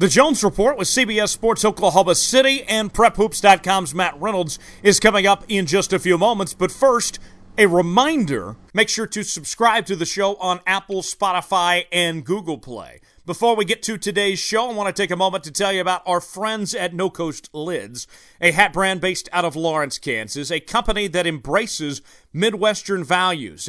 The Jones Report with CBS Sports Oklahoma City and PrepHoops.com's Matt Reynolds is coming up in just a few moments. But first, a reminder make sure to subscribe to the show on Apple, Spotify, and Google Play. Before we get to today's show, I want to take a moment to tell you about our friends at No Coast Lids, a hat brand based out of Lawrence, Kansas, a company that embraces Midwestern values,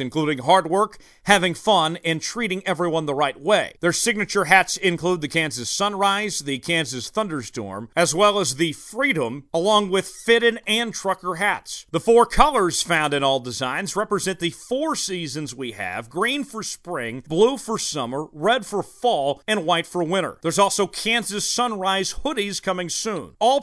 including hard work, having fun, and treating everyone the right way. Their signature hats include the Kansas Sunrise, the Kansas Thunderstorm, as well as the Freedom, along with fitted and trucker hats. The four colors found in all designs represent the four seasons we have green for spring, blue for summer, red for fall, and white for winter. There's also Kansas Sunrise hoodies coming soon. All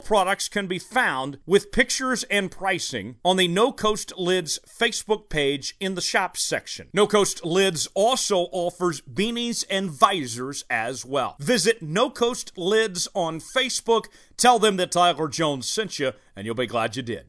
products can be found with pictures and pricing on the No Coast Lids Facebook Facebook page in the shop section. No Coast Lids also offers beanies and visors as well. Visit No Coast Lids on Facebook. Tell them that Tyler Jones sent you, and you'll be glad you did.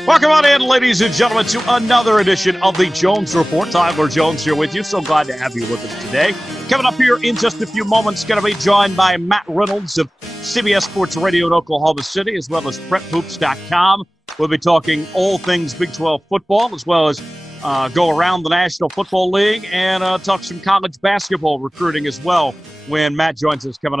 Welcome on in, ladies and gentlemen, to another edition of the Jones Report. Tyler Jones here with you. So glad to have you with us today. Coming up here in just a few moments, going to be joined by Matt Reynolds of CBS Sports Radio in Oklahoma City, as well as PrepHoops.com. We'll be talking all things Big 12 football, as well as uh, go around the National Football League and uh, talk some college basketball recruiting as well when Matt joins us coming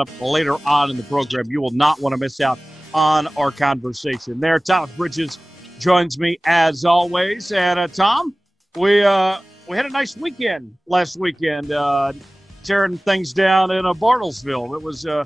up later on in the program. You will not want to miss out on our conversation there. Thomas Bridges joins me as always. And uh, Tom, we uh, we had a nice weekend last weekend, uh, tearing things down in uh, Bartlesville. It was uh,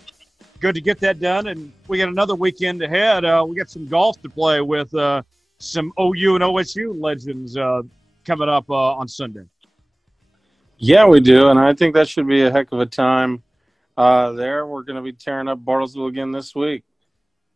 good to get that done, and we got another weekend ahead. Uh, we got some golf to play with uh, some OU and OSU legends uh, coming up uh, on Sunday. Yeah, we do, and I think that should be a heck of a time. Uh, there, we're going to be tearing up Bartlesville again this week.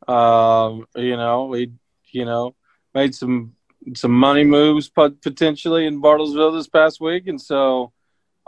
Um, you know, we, you know, made some some money moves potentially in Bartlesville this past week, and so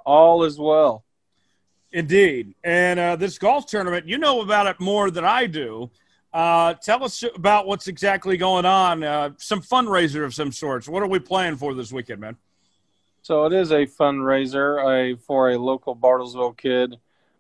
all is well. Indeed, and uh, this golf tournament, you know about it more than I do. Uh, tell us about what's exactly going on. Uh, some fundraiser of some sorts. What are we playing for this weekend, man? So it is a fundraiser for a local Bartlesville kid,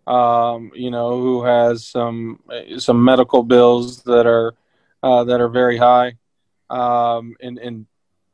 um, you know, who has some some medical bills that are uh, that are very high. Um, and, and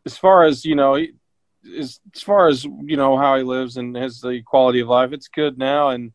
as far as, you know, as, as far as, you know, how he lives and his the quality of life, it's good now. And,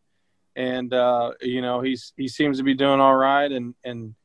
and, uh, you know, he's, he seems to be doing all right. And, and,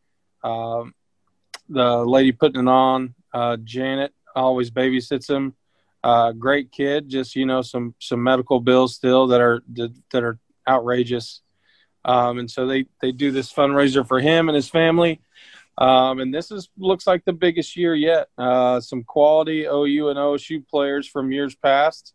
um, the lady putting it on, uh, Janet always babysits him. Uh, great kid, just, you know, some, some medical bills still that are, that are outrageous. Um, and so they, they do this fundraiser for him and his family. Um, and this is looks like the biggest year yet. Uh, some quality OU and OSU players from years past,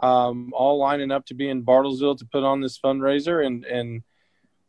um, all lining up to be in Bartlesville to put on this fundraiser and and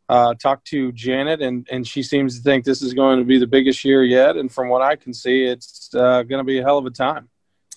uh, talk to Janet, and and she seems to think this is going to be the biggest year yet. And from what I can see, it's uh, going to be a hell of a time.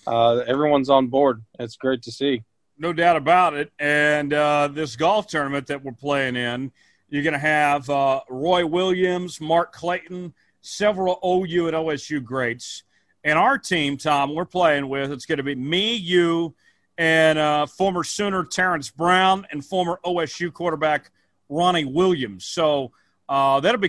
Uh, everyone's on board. It's great to see. No doubt about it. And uh, this golf tournament that we're playing in, you're going to have uh, Roy Williams, Mark Clayton several OU and OSU greats. And our team, Tom, we're playing with, it's going to be me, you, and uh, former Sooner Terrence Brown and former OSU quarterback Ronnie Williams. So uh, that'll be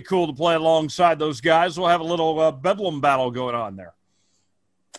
cool to play alongside those guys. We'll have a little uh, bedlam battle going on there.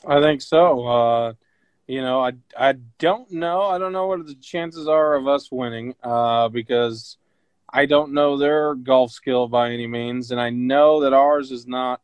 I think so. Uh, you know, I I don't know. I don't know what the chances are of us winning uh, because I don't know their golf skill by any means, and I know that ours is not.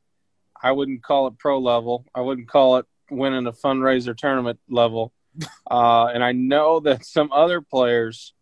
I wouldn't call it pro level. I wouldn't call it winning a fundraiser tournament level. Uh, and I know that some other players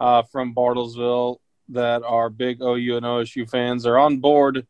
uh, from Bartlesville that are big OU and OSU fans are on board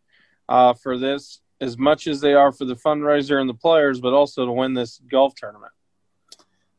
uh, for this as much as they are for the fundraiser and the players, but also to win this golf tournament.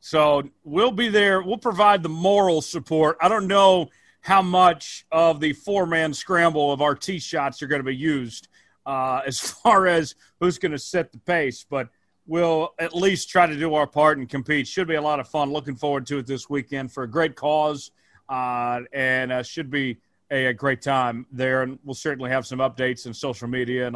So we'll be there. We'll provide the moral support. I don't know how much of the four man scramble of our tee shots are going to be used uh, as far as who's going to set the pace. But we'll at least try to do our part and compete. Should be a lot of fun. Looking forward to it this weekend for a great cause, uh, and uh, should be a, a, great time there. And we'll certainly have some updates in social media and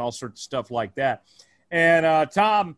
all sorts of stuff like that. And uh, Tom,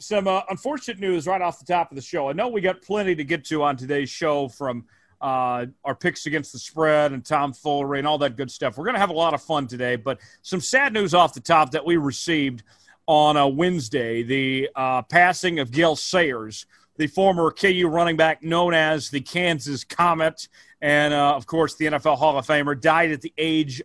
some uh, unfortunate news right off the top of the show. I know we got plenty to get to on today's show from uh, our picks against the spread and Tom Foolery and all that good stuff. We're going to have a lot of fun today, but some sad news off the top that we received on a Wednesday the uh, passing of Gale Sayers, the former KU running back known as the Kansas Comet, and uh, of course, the NFL Hall of Famer, died at the age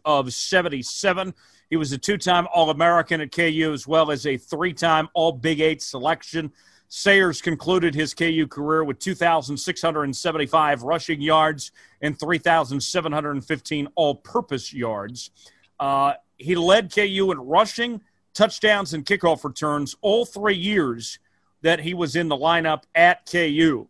of 77. He was a two time All American at KU as well as a three time All Big Eight selection. Sayers concluded his KU career with 2,675 rushing yards and 3,715 all purpose yards. Uh, he led KU in rushing, touchdowns, and kickoff returns all three years that he was in the lineup at KU.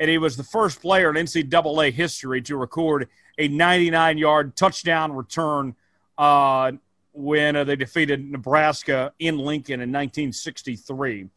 And he was the first player in NCAA history to record a 99 yard touchdown return uh, when uh, they defeated Nebraska in Lincoln in 1963.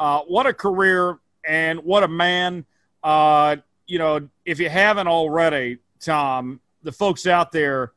Uh, what a career and what a man. Uh, you know, if you haven't already, Tom, the folks out there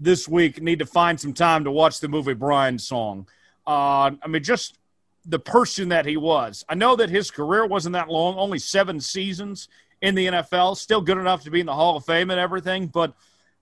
this week need to find some time to watch the movie Brian's Song. Uh, I mean, just the person that he was. I know that his career wasn't that long, only seven seasons in the NFL, still good enough to be in the Hall of Fame and everything. But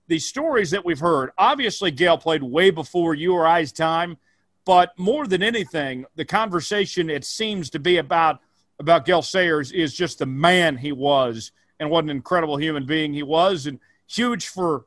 the stories that we've heard, obviously, Gale played way before you or I's time. But more than anything, the conversation it seems to be about about Gale Sayers is just the man he was and what an incredible human being he was, and huge for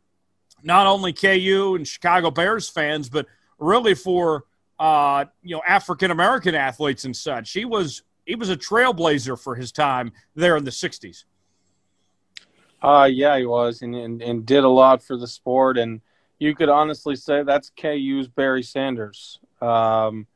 not only KU and Chicago Bears fans, but really for uh, you know African American athletes and such. He was he was a trailblazer for his time there in the '60s. Uh, yeah, he was, and, and and did a lot for the sport, and you could honestly say that's KU's Barry Sanders. Um,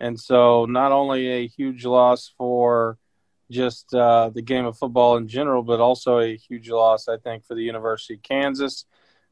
and so, not only a huge loss for just uh, the game of football in general, but also a huge loss, I think, for the University of Kansas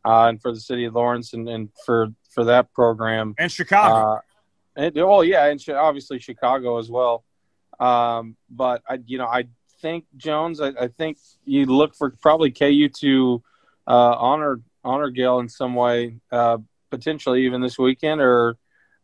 uh, and for the city of Lawrence and, and for for that program and Chicago. Uh, and, oh yeah, and obviously Chicago as well. Um, but I, you know, I think Jones. I, I, think you look for probably KU to uh, honor honor Gale in some way, uh, potentially even this weekend or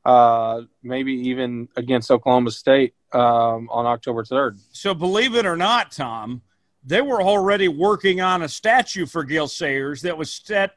uh, maybe even against Oklahoma State um, on October 3rd. So, believe it or not, Tom, they were already working on a statue for Gale Sayers that was set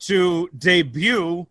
to debut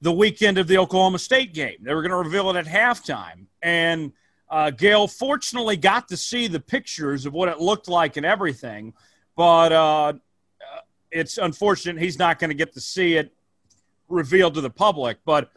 the weekend of the Oklahoma State game. They were going to reveal it at halftime. And uh, Gale fortunately got to see the pictures of what it looked like and everything, but uh, it's unfortunate he's not going to get to see it revealed to the public. But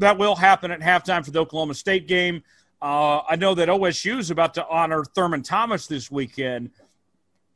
that will happen at halftime for the Oklahoma State game. Uh, I know that OSU is about to honor Thurman Thomas this weekend.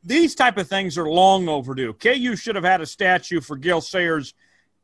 These type of things are long overdue. KU should have had a statue for Gale Sayers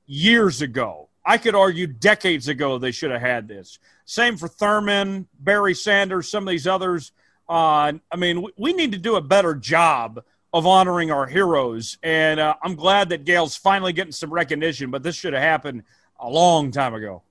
years ago. I could argue decades ago they should have had this. Same for Thurman, Barry Sanders, some of these others. Uh, I mean, we need to do a better job of honoring our heroes. And uh, I'm glad that Gale's finally getting some recognition, but this should have happened a long time ago.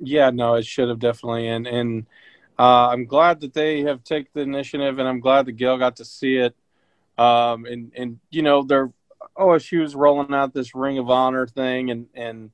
Yeah, no, it should have definitely, and and uh, I'm glad that they have taken the initiative, and I'm glad that Gale got to see it. Um, and and you know, they're OSU is rolling out this Ring of Honor thing, and and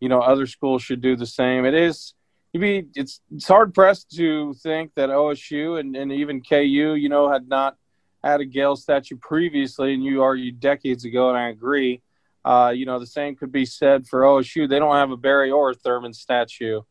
you know, other schools should do the same. It is, you be it's it's hard pressed to think that OSU and and even KU, you know, had not had a Gale statue previously, and you argued decades ago, and I agree. Uh, you know, the same could be said for OSU. They don't have a Barry or Thurman statue,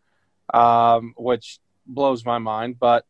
um, which blows my mind. But,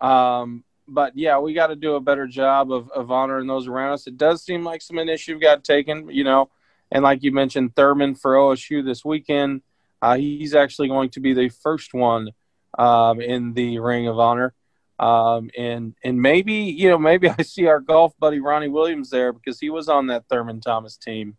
um, but yeah, we got to do a better job of, of honoring those around us. It does seem like some initiative got taken, you know, and like you mentioned, Thurman for OSU this weekend. Uh, he's actually going to be the first one um, in the Ring of Honor. Um, and and maybe you know maybe I see our golf buddy Ronnie Williams there because he was on that Thurman Thomas team.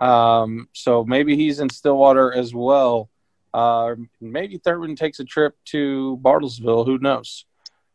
Um, so maybe he's in Stillwater as well. Uh, maybe Thurman takes a trip to Bartlesville. Who knows?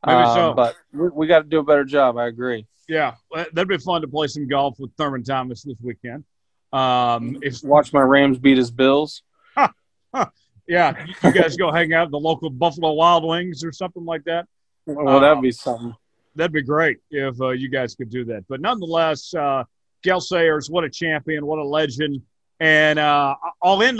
Maybe um, so. But we, we got to do a better job. I agree. Yeah, that'd be fun to play some golf with Thurman Thomas this weekend. Um, if watch my Rams beat his Bills. yeah, you guys go hang out at the local Buffalo Wild Wings or something like that. Well, that'd be something. That'd be great if uh, you guys could do that. But nonetheless, uh, Gale Sayers, what a champion, what a legend. And uh, I'll end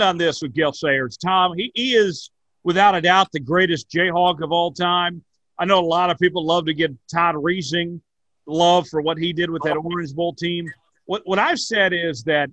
on this with Gale Sayers. Tom, he, he is without a doubt the greatest Jayhawk of all time. I know a lot of people love to give Todd Reesing love for what he did with that Orange Bowl team. what what I've said is that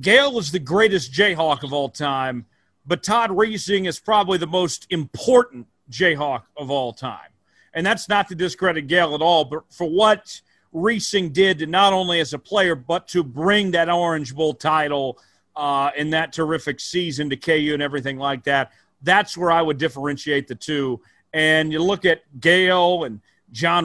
Gale is the greatest Jayhawk of all time, but Todd Reesing is probably the most important Jayhawk of all time. And that's not to discredit Gale at all, but for what Reesing did not only as a player, but to bring that Orange Bowl title uh, in that terrific season to KU and everything like that. That's where I would differentiate the two. And you look at Gale and John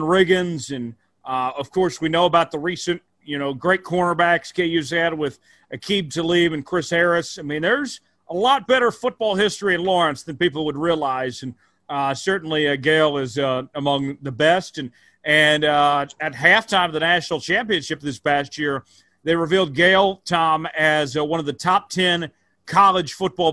Riggins, and uh, of course, we know about the recent, you know, great cornerbacks KU's had with Aqib Talib and Chris Harris. I mean, there's a lot better football history in Lawrence than people would realize. And uh, certainly, uh, Gale is uh, among the best. And and uh, at halftime of the national championship this past year, they revealed Gale Tom as uh, one of the top ten college football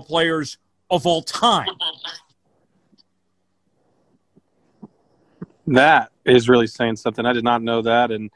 players of all time. That is really saying something. I did not know that, and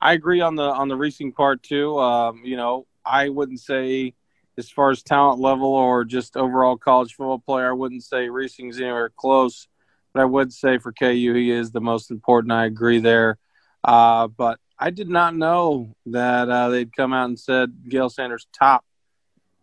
I agree on the on the Reesing part too. Um, you know, I wouldn't say as far as talent level or just overall college football player, I wouldn't say Reesing's anywhere close. But I would say for KU, he is the most important. I agree there. Uh, but I did not know that uh, they'd come out and said Gale Sanders top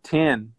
ten,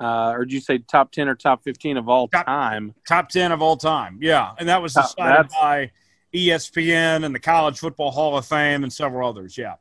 uh, or did you say top ten or top fifteen of all top, time? Top ten of all time, yeah, and that was decided by ESPN and the College Football Hall of Fame and several others. Yeah,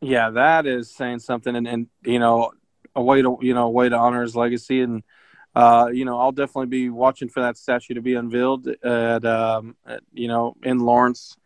yeah, that is saying something, and, and you know, a way to you know a way to honor his legacy, and uh, you know, I'll definitely be watching for that statue to be unveiled at, um, at you know in Lawrence.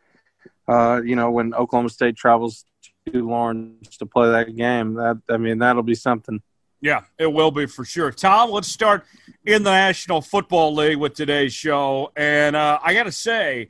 Uh, you know, when Oklahoma State travels to Lawrence to play that game, that I mean, that'll be something. Yeah, it will be for sure. Tom, let's start in the National Football League with today's show, and uh, I got to say,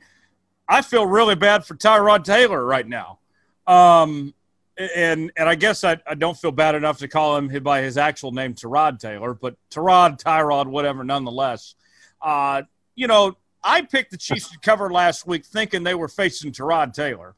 I feel really bad for Tyrod Taylor right now. Um, and and I guess I, I don't feel bad enough to call him by his actual name, Tyrod Taylor, but Tyrod, Tyrod, whatever, nonetheless. Uh, you know, I picked the Chiefs to cover last week thinking they were facing Tyrod Taylor.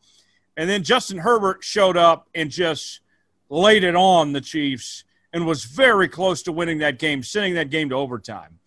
And then Justin Herbert showed up and just laid it on the Chiefs and was very close to winning that game, sending that game to overtime.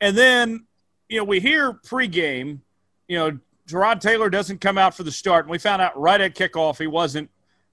And then, you know, we hear pregame, you know, Tyrod Taylor doesn't come out for the start. And we found out right at kickoff he wasn't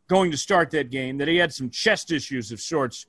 going to start that game, that he had some chest issues of sorts,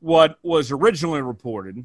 what was originally reported.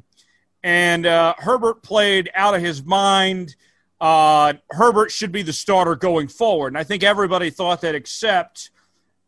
And uh, Herbert played out of his mind. Uh, Herbert should be the starter going forward. And I think everybody thought that except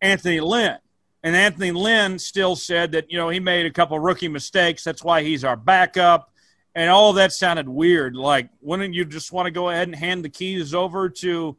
Anthony Lynn. And Anthony Lynn still said that, you know, he made a couple rookie mistakes. That's why he's our backup. And all that sounded weird. Like, wouldn't you just want to go ahead and hand the keys over to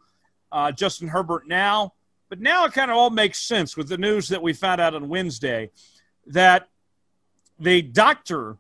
uh, Justin Herbert now? But now it kind of all makes sense with the news that we found out on Wednesday that the doctor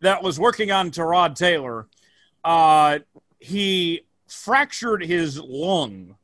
that was working on Tyrod Taylor, uh, he fractured his lung.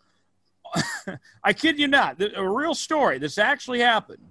I kid you not, a real story. This actually happened.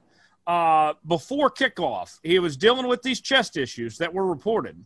Uh, before kickoff, he was dealing with these chest issues that were reported.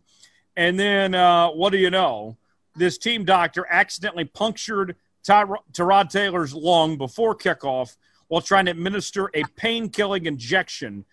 And then, uh, what do you know? This team doctor accidentally punctured Tyrod Taylor's lung before kickoff while trying to administer a pain killing injection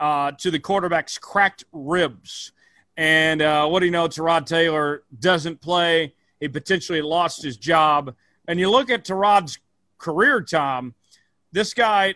uh, to the quarterback's cracked ribs. And uh, what do you know? Tyrod Taylor doesn't play. He potentially lost his job. And you look at Tyrod's career, Tom, this guy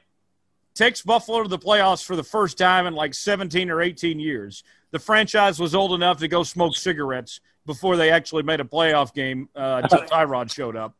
takes Buffalo to the playoffs for the first time in like 17 or 18 years. The franchise was old enough to go smoke cigarettes before they actually made a playoff game uh, until Tyrod showed up.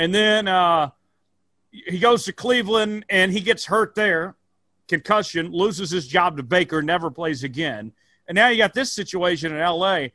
And then uh, he goes to Cleveland and he gets hurt there, concussion, loses his job to Baker, never plays again. And now you got this situation in LA.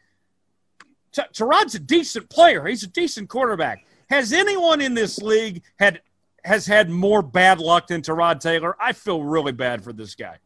T- Tyrod's a decent player. He's a decent quarterback. Has anyone in this league had has had more bad luck than Tyrod Taylor? I feel really bad for this guy.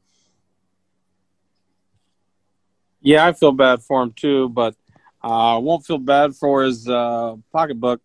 Yeah, I feel bad for him too, but I uh, won't feel bad for his uh, pocketbook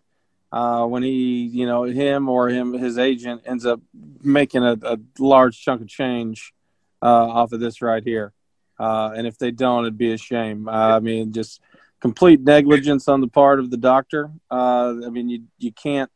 uh, when he, you know, him or him, his agent ends up making a, a large chunk of change uh, off of this right here. Uh, and if they don't, it'd be a shame. Uh, I mean, just complete negligence on the part of the doctor. Uh, I mean, you you can't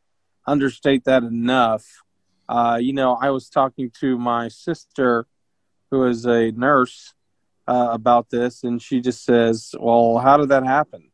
understate that enough. Uh, you know, I was talking to my sister, who is a nurse, about this, and she just says, "Well, how did that happen?"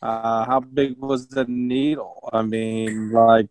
Uh, how big was the needle? I mean, like,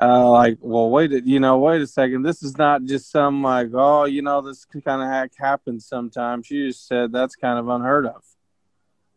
uh, like, well, wait, you know, wait a second. This is not just some like, oh, you know, this kind of hack happens sometimes. She just said that's kind of unheard of.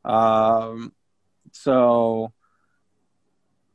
Um, so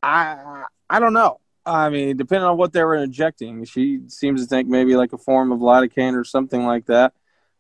I I don't know. I mean, depending on what they were injecting, she seems to think maybe like a form of lidocaine or something like that.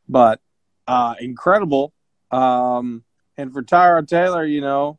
But uh, incredible. Um, and for Tyrod Taylor, you know,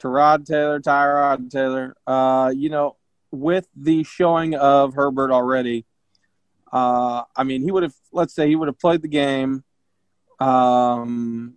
Tyrod Taylor, Tyrod Taylor, uh, you know, with the showing of Herbert already, uh, I mean, he would have, let's say, he would have played the game, um,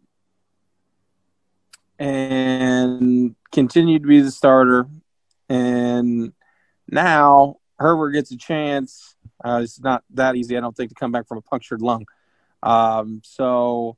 and continued to be the starter, and now Herbert gets a chance. Uh, it's not that easy, I don't think, to come back from a punctured lung. Um, so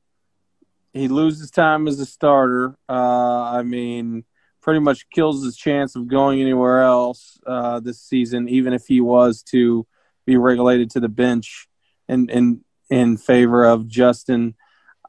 he loses time as a starter. Uh, I mean, pretty much kills his chance of going anywhere else uh, this season, even if he was to be regulated to the bench in in in favor of Justin.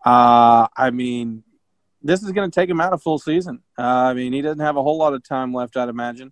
Uh, I mean, this is going to take him out a full season. Uh, I mean, he doesn't have a whole lot of time left, I'd imagine.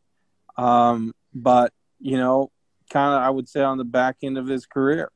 Um, but you know, kind of, I would say on the back end of his career,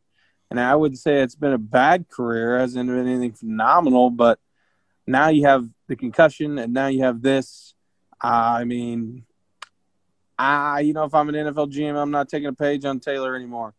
and I wouldn't say it's been a bad career, hasn't been anything phenomenal. But now you have the concussion, and now you have this. Uh, I mean, I you know, if I'm an NFL GM, I'm not taking a page on Taylor anymore.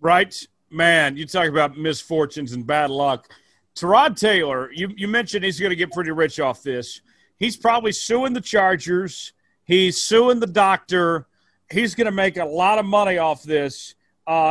Right, man. You talk about misfortunes and bad luck. Tyrod Taylor, you, you mentioned he's going to get pretty rich off this. He's probably suing the Chargers. He's suing the doctor. He's going to make a lot of money off this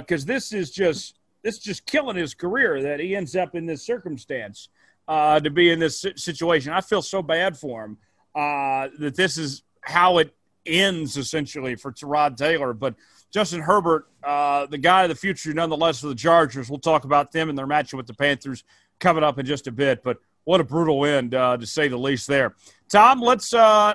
because uh, this is just this is just killing his career that he ends up in this circumstance uh, to be in this situation. I feel so bad for him uh, that this is how it ends essentially for Tyrod Taylor. But Justin Herbert, uh, the guy of the future, nonetheless, for the Chargers. We'll talk about them and their matchup with the Panthers coming up in just a bit. But what a brutal end, uh, to say the least. There, Tom. Let's uh,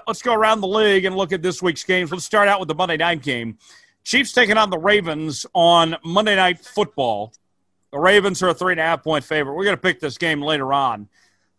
let's go around the league and look at this week's games. Let's start out with the Monday night game. Chiefs taking on the Ravens on Monday Night Football. The Ravens are a three and a half point favorite. We're going to pick this game later on,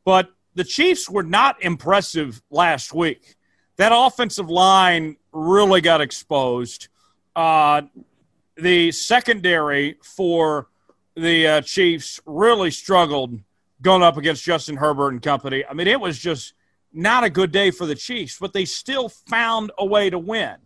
but the Chiefs were not impressive last week. That offensive line really got exposed. Uh, the secondary for the uh, Chiefs really struggled going up against Justin Herbert and company. I mean, it was just not a good day for the Chiefs, but they still found a way to win.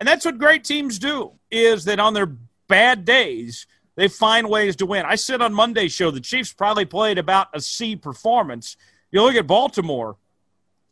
And that's what great teams do is that on their bad days, they find ways to win. I said on Monday's show the Chiefs probably played about a C performance. You look at Baltimore,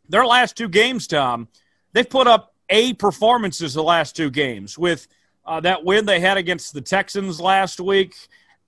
their last two games, Tom, they've put up A performances the last two games with uh, that win they had against the Texans last week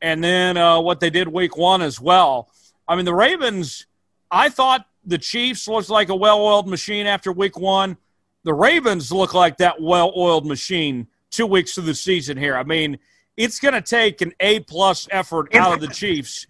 and then uh, what they did week one as well. I mean, the Ravens, I thought the Chiefs looked like a well oiled machine after week one the Ravens look like that well oiled machine two weeks of the season here. I mean, it's going to take an A plus effort out of the Chiefs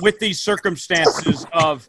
with these circumstances of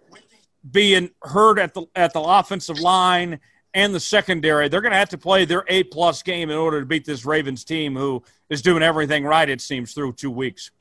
being hurt at the at the offensive line and the secondary. They're going to have to play their A plus game in order to beat this Ravens team, who is doing everything right. It seems through two weeks.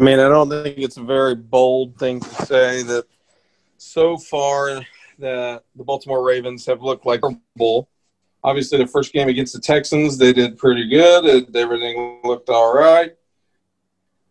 I mean, I don't think it's a very bold thing to say that so far that the Baltimore Ravens have looked like a bull. Obviously, the first game against the Texans, they did pretty good. Everything looked all right.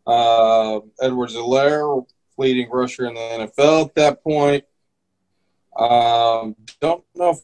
Uh, Edwards-Helaire, leading rusher in the NFL at that point. Um, don't know if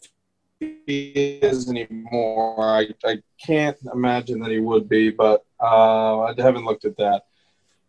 he is anymore. I, I can't imagine that he would be, but uh, I haven't looked at that.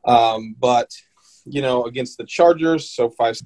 Um, but you know, against the Chargers, so five.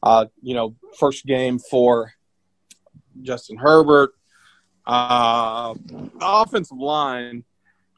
Uh, you know, first game for Justin Herbert. Uh, offensive line,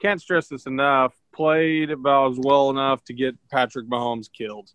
can't stress this enough. Played about as well enough to get Patrick Mahomes killed.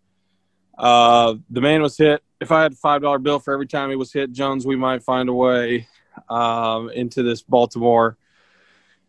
Uh, the man was hit. If I had a five dollar bill for every time he was hit, Jones, we might find a way um, into this Baltimore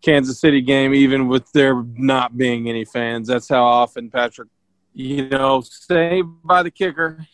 Kansas City game, even with there not being any fans. That's how often Patrick, you know, saved by the kicker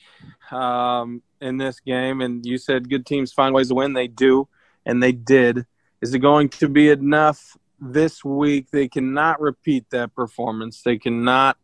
um, in this game. And you said good teams find ways to win. They do, and they did. Is it going to be enough this week? They cannot repeat that performance. They cannot,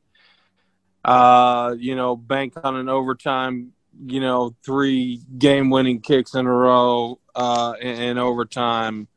uh, you know, bank on an overtime you know, three game winning kicks in a row uh, in, in overtime.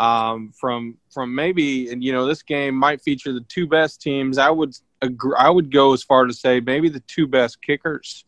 Um, from from maybe and you know this game might feature the two best teams. I would agree, I would go as far to say maybe the two best kickers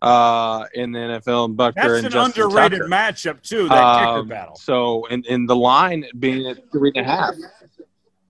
uh, in the NFL and Butker That's and an Justin underrated Tucker. matchup too. That kicker Um, battle. So, and, and the line being at three and a half,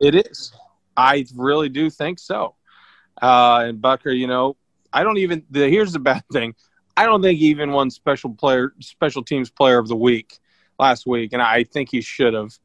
it is. I really do think so. Uh, and Butker, you know, I don't even. The, here's the bad thing. I don't think he even won special player, special teams player of the week last week, and I think he should have.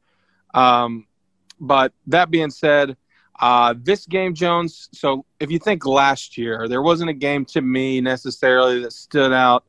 Um, but that being said, uh, this game, Jones. So if you think last year, there wasn't a game to me necessarily that stood out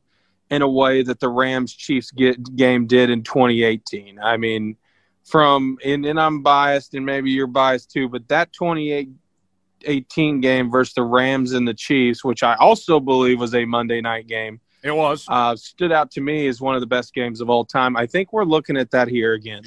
in a way that the Rams Chiefs game did in 2018. I mean, from and, and I'm biased, and maybe you're biased too, but that 2018 game versus the Rams and the Chiefs, which I also believe was a Monday night game, It was. uh, stood out to me as one of the best games of all time. I think we're looking at that here again.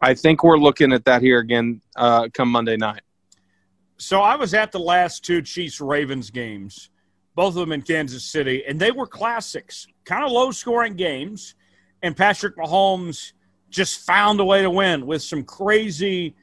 I think we're looking at that here again uh, come Monday night. So I was at the last two Chiefs Ravens games, both of them in Kansas City, and they were classics, kind of low scoring games. And Patrick Mahomes just found a way to win with some crazy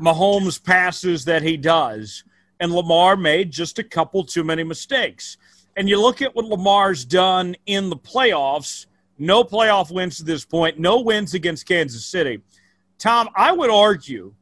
Mahomes passes that he does. And Lamar made just a couple too many mistakes. And you look at what Lamar's done in the playoffs no playoff wins to this point, no wins against Kansas City. Tom, I would argue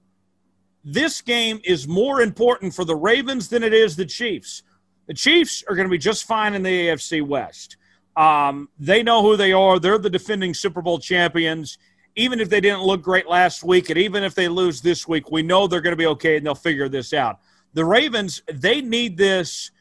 this game is more important for the Ravens than it is the Chiefs. The Chiefs are going to be just fine in the AFC West. Um, they know who they are. They're the defending Super Bowl champions. Even if they didn't look great last week, and even if they lose this week, we know they're going to be okay and they'll figure this out. The Ravens, they need this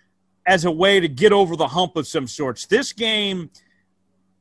as a way to get over the hump of some sorts. This game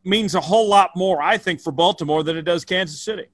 means a whole lot more, I think, for Baltimore than it does Kansas City.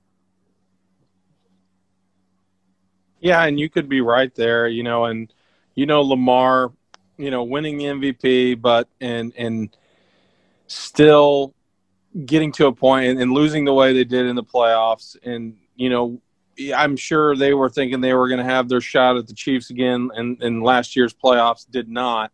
Yeah, and you could be right there, you know, and you know Lamar, you know, winning the MVP, but and and still getting to a point and, and losing the way they did in the playoffs, and you know, I'm sure they were thinking they were going to have their shot at the Chiefs again, and and last year's playoffs did not.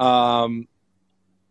Um,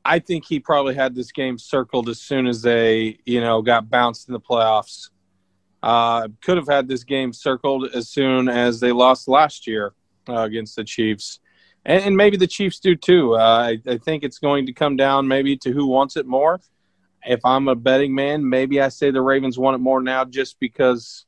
I think he probably had this game circled as soon as they, you know, got bounced in the playoffs. Uh, could have had this game circled as soon as they lost last year uh, against the Chiefs. And, and, maybe the Chiefs do too. Uh, I, I, think it's going to come down maybe to who wants it more. If I'm a betting man, maybe I say the Ravens want it more now just because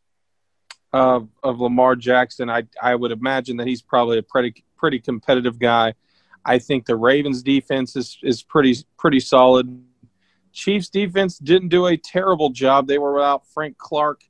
of, of Lamar Jackson. I, I would imagine that he's probably a pretty pretty competitive guy. I think the Ravens defense is, is pretty pretty solid. Chiefs defense didn't do a terrible job. They were without Frank Clark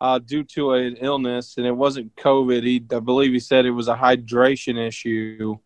uh, due to an illness, and it wasn't COVID. He, I believe, he said it was a hydration issue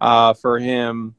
uh, for him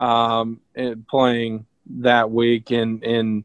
um, playing that week, and and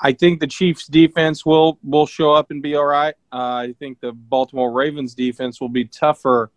I think the Chiefs' defense will will show up and be all right. Uh, I think the Baltimore Ravens' defense will be tougher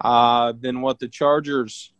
uh, than what the Chargers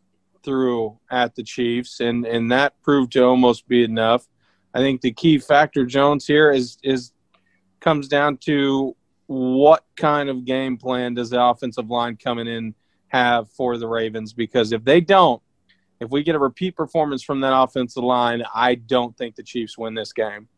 threw at the Chiefs, and and that proved to almost be enough. I think the key factor, Jones, here is is comes down to what kind of game plan does the offensive line coming in have for the Ravens? Because if they don't, if we get a repeat performance from that offensive line, I don't think the Chiefs win this game.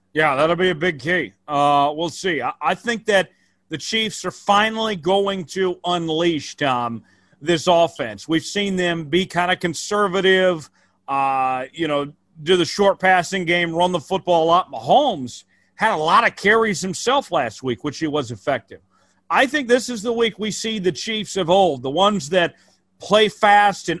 Yeah, that'll be a big key. Uh, we'll see. I, I, think that the Chiefs are finally going to unleash Tom this offense. We've seen them be kind of conservative, uh, you know, do the short passing game, run the football a lot. Mahomes had a lot of carries himself last week, which he was effective. I think this is the week we see the Chiefs of old, the ones that play fast and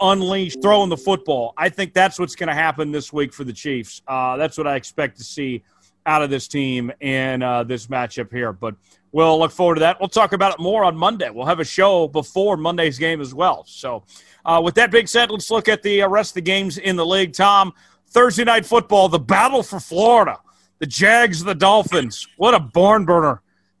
unleash, throwing the football. I think that's what's going to happen this week for the Chiefs. Uh, that's what I expect to see out of this team in uh, this matchup here. But we'll look forward to that. We'll talk about it more on Monday. We'll have a show before Monday's game as well. So, uh, with that being said, let's look at the rest of the games in the league. Tom, Thursday night football, the battle for Florida. The Jags the Dolphins. What a barn burner.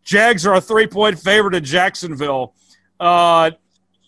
Jags are a three point favorite in Jacksonville. Uh,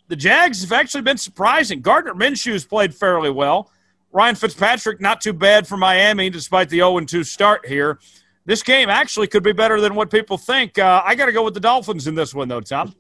the Jags have actually been surprising. Gardner Minshew's played fairly well. Ryan Fitzpatrick, not too bad for Miami, despite the 0 2 start here. This game actually could be better than what people think. Uh, I got to go with the Dolphins in this one, though, Tom.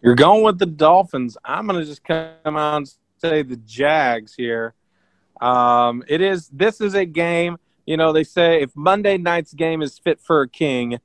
You're going with the Dolphins. I'm going to just come out and say the Jags here. Um, it is. This is a game. You know, they say if Monday night's game is fit for a king,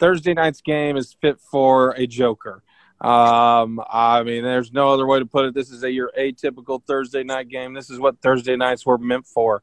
Thursday night's game is fit for a joker. Um, I mean, there's no other way to put it. This is a your atypical Thursday night game. This is what Thursday nights were meant for.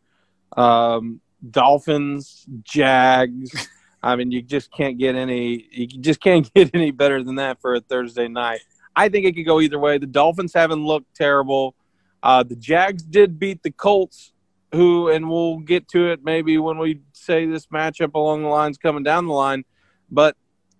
Um, Dolphins, Jags. I mean, you just can't get any. You just can't get any better than that for a Thursday night. I think it could go either way. The Dolphins haven't looked terrible. Uh, the Jags did beat the Colts, who, and we'll get to it maybe when we say this matchup along the lines coming down the line. But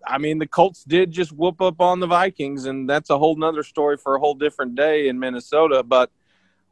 I mean, the Colts did just whoop up on the Vikings, and that's a whole nother story for a whole different day in Minnesota. But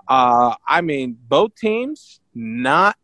uh, I mean, both teams not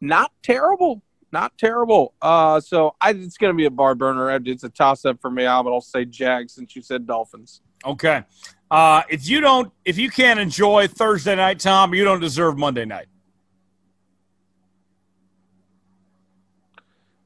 not terrible, not terrible. Uh, so I, it's going to be a bar burner. It's a toss up for me. but I'll say Jags since you said Dolphins. Okay. Uh, if you don't, if you can't enjoy Thursday night, Tom, you don't deserve Monday night.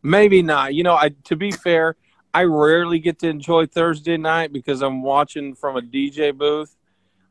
Maybe not. You know, I to be fair, I rarely get to enjoy Thursday night because I'm watching from a DJ booth,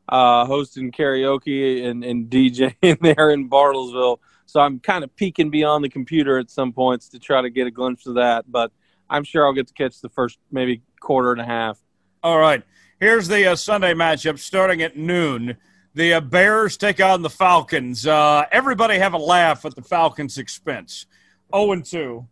uh, hosting karaoke and, and DJing there in Bartlesville. So I'm kind of peeking beyond the computer at some points to try to get a glimpse of that. But I'm sure I'll get to catch the first maybe quarter and a half. All right. Here's the uh, Sunday matchup starting at noon. The uh, Bears take on the Falcons. Uh, everybody have a laugh at the Falcons' expense. 0 and 2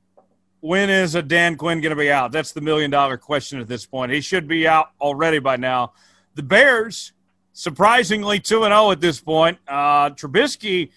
when is a Dan Quinn going to be out? That's the million dollar question at this point. He should be out already by now. The Bears, surprisingly 2 0 at this point. Uh, Trubisky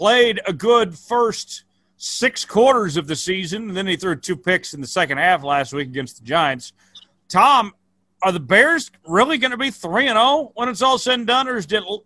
played a good first six quarters of the season, and then he threw two picks in the second half last week against the Giants. Tom, are the Bears really going to be 3 and 0 when it's all said and done, or,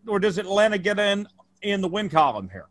or does Atlanta get in in the win column here?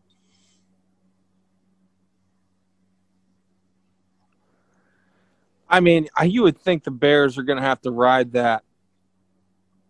I mean, you would think the Bears are going to have to ride that.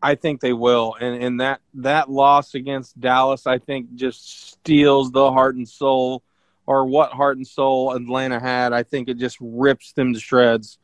I think they will, and and that that loss against Dallas, I think, just steals the heart and soul, or what heart and soul Atlanta had. I think it just rips them to shreds.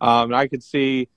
Um, I could see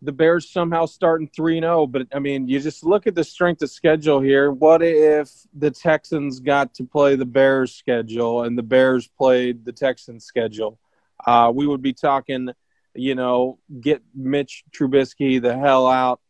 the Bears somehow starting 3 0, but I mean, you just look at the strength of schedule here. What if the Texans got to play the Bears schedule and the Bears played the Texans schedule? Uh, we would be talking you know, get Mitch Trubisky the hell out,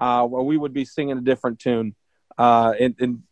uh, well, we would be singing a different tune. Uh, and, and,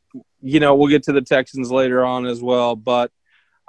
you know, we'll get to the Texans later on as well. But,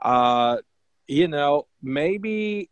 uh, you know, maybe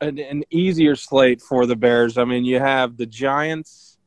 an, an, easier slate for the Bears. I mean, you have the Giants,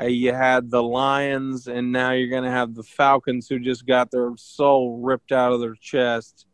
uh, you had the Lions, and now you're going to have the Falcons who just got their soul ripped out of their chest.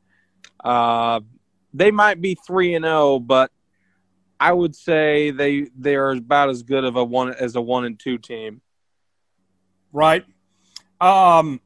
Uh, they might be 3 and 0, but I would say they they are about as good of a one as a one and two team. Right. Um,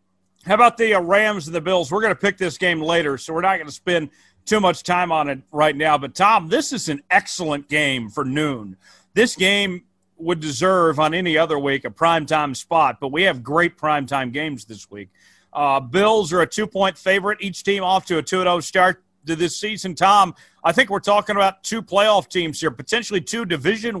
how about the uh, Rams and the Bills? We're going to pick this game later, so we're not going to spend too much time on it right now. But Tom, this is an excellent game for noon. This game would deserve on any other week a primetime spot, but we have great primetime games this week. Uh, Bills are a two point favorite. Each team off to a 2 0 start this season, Tom, I think we're talking about two playoff teams here, potentially two division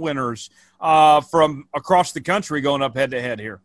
winners uh, from across the country going up head to head here.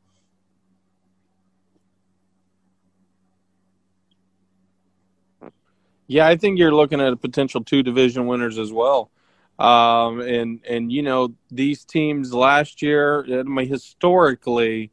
Yeah, I think you're looking at a potential two division winners as well. Um, and and you know these teams last year, I mean, historically,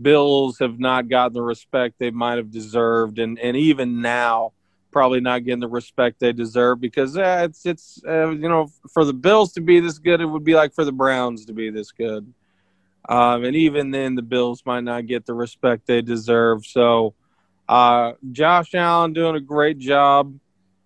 Bills have not gotten the respect they might have deserved, and and even now, probably not getting the respect they deserve because uh, it's it's uh, you know for the Bills to be this good, it would be like for the Browns to be this good, um, and even then the Bills might not get the respect they deserve. So, uh, Josh Allen doing a great job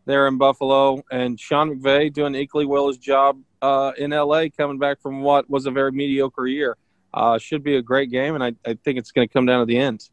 there in Buffalo, and Sean McVay doing equally well his job uh, in LA, coming back from what was a very mediocre year. Uh, should be a great game, and I, I think it's going to come down to the end.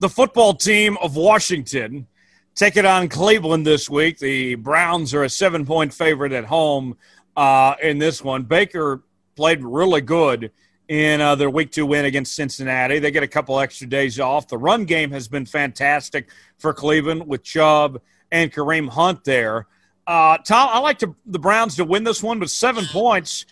The football team of Washington take it on Cleveland this week. The Browns are a seven point favorite at home uh, in this one. Baker played really good in uh, their week two win against Cincinnati. They get a couple extra days off. The run game has been fantastic for Cleveland with Chubb and Kareem Hunt there. Uh, Tom, I like to, the Browns to win this one, but seven points.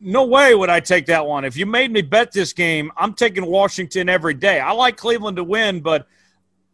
no way would I take that one. If you made me bet this game, I'm taking Washington every day. I like Cleveland to win, but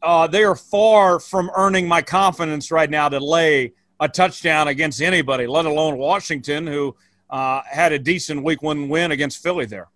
uh, they are far from earning my confidence right now to lay a touchdown against anybody, let alone Washington, who uh, had a decent week one win against Philly there.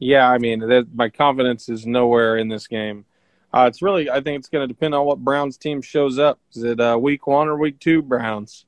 Yeah, I mean, my confidence is nowhere in this game. Uh, it's really, I think it's going to depend on what Browns team shows up. Is it uh, week one or week two Browns?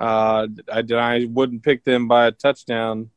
Uh, I, I wouldn't pick them by a touchdown.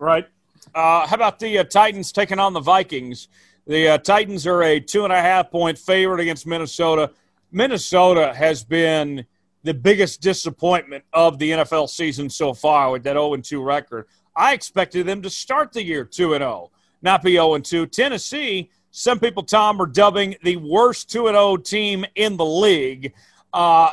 Right. Uh, how about the uh, Titans taking on the Vikings? The uh, Titans are a two and a half point favorite against Minnesota. Minnesota has been the biggest disappointment of the NFL season so far with that 0 2 record. I expected them to start the year 2 0, not be 0 2. Tennessee some people, Tom, are dubbing the worst 2 0 team in the league. Uh,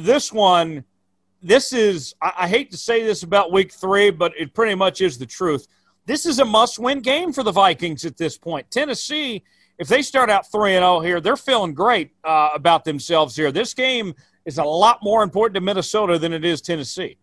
this one, this is, I, I hate to say this about week three, but it pretty much is the truth. This is a must win game for the Vikings at this point. Tennessee, if they start out 3 0 here, they're feeling great uh, about themselves here. This game is a lot more important to Minnesota than it is Tennessee.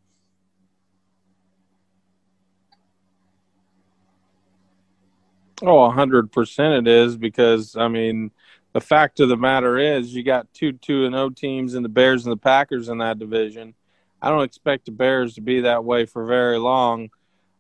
Oh, 100% it is because, I mean, the fact of the matter is you got two 2 and 0 teams in the Bears and the Packers in that division. I don't expect the Bears to be that way for very long.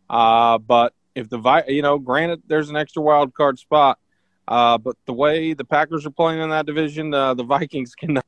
Uh, but if the, Vi- you know, granted, there's an extra wild card spot. Uh, but the way the Packers are playing in that division, uh, the Vikings cannot.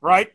Right?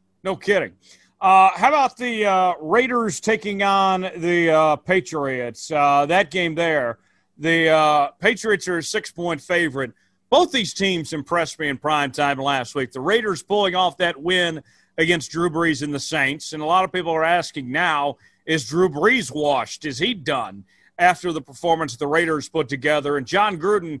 No kidding. Uh, how about the uh, Raiders taking on the uh, Patriots? Uh, that game there, the uh, Patriots are a six-point favorite. Both these teams impressed me in prime time last week. The Raiders pulling off that win against Drew Brees and the Saints, and a lot of people are asking now: Is Drew Brees washed? Is he done after the performance the Raiders put together? And Jon Gruden,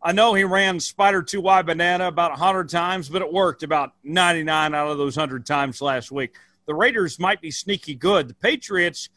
I know he ran Spider Two Y Banana about hundred times, but it worked about ninety-nine out of those hundred times last week the Raiders might be sneaky good. The Patriots,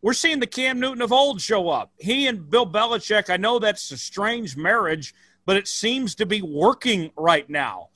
we're seeing the Cam Newton of old show up. He and Bill Belichick, I know that's a strange marriage, but it seems to be working right now.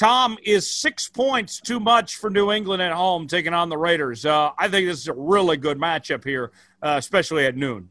Tom is six points too much for New England at home taking on the Raiders. Uh, I think this is a really good matchup here, uh, especially at noon.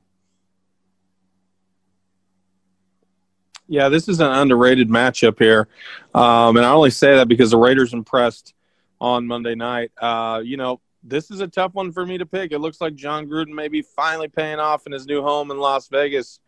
Yeah, this is an underrated matchup here. Um, and I only say that because the Raiders impressed on Monday night. Uh, you know, this is a tough one for me to pick. It looks like Jon Gruden may be finally paying off in his new home in Las Vegas.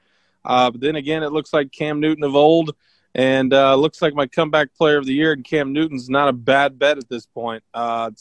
Uh, but then again, it looks like Cam Newton of old, and uh, looks like my comeback player of the year. And Cam Newton's not a bad bet at this point. Uh,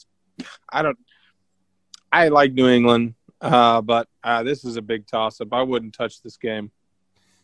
I don't. I like New England, uh, but uh, this is a big toss-up. I wouldn't touch this game.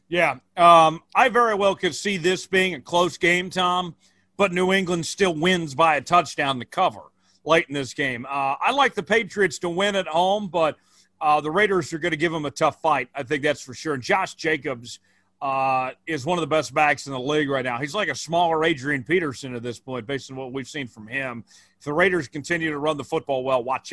Yeah, um, I very well could see this being a close game, Tom but New England still wins by a touchdown to cover late in this game. Uh, I like the Patriots to win at home, but uh, the Raiders are going to give them a tough fight. I think that's for sure. Josh Jacobs uh, is one of the best backs in the league right now. He's like a smaller Adrian Peterson at this point, based on what we've seen from him. If the Raiders continue to run the football well, watch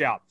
out.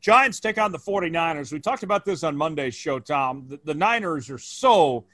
Giants take on the 49ers. We talked about this on Monday's show, Tom. The, the Niners are so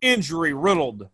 injury riddled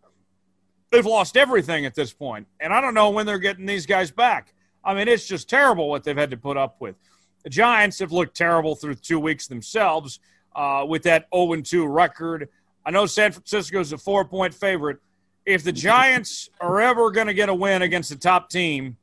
they've lost everything at this point, and I don't know when they're getting these guys back. I mean, it's just terrible what they've had to put up with. The Giants have looked terrible through two weeks themselves uh, with that 0 2 record. I know San Francisco is a four point favorite. If the Giants are ever going to get a win against the top team,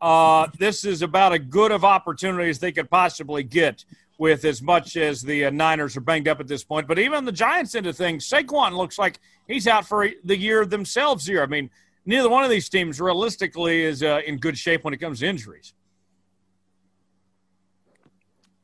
uh, this is about as good of opportunity as they could possibly get with as much as the uh, Niners are banged up at this point. But even the Giants into things, Saquon looks like he's out for the year themselves here. I mean, neither one of these teams realistically is uh, in good shape when it comes to injuries.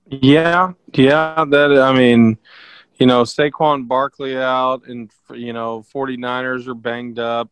Yeah, yeah, that I mean, you know, Saquon Barkley out and you know, 49ers are banged up.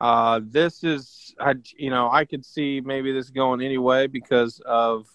Uh, this is I you know, I could see maybe this going anyway because of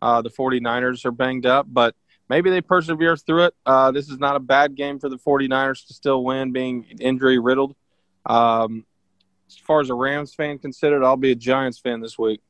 uh, the 49ers are banged up, but maybe they persevere through it. Uh, this is not a bad game for the 49ers to still win, being injury riddled. Um, as far as a Rams fan considered, I'll be a Giants fan this week.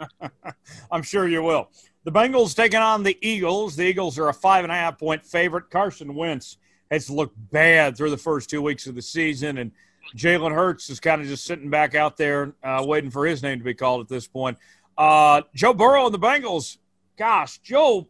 I'm sure you will. The Bengals taking on the Eagles. The Eagles are a five and a half point favorite. Carson Wentz has looked bad through the first two weeks of the season, and Jalen Hurts is kind of just sitting back out there uh, waiting for his name to be called at this point. Uh, Joe Burrow and the Bengals, gosh, Joe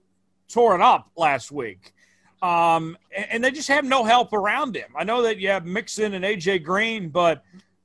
tore it up last week. Um, and they just have no help around him. I know that you have Mixon and AJ Green, but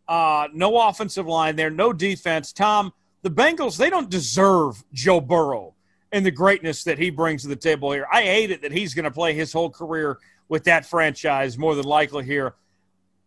uh, no offensive line there, no defense. Tom, the Bengals, they don't deserve Joe Burrow and the greatness that he brings to the table here. I hate it that he's going to play his whole career with that franchise, more than likely here.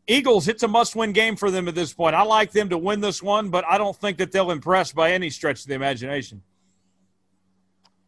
Eagles, it's a must win game for them at this point. I like them to win this one, but I don't think that they'll impress by any stretch of the imagination.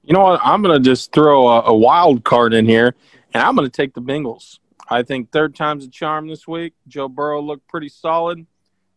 You know what? I'm going to just throw a, a, wild card in here, and I'm going to take the Bengals. I think third time's a charm this week. Joe Burrow looked pretty solid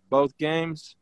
both games.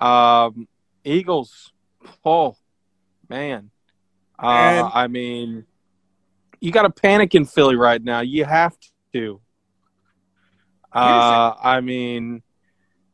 Um, Eagles, oh, man. Uh, I mean, you got to panic in Philly right now. You have to. Uh, I mean,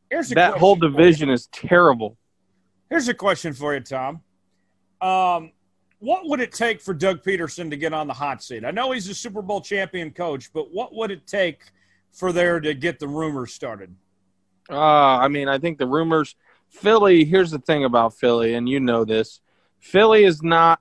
that whole division is terrible. Here's a question for you, Tom. Um, what would it take for Doug Pederson to get on the hot seat? I know he's a Super Bowl champion coach, but what would it take for there to get the rumors started? Uh, I mean, I think the rumors. Philly. Here's the thing about Philly, and you know this. Philly is not,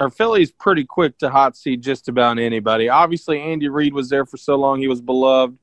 or Philly's pretty quick to hot seat just about anybody. Obviously, Andy Reid was there for so long; he was beloved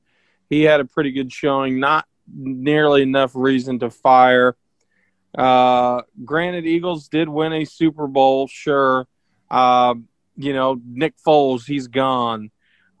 he had a pretty good showing. Not nearly enough reason to fire. Uh, granted, Eagles did win a Super Bowl, sure. Uh, you know, Nick Foles, he's gone.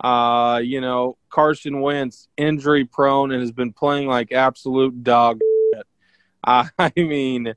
Uh, you know, Carson Wentz, injury prone and has been playing like absolute dog shit. I mean,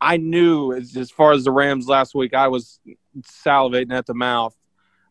I knew as, as far as the Rams last week, I was salivating at the mouth,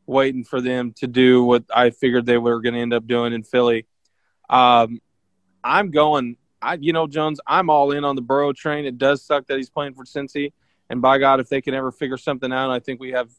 waiting for them to do what I figured they were going to end up doing in Philly. Um, I'm going. I, you know, Jones, I'm all in on the Burrow train. It does suck that he's playing for Cincy, and by God, if they can ever figure something out, I think we have.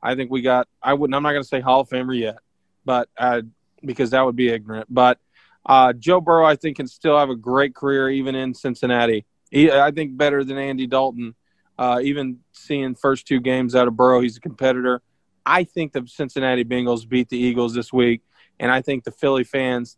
I think we got. I wouldn't. I'm not going to say Hall of Famer yet, but uh, because that would be ignorant. But uh, Joe Burrow, I think, can still have a great career even in Cincinnati. He, I think better than Andy Dalton. Uh, even seeing first two games out of Burrow, he's a competitor. I think the Cincinnati Bengals beat the Eagles this week, and I think the Philly fans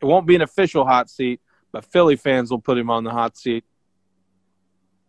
it won't be an official hot seat, but Philly fans will put him on the hot seat.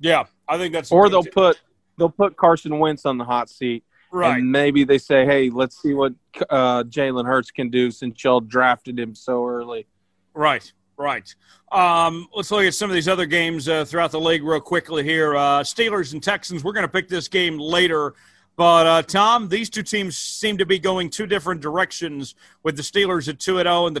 Yeah, I think that's. Or they'll put they'll put Carson Wentz on the hot seat, right? And maybe they say, "Hey, let's see what uh, Jalen Hurts can do since y'all drafted him so early." Right, right. Um, let's look at some of these other games uh, throughout the league real quickly here. Uh, Steelers and Texans. We're going to pick this game later. But uh, Tom, these two teams seem to be going two different directions. With the Steelers at two and zero, oh and the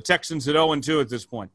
Texans at zero and two at this point.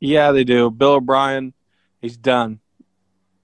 Yeah, they do. Bill O'Brien, he's done.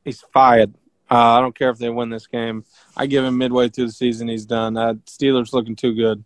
He's fired. Uh, I don't care if they win this game. I give him midway through the season, he's done. Steelers looking too good.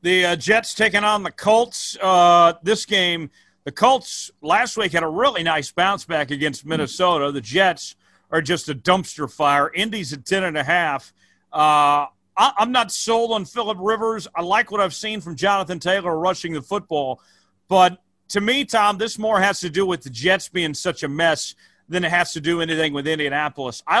The uh, Jets taking on the Colts. Uh, this game, the Colts last week had a really nice bounce back against Minnesota. The Jets are just a dumpster fire. Indy's at 10 and a half. Uh, I, am not sold on Philip Rivers. I like what I've seen from Jonathan Taylor rushing the football. But to me, Tom, this more has to do with the Jets being such a mess than it has to do anything with Indianapolis. I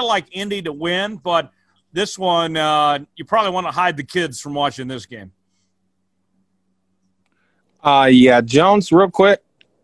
like Indy to win, but this one, uh, you probably want to hide the kids from watching this game. Uh, yeah, Jones, real quick.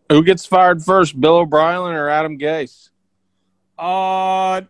Who gets fired first, Bill O'Brien or Adam Gase? Uh,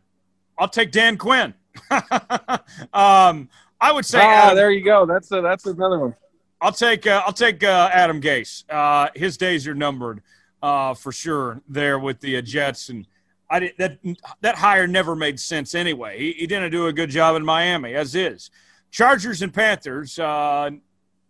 I'll take Dan Quinn. um, I would say. Ah, Adam, there you go. That's a, that's another one. I'll take uh, I'll take uh, Adam Gase. Uh, his days are numbered uh, for sure. There with the uh, Jets, and I did, that that hire never made sense anyway. He, he, didn't do a good job in Miami, as is. Chargers and Panthers. Uh,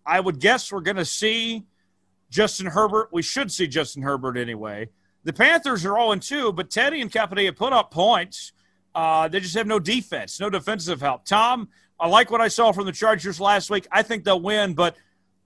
I would guess we're going to see Justin Herbert. We should see Justin Herbert anyway. The Panthers are 0 2, but Teddy and company have put up points. Uh, they just have no defense, no defensive help. Tom, I like what I saw from the Chargers last week. I think they'll win, but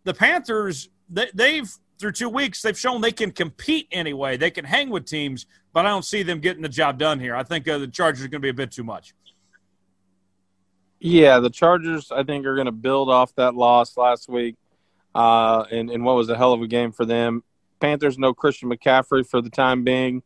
the Panthers, they, have through two weeks, they've shown they can compete anyway. They can hang with teams, but I don't see them getting the job done here. I think uh, the Chargers are going to be a bit too much. Yeah, the Chargers, I think, are going to build off that loss last week, uh, and, and what was a hell of a game for them. Panthers no Christian McCaffrey for the time being.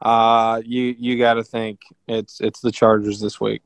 Uh, you you got to think it's it's the Chargers this week.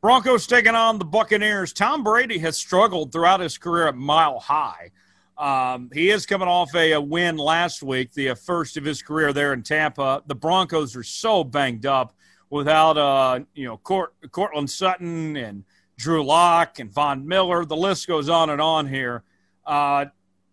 Broncos taking on the Buccaneers. Tom Brady has struggled throughout his career at Mile High. Um, he is coming off a, a, win last week, the uh, first of his career there in Tampa. The Broncos are so banged up without, uh, you know, Court, Courtland Sutton and Drew Lock and Von Miller. The list goes on and on here. Uh,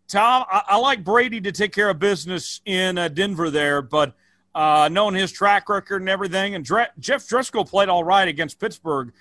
Tom, I, I, like Brady to take care of business in uh, Denver there, but uh, knowing his track record and everything, and Dre- Jeff Driskel played all right against Pittsburgh.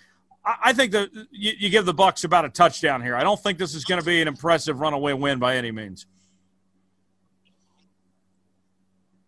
I, I think that you, you, give the Bucs about a touchdown here. I don't think this is going to be an impressive runaway win by any means.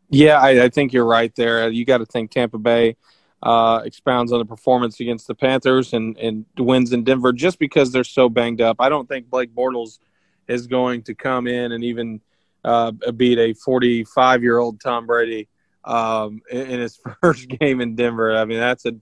Yeah, I, I think you're right there. You got to think Tampa Bay uh, expounds on the performance against the Panthers and, and wins in Denver just because they're so banged up. I don't think Blake Bortles – is going to come in and even uh, beat a 45 year old Tom Brady um, in, in, his first game in Denver. I mean, that's a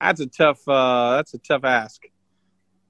that's a tough uh, that's a tough ask.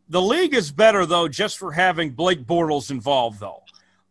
The league is better though, just for having Blake Bortles involved. Though,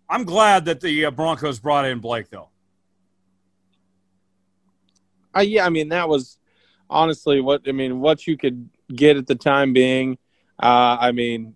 I'm glad that the uh, Broncos brought in Blake though. Uh, yeah, I mean that was honestly what I mean what you could get at the time being. Uh, I mean,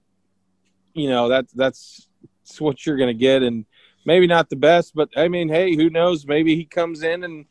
you know that that's it's what you're going to get, and maybe not the best, but I mean, hey, who knows? Maybe he comes in and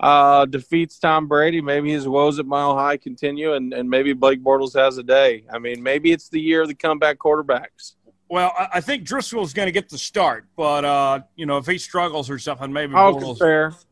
uh, defeats Tom Brady. Maybe his woes at Mile High continue, and, and maybe Blake Bortles has a day. I mean, maybe it's the year of the comeback quarterbacks. Well, I think Driskel's going to get the start, but uh, you know, if he struggles or something, maybe Bortles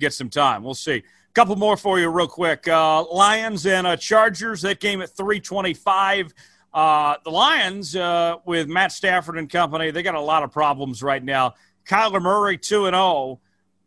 get some time. We'll see. A couple more for you, real quick. Uh, Lions and uh, Chargers. That game at three twenty-five. Uh, the Lions, uh, with Matt Stafford and company, they got a lot of problems right now. Kyler Murray, 2 and 0.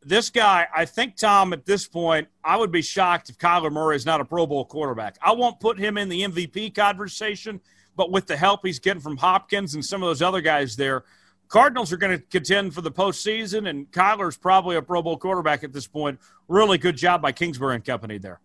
This guy, I think, Tom, at this point, I would be shocked if Kyler Murray is not a Pro Bowl quarterback. I won't put him in the MVP conversation, but with the help he's getting from Hopkins and some of those other guys there, Cardinals are going to contend for the postseason, and Kyler's probably a Pro Bowl quarterback at this point. Really good job by Kingsbury and company there.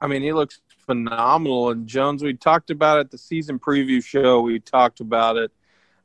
I mean, he looks phenomenal. And Jones, we talked about it the season preview show. We talked about it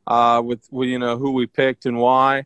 uh, with, you know who we picked and why.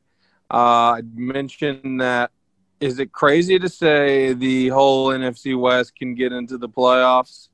Uh, I mentioned that. Is it crazy to say the whole NFC West can get into the playoffs?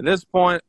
At this point,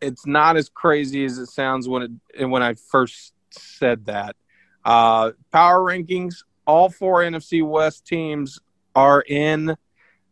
it's not as crazy as it sounds when it when I first said that. Uh, power rankings: all four NFC West teams are in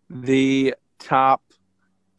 the top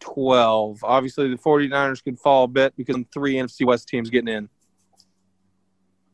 12. Obviously, the 49ers could fall a bit because three NFC West teams getting in.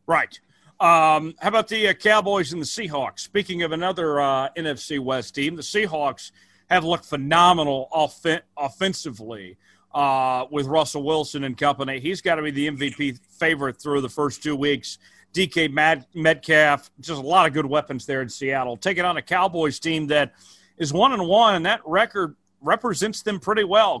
Right. Um, how about the uh, Cowboys and the Seahawks? Speaking of another uh, NFC West team, the Seahawks have looked phenomenal off- offensively uh, with Russell Wilson and company. He's got to be the MVP favorite through the first two weeks. DK Mad- Metcalf, just a lot of good weapons there in Seattle. Taking on a Cowboys team that is one and one, and that record represents them pretty well,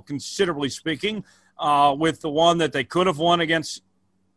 considerably speaking, uh, with the one that they could have won against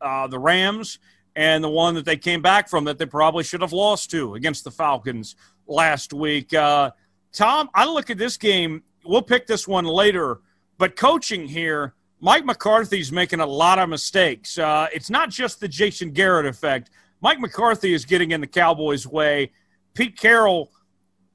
uh, the Rams and the one that they came back from that they probably should have lost to against the Falcons last week. Uh, Tom, I look at this game. We'll pick this one later, but coaching here, Mike McCarthy's making a lot of mistakes. Uh, it's not just the Jason Garrett effect. Mike McCarthy is getting in the Cowboys' way. Pete Carroll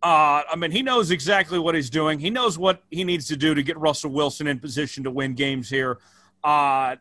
uh, I mean, he knows exactly what he's doing. He knows what he needs to do to get Russell Wilson in position to win games here. Uh,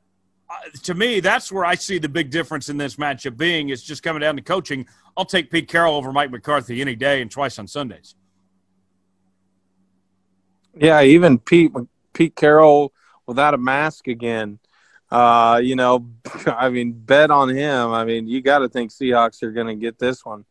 to me, that's where I see the big difference in this matchup being is just coming down to coaching. I'll take Pete Carroll over Mike McCarthy any day and twice on Sundays. Yeah, even Pete Pete Carroll without a mask again. Uh, you know, I mean, bet on him. I mean, you got to think Seahawks are going to get this one.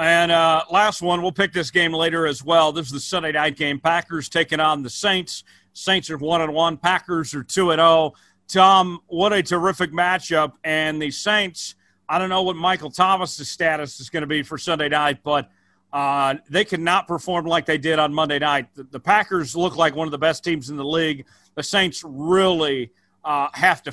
And uh, last one, we'll pick this game later as well. This is the Sunday night game. Packers taking on the Saints. Saints are one and one. Packers are two and zero. Oh. Tom, what a terrific matchup! And the Saints. I don't know what Michael Thomas's status is going to be for Sunday night, but uh, they cannot perform like they did on Monday night. The, the, Packers look like one of the best teams in the league. The Saints really uh, have to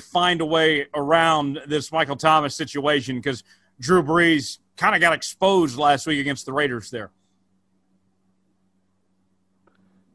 find a way around this Michael Thomas situation because Drew Brees kind of got exposed last week against the Raiders there.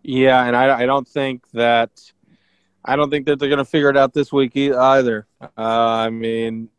Yeah, and I, I don't think that I don't think that they're going to figure it out this week either. Uh, I mean,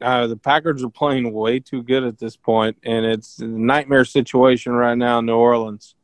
uh, the Packers are playing way too good at this point, and it's a nightmare situation right now in New Orleans.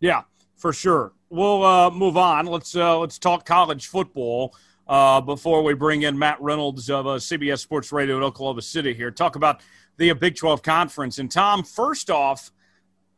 Yeah, for sure. We'll uh, move on. Let's uh, let's talk college football. uh, before we bring in Matt Reynolds of uh, CBS Sports Radio in Oklahoma City here. Talk about the Big 12 Conference. And Tom, first off,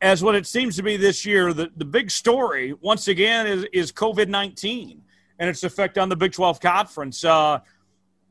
as what it seems to be this year, the, the big story, once again, is, is COVID 19 and its effect on the Big 12 Conference. Uh,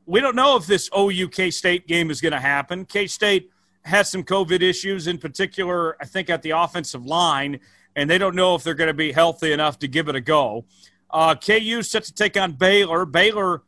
we don't know if this OU K State game is going to happen. K State has some COVID issues, in particular, I think, at the offensive line, and they don't know if they're going to be healthy enough to give it a go. Uh, KU set to take on Baylor. Baylor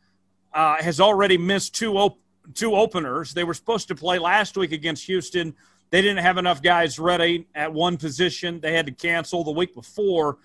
uh, has already missed two op- two openers. They were supposed to play last week against Houston. They didn't have enough guys ready at one position. They had to cancel the week before.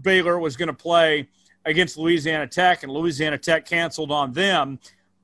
Baylor was going to play against Louisiana Tech, and Louisiana Tech canceled on them.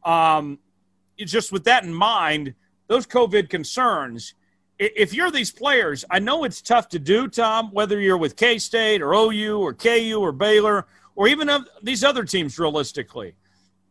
Um, just with that in mind, those COVID concerns. If you're these players, I know it's tough to do, Tom, whether you're with K State or OU or KU or Baylor or even these other teams realistically.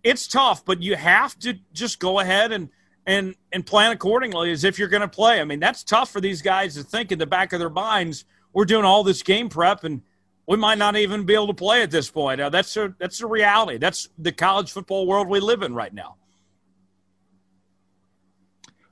It's tough, but you have to just go ahead and and and plan accordingly as if you're going to play. I mean, that's tough for these guys to think in the back of their minds. We're doing all this game prep, and we might not even be able to play at this point. That's a that's a reality. That's the college football world we live in right now.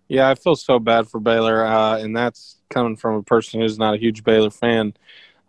Yeah, I feel so bad for Baylor, uh, and that's coming from a person who's not a huge Baylor fan.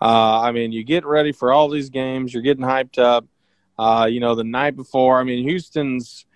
Uh, I mean, you get ready for all these games, you're getting hyped up. Uh, you know, the night before, I mean, Houston's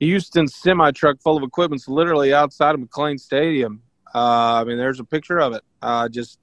Houston's semi truck full of equipment's literally outside of McLane Stadium. Uh, I mean, there's a picture of it. Uh, just,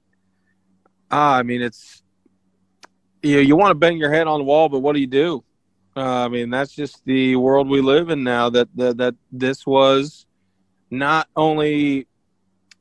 I mean, it's you know, you want to bang your head on the wall, but what do you do? I mean, that's just the world we live in now. That that, that this was not only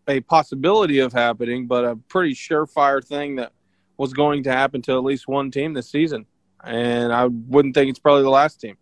a possibility of happening, but a pretty surefire thing that was going to happen to at least one team this season. And I wouldn't think it's probably the last team.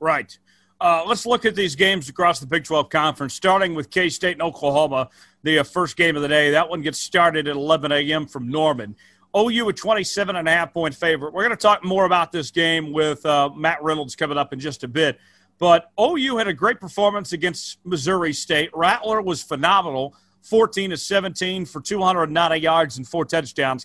Right. Uh, let's look at these games across the Big 12 Conference, starting with K State and Oklahoma, the uh, first game of the day. That one gets started at 11 a.m. from Norman. OU a 27 and a half point favorite. We're going to talk more about this game with uh, Matt Reynolds coming up in just a bit. But OU had a great performance against Missouri State. Rattler was phenomenal, 14 to 17 for 290 yards and four touchdowns.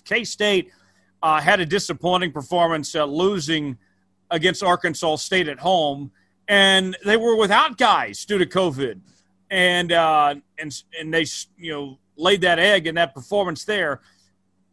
K State uh, had a disappointing performance, uh, losing against Arkansas State at home, and they were without guys due to COVID, and uh, and and they you know laid that egg in that performance there.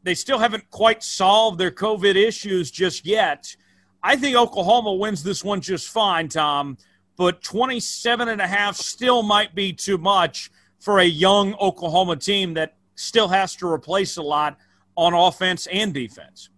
They still haven't quite solved their COVID issues just yet. I think Oklahoma wins this one just fine, Tom but 27 and a half still might be too much for a young Oklahoma team that still has to replace a lot on offense and defense.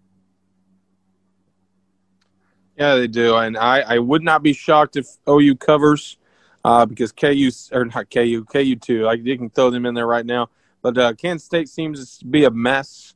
Yeah, they do, and I, I would not be shocked if OU covers uh, because KU or not KU KU two. I you can throw them in there right now, but uh, Kansas State seems to be a mess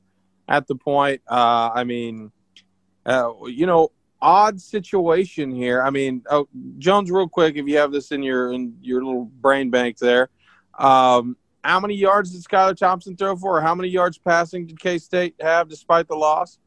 at the point. Uh, I mean, uh, you know, odd situation here. I mean, oh, Jones, real quick, if you have this in your in your little brain bank there, um, how many yards did Skylar Thompson throw for? Or how many yards passing did K State have despite the loss?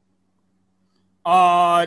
Uh,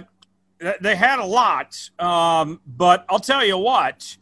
they had a lot, um, but I'll tell you what.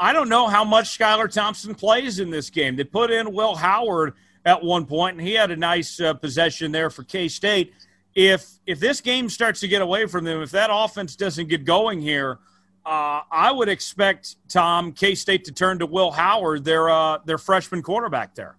I don't know how much Skylar Thompson plays in this game. They put in Will Howard at one point, and he had a nice uh, possession there for K State if if this game starts to get away from them, if that offense doesn't get going here, uh, I would expect Tom K State to turn to Will Howard, their uh, their freshman quarterback there.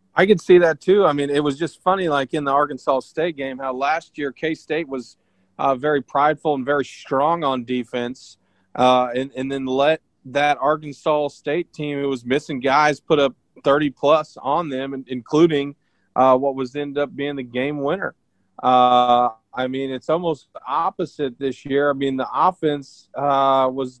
I could see that too. I mean, it was just funny, like in the Arkansas State game, how last year K State was uh, very prideful and very strong on defense, uh, and and then let that Arkansas State team who was missing guys put up thirty plus on them, including uh, what was end up being the game winner. Uh, I mean, it's almost opposite this year. I mean, the offense uh, was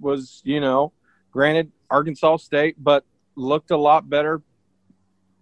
was you know, granted Arkansas State, but looked a lot better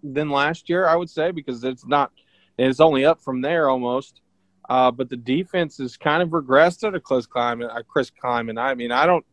than last year. I would say because it's not, it's only up from there almost. Uh, but the defense has kind of regressed at a Chris Klieman. A Chris Klieman. I mean, I don't.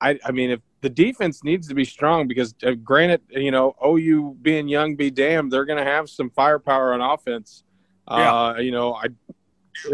I, I mean, if the defense needs to be strong because, uh, granted, you know, OU being young, be damned, they're going to have some firepower on offense. Yeah. Uh, you know, I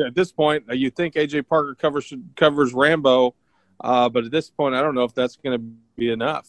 at this point, you think AJ Parker covers covers Rambo, uh, but at this point, I don't know if that's going to be enough.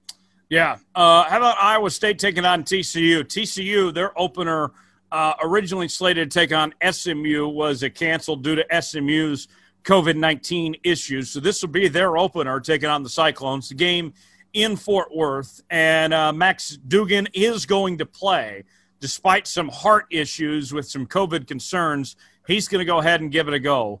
Yeah. Uh, how about Iowa State taking on TCU? TCU, their opener, uh, originally slated to take on SMU, was canceled due to SMU's COVID 19 issues. So this will be their opener taking on the Cyclones. The game in Fort Worth, and uh, Max Duggan is going to play despite some heart issues with some COVID concerns. He's going to go ahead and give it a go.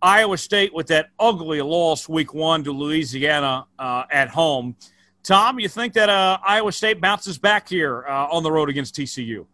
Iowa State with that ugly loss week one to Louisiana uh, at home. Tom, you think that uh, Iowa State bounces back here uh, on the road against TCU?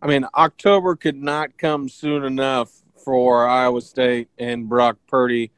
I mean, October could not come soon enough for Iowa State and Brock Purdy.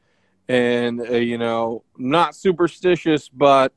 And, uh, you know, not superstitious, but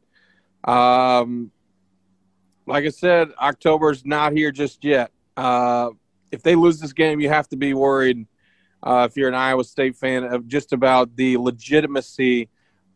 um, like I said, October's not here just yet. Uh, if they lose this game, you have to be worried uh, if you're an Iowa State fan of just about the legitimacy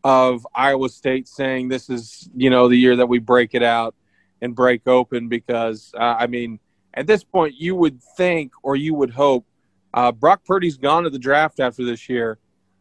of Iowa State saying this is, you know, the year that we break it out and break open because, uh, I mean, at this point, you would think or you would hope uh, Brock Purdy's gone to the draft after this year.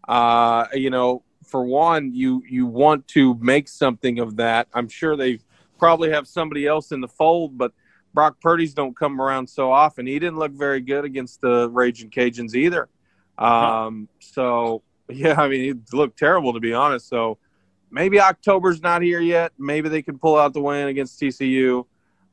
Uh, you know, for one, you you want to make something of that. I'm sure they probably have somebody else in the fold, but Brock Purdy's don't come around so often. He didn't look very good against the Raging Cajuns either. Um, so yeah, I mean, he looked terrible to be honest. So maybe October's not here yet. Maybe they can pull out the win against TCU.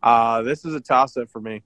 Uh, this is a toss up for me.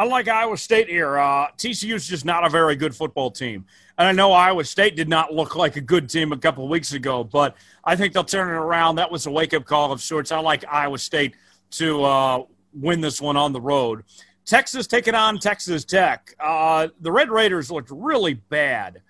I like Iowa State here. Uh, TCU is just not a very good football team. And I know Iowa State did not look like a good team a couple weeks ago, but I think they'll turn it around. That was a wake up call of sorts. I like Iowa State to uh, win this one on the road. Texas taking on Texas Tech. Uh, the Red Raiders looked really bad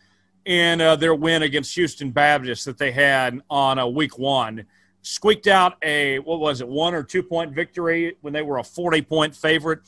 in uh, their win against Houston Baptist that they had on a week one. Squeaked out a, what was it, one or two point victory when they were a 40 point favorite.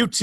UT,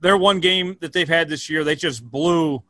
their one game that they've had this year, they just blew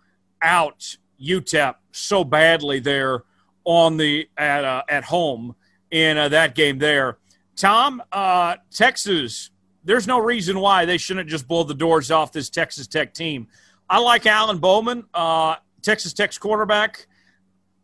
out UTEP so badly there on the at uh, at home in uh, that game there. Tom, uh, Texas, there's no reason why they shouldn't just blow the doors off this Texas Tech team. I like Alan Bowman, uh, Texas Tech's quarterback.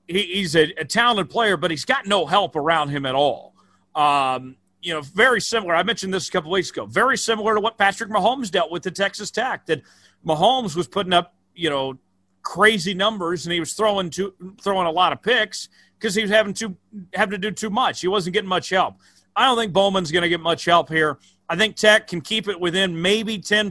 He, he's a, a, talented player, but he's got no help around him at all. Um, you know, very similar. I mentioned this a couple weeks ago. Very similar to what Patrick Mahomes dealt with at Texas Tech. That Mahomes was putting up, you know, crazy numbers, and he was throwing too, throwing a lot of picks because he was having to having to do too much. He wasn't getting much help. I don't think Bowman's going to get much help here. I think Tech can keep it within maybe ten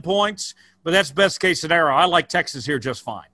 points, but that's best case scenario. I like Texas here just fine.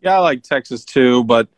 Yeah, I like Texas too, but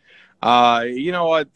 uh, you know what?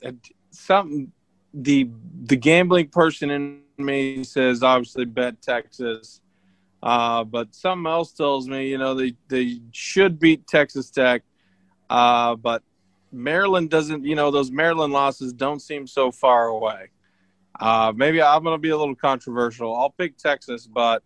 Something the the gambling person in me says obviously bet Texas. Uh, but something else tells me, you know, they, they should beat Texas Tech. Uh, but Maryland doesn't, you know, those Maryland losses don't seem so far away. Uh, maybe I'm going to be a little controversial. I'll pick Texas, but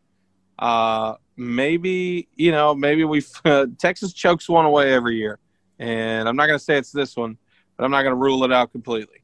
uh, maybe, you know, maybe we Texas chokes one away every year. And I'm not going to say it's this one, but I'm not going to rule it out completely.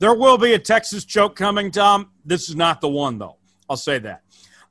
There will be a Texas choke coming, Tom. This is not the one, though. I'll say that.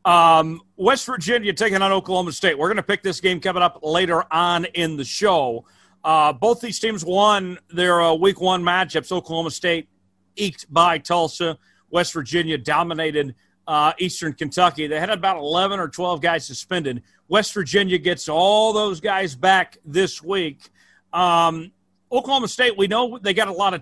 Um, West Virginia taking on Oklahoma State. We're going to pick this game coming up later on in the show. Uh, both these teams won their uh, week one matchups. Oklahoma State eked by Tulsa. West Virginia dominated uh, Eastern Kentucky. They had about 11 or 12 guys suspended. West Virginia gets all those guys back this week. Um, Oklahoma State, we know they got a lot of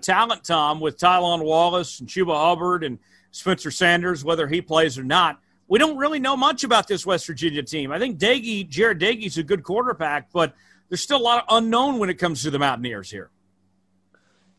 talent, Tom, with Tylan Wallace and Chuba Hubbard and Spencer Sanders, whether he plays or not we don't really know much about this West Virginia team. I think Doege, Jarret Doege's a good quarterback, but there's still a lot of unknown when it comes to the Mountaineers here.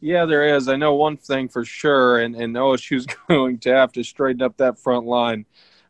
Yeah, there is. I know one thing for sure, and, and OSU's going to have to straighten up that front line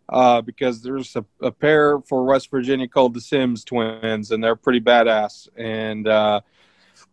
uh, because there's a, a, pair for West Virginia called the Sims twins, and they're pretty badass. And uh,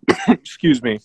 excuse me,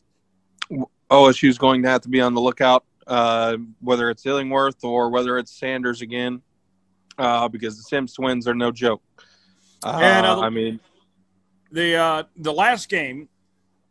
OSU's going to have to be on the lookout, uh, whether it's Illingworth or whether it's Sanders again uh, because the Sims twins are no joke. Uh, and, uh, I mean, the uh, the last game,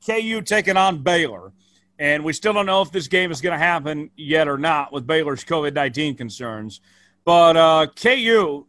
KU taking on Baylor, and we still don't know if this game is going to happen yet or not with Baylor's COVID nineteen concerns. But uh, KU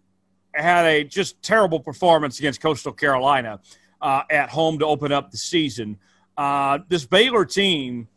had a just terrible performance against Coastal Carolina uh, at home to open up the season. Uh, this Baylor team,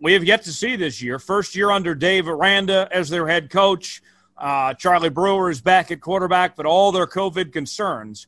we have yet to see this year. First year under Dave Aranda as their head coach. Uh, Charlie Brewer is back at quarterback, but all their COVID concerns.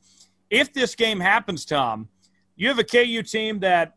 If this game happens, Tom, you have a KU team that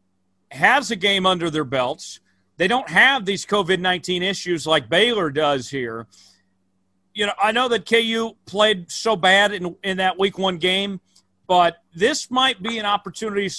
has a game under their belts. They don't have these COVID 19 issues like Baylor does here. You know, I know that KU played so bad in, in that week one game, but this might be an opportunity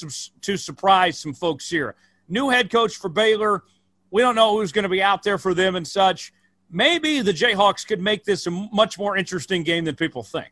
to surprise some folks here. New head coach for Baylor. We don't know who's going to be out there for them and such. Maybe the Jayhawks could make this a much more interesting game than people think.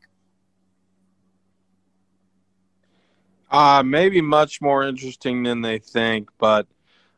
Uh, maybe much more interesting than they think, but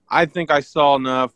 I think I saw enough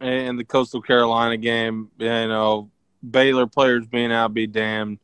in the Coastal Carolina game. You know, Baylor players being out, be damned.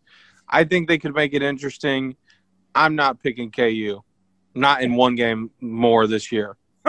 I think they could make it interesting. I'm not picking KU, not in one game more this year.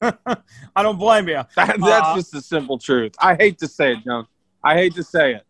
I don't blame you. That, that's uh, just the simple truth. I hate to say it, John. I hate to say it.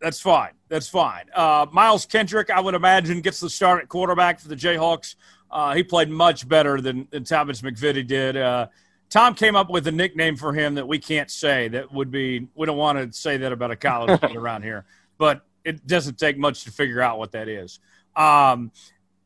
That's fine. That's fine. Uh, Miles Kendrick, I would imagine, gets the start at quarterback for the Jayhawks. Uh, he played much better than, than Thomas MacVittie did. Uh, Tom came up with a nickname for him that we can't say. That would be we don't want to say that about a college kid around here, but it doesn't take much to figure out what that is. Um,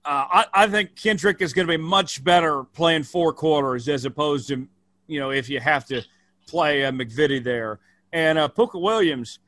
uh, I, I, think Kendrick is going to be much better playing four quarters as opposed to you know if you have to play uh, MacVittie there and uh, Pooka Williams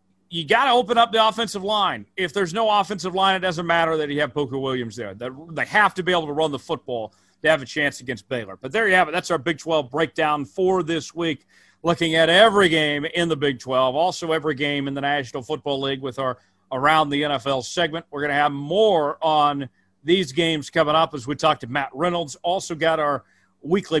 you got to open up the offensive line. If there's no offensive line, it doesn't matter that you have Pooka Williams there. They have to be able to run the football to have a chance against Baylor. But there you have it. That's our Big 12 breakdown for this week, looking at every game in the Big 12, also every game in the National Football League with our Around the NFL segment. We're going to have more on these games coming up as we talk to Matt Reynolds. Also got our weekly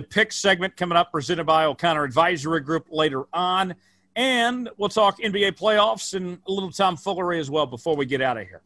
pick segment coming up presented by O'Connor Advisory Group later on. And we'll talk NBA playoffs and a little tomfoolery as well before we get out of here.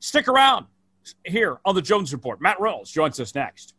Stick around here on the Jones Report. Matt Reynolds joins us next.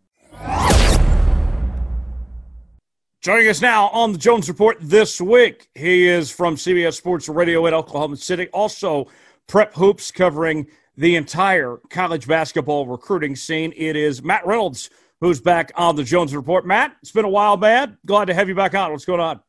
Joining us now on the Jones Report this week, he is from CBS Sports Radio in Oklahoma City. Also, Prep Hoops covering the entire college basketball recruiting scene. It is Matt Reynolds who's back on the Jones Report. Matt, it's been a while, man. Glad to have you back on. What's going on?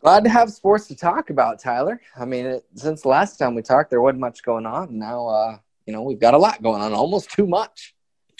Glad to have sports to talk about, Tyler. I mean, it, since the last time we talked, there wasn't much going on. Now, uh, you know, we've got a lot going on, almost too much.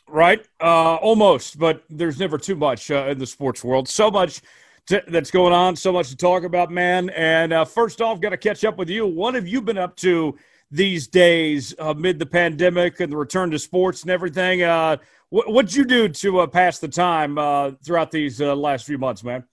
Right, uh, almost, but there's never too much uh, in the sports world. So much to, that's going on, so much to talk about, man. And uh, first off, got to catch up with you. What have you been up to these days amid the pandemic and the return to sports and everything? Uh, what, what'd you do to uh, pass the time uh, throughout these last few months, man?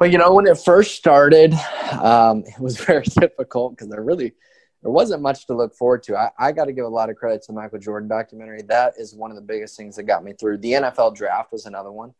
Well, you know, when it first started, um, it was very difficult because there really there wasn't much to look forward to. I, I got to give a lot of credit to the Michael Jordan documentary. That is one of the biggest things that got me through. The NFL draft was another one.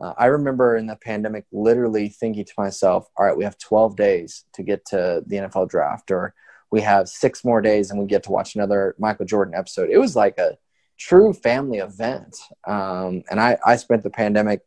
Uh, I remember in the pandemic literally thinking to myself, all right, we have 12 days to get to the NFL draft, or we have six more days and we get to watch another Michael Jordan episode. It was like a true family event. Um, and I, I spent the pandemic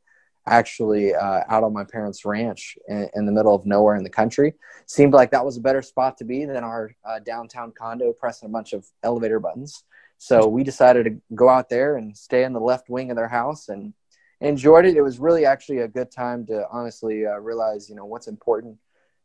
actually uh, out on my parents' ranch in, in, the middle of nowhere in the country. Seemed like that was a better spot to be than our uh, downtown condo pressing a bunch of elevator buttons. So we decided to go out there and stay in the left wing of their house and enjoyed it. It was really actually a good time to honestly uh, realize, you know, what's important.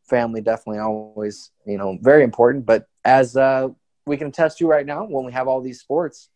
Family definitely always, you know, very important. But as uh, we can attest to right now, when we have all these sports,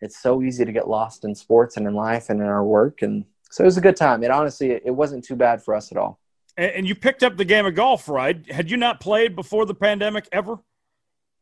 it's so easy to get lost in sports and in life and in our work and so it was a good time. It honestly, it wasn't too bad for us at all. And you picked up the game of golf, right? Had you not played before the pandemic ever?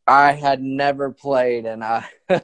I had never played, and I,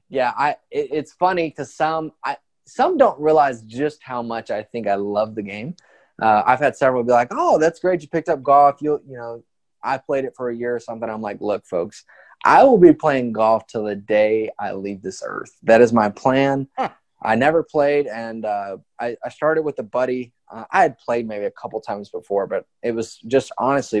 yeah, I. It, it's funny because some, I, some don't realize just how much I think I love the game. Uh, I've had several be like, "Oh, that's great, you picked up golf." You, you know, I played it for a year or something. I'm like, look, folks, I will be playing golf till the day I leave this earth. That is my plan. Huh. I never played, and uh, I, I, started with a buddy. Uh, I had played maybe a couple times before, but it was just honestly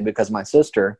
because my sister,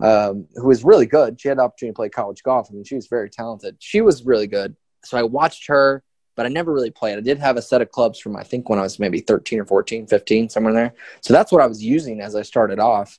um, who was really good, she had the opportunity to play college golf. I mean, she was very talented. She was really good. So I watched her, but I never really played. I did have a set of clubs from, I think, when I was maybe 13 or 14, 15, somewhere there. So that's what I was using as I started off.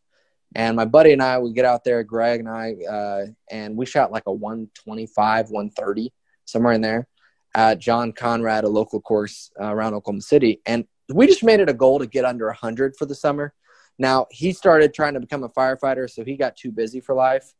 And my buddy and I would get out there, Greg and I, uh, and we shot like a 125, 130, somewhere in there at John Conrad, a local course uh, around Oklahoma City. And we just made it a goal to get under 100 for the summer. Now, he started trying to become a firefighter, so he got too busy for life.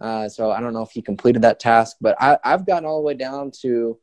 Uh, so I don't know if he completed that task, but I, have gotten all the way down to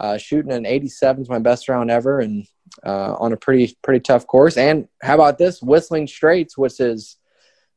uh, shooting an 87 is my best round ever, and uh, on a pretty pretty tough course. And how about this Whistling Straits, which is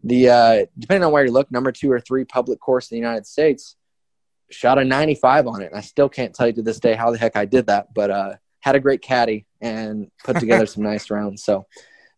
the uh, depending on where you look, number two or three public course in the United States. Shot a 95 on it. And I still can't tell you to this day how the heck I did that, but uh, had a great caddy and put together some nice rounds. So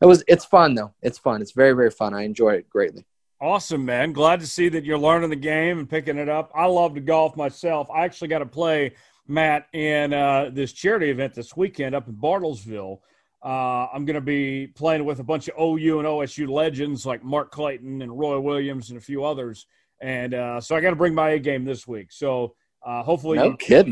it was it's fun though. It's fun. It's very very fun. I enjoy it greatly. Awesome, man. Glad to see that you're learning the game and picking it up. I love to golf myself. I actually got to play Matt in uh, this charity event this weekend up in Bartlesville. Uh, I'm going to be playing with a bunch of OU and OSU legends like Mark Clayton and Roy Williams and a few others. And uh, so I got to bring my A game this week. So uh, hopefully, no kidding,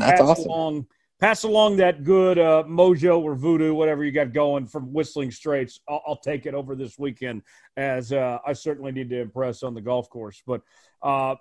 that's awesome. Along, pass along that good uh, mojo or voodoo, whatever you got going from Whistling Straits. I'll, I'll take it over this weekend, as uh, I certainly need to impress on the golf course. But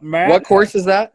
Matt, what course is that?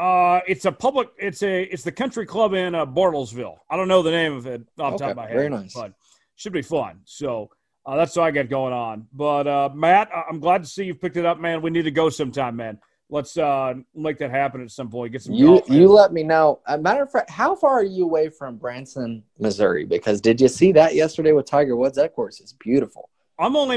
Uh, it's a public. It's a. It's the country club in uh, Bartlesville. I don't know the name of it off the top of my head. Very nice, but should be fun. So uh, that's what I got going on. But uh, Matt, I'm glad to see you've picked it up, man. We need to go sometime, man. Let's uh, make that happen at some point. Get some. You golf, you let me know. A matter of fact, how far are you away from Branson, Missouri? Because did you see that yesterday with Tiger Woods? That course is beautiful. I'm only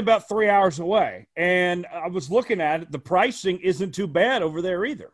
about three hours away, and I was looking at it. The pricing isn't too bad over there either.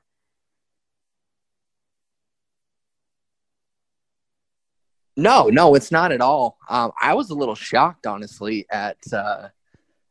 No, no, it's not at all. Um, I was a little shocked, honestly, at uh,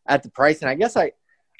at the price, and I guess I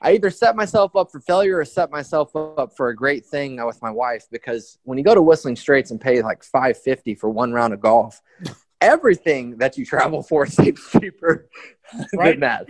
I either set myself up for failure or set myself up for a great thing with my wife because when you go to Whistling Straits and pay like five fifty for one round of golf, everything that you travel for seems cheaper right. than that.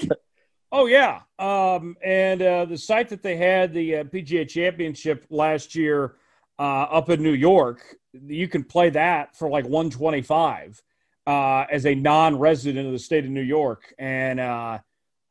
Oh yeah, um, and uh, the site that they had the uh, PGA Championship last year uh, up in New York you can play that for like 125 uh, as a non-resident of the state of New York, and uh,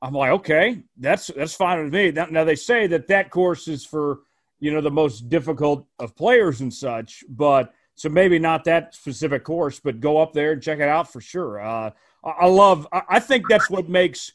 I'm like, okay, that's that's fine with me. Now, now, they say that that course is for you know the most difficult of players and such, but so maybe not that specific course, but go up there and check it out for sure. Uh, I love. I think that's what makes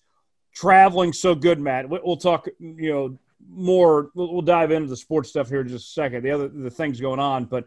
traveling so good, Matt. We'll talk, you know, more. We'll dive into the sports stuff here in just a second. The other the things going on, but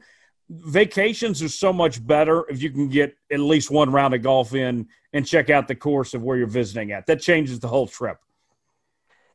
vacations are so much better if you can get at least one round of golf in and check out the course of where you're visiting at. That changes the whole trip.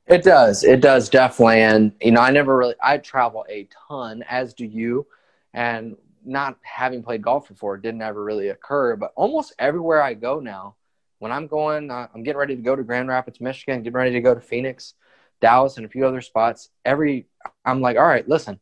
It does. It does definitely. And you know, I never really I travel a ton, as do you, and not having played golf before didn't ever really occur. But almost everywhere I go now, when I'm going, uh, I'm getting ready to go to Grand Rapids, Michigan, getting ready to go to Phoenix, Dallas, and a few other spots. Every I'm like, all right, listen,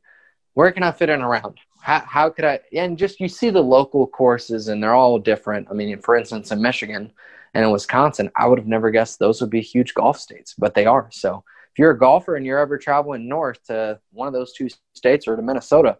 where can I fit in around? how, how could I? And just you see the local courses, and they're all different. I mean, for instance, in Michigan and in Wisconsin, I would have never guessed those would be huge golf states, but they are. So if you're a golfer and you're ever traveling north to one of those two states or to Minnesota,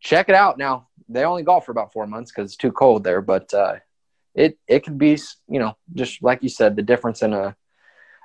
check it out. Now they only golf for about four months because it's too cold there, but uh, it it could be you know just like you said the difference in a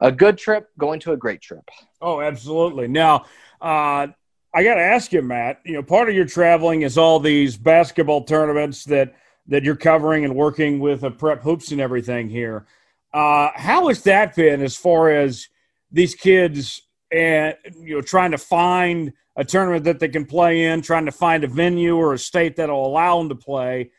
a good trip going to a great trip. Oh, absolutely. Now, uh, I got to ask you, Matt. You know, part of your traveling is all these basketball tournaments that that you're covering and working with a prep hoops and everything here. Uh, how has that been as far as these kids and you know trying to find a tournament that they can play in, trying to find a venue or a state that'll allow them to play,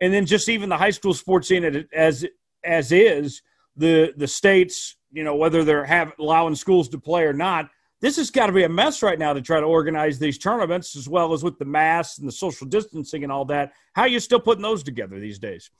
and then just even the high school sports scene as as is the the states, you know, whether they're have allowing schools to play or not this has got to be a mess right now to try to organize these tournaments as well as with the masks and the social distancing and all that. How are you still putting those together these days?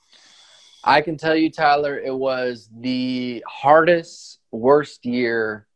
I can tell you, Tyler, it was the hardest, worst year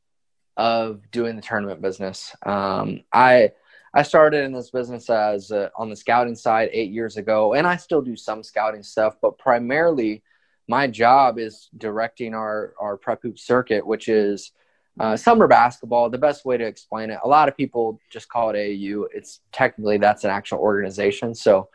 of doing the tournament business. Um, I I started in this business as uh, on the scouting side eight years ago, and I still do some scouting stuff, but primarily my job is directing our our prep hoop circuit, which is uh, summer basketball, the best way to explain it, a lot of people just call it AAU. It's technically that's an actual organization. So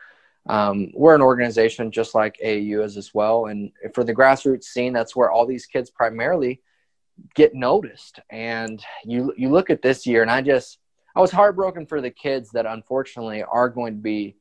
um, we're an organization just like AAU is as well. And for the grassroots scene, that's where all these kids primarily get noticed. And you you look at this year, and I just I was heartbroken for the kids that unfortunately are going to be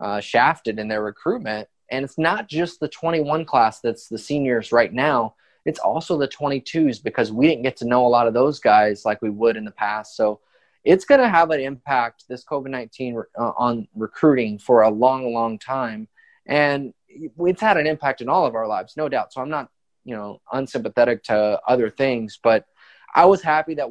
uh, shafted in their recruitment. And it's not just the 21 class that's the seniors right now it's also the 22s because we didn't get to know a lot of those guys like we would in the past. So it's going to have an impact, this COVID 19, uh, on recruiting for a long, long time. And it's had an impact in all of our lives, no doubt. So I'm not, you know, unsympathetic to other things, but I was happy that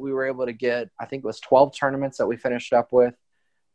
we were able to get, I think it was 12 tournaments that we finished up with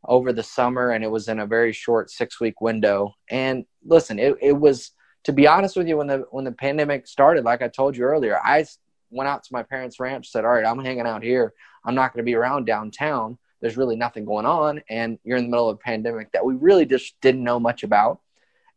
over the summer, and it was in a very short six week window. And listen, it, it was, to be honest with you, when the when the pandemic started, like I told you earlier, I went out to my parents' ranch, said, "All right, I'm hanging out here. I'm not going to be around downtown. There's really nothing going on, and you're in the middle of a pandemic that we really just didn't know much about."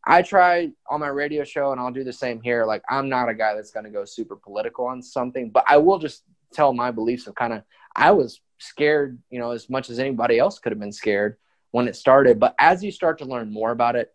I try on my radio show, and I'll do the same here. Like, I'm not a guy that's going to go super political on something, but I will just tell my beliefs of kind of. I was scared, you know, as much as anybody else could have been scared when it started. But as you start to learn more about it,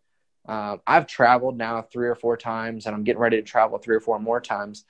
uh, I've traveled now three or four times, and I'm getting ready to travel three or four more times.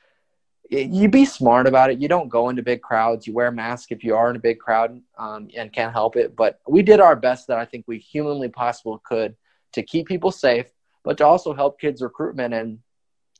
You be smart about it. You don't go into big crowds. You wear a mask if you are in a big crowd um, and can't help it. But we did our best that I think we humanly possible could to keep people safe, but to also help kids recruitment. And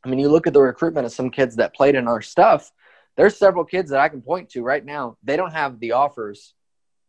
I mean, you look at the recruitment of some kids that played in our stuff. There's several kids that I can point to right now. They don't have the offers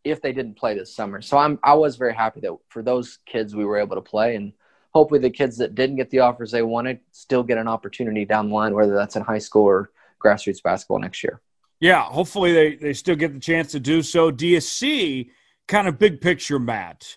if they didn't play this summer. So I'm I was very happy that for those kids we were able to play and hopefully the kids that didn't get the offers they wanted still get an opportunity down the line, whether that's in high school or grassroots basketball next year. Yeah, hopefully they, they still get the chance to do so. Do you see kind of big picture, Matt?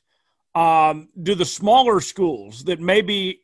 Um, do the smaller schools that maybe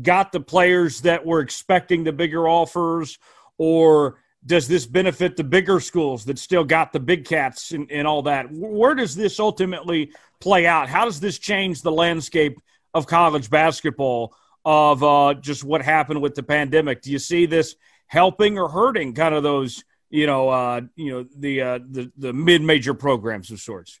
got the players that were expecting the bigger offers, or does this benefit the bigger schools that still got the big cats and, and all that? Where does this ultimately play out? How does this change the landscape of college basketball of uh, just what happened with the pandemic. Do you see this helping or hurting kind of those, you know, uh, you know, the uh, the the mid major programs of sorts?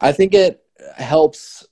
I think it helps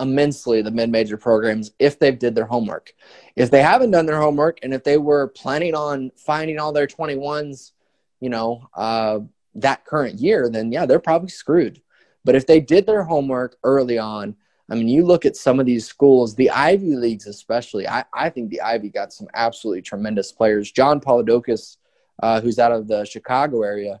immensely the mid major programs if they've did their homework. If they haven't done their homework and if they were planning on finding all their 21s, you know, uh, that current year, then yeah, they're probably screwed. But if they did their homework early on I mean, you look at some of these schools, the Ivy Leagues especially. I, I think the Ivy got some absolutely tremendous players. John Poulakidas, uh, who's out of the Chicago area.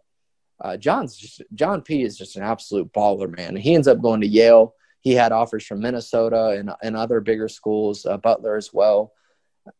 Uh, John's just, John P is just an absolute baller, man. He ends up going to Yale. He had offers from Minnesota and, and other bigger schools, uh, Butler as well.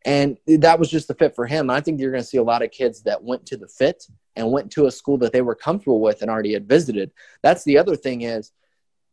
And that was just the fit for him. I think you're going to see a lot of kids that went to the fit and went to a school that they were comfortable with and already had visited. That's the other thing is –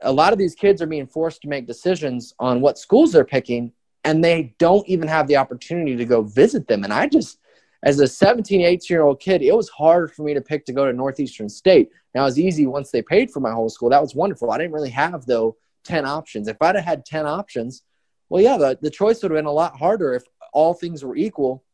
a lot of these kids are being forced to make decisions on what schools they're picking and they don't even have the opportunity to go visit them and i just as a 17 18 year old kid it was hard for me to pick to go to northeastern state now it was easy once they paid for my whole school that was wonderful i didn't really have though 10 options if i'd have had 10 options well yeah the, the choice would have been a lot harder if all things were equal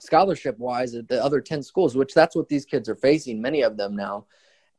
scholarship wise at the other 10 schools which that's what these kids are facing many of them now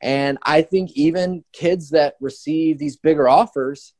and I think even kids that receive these bigger offers,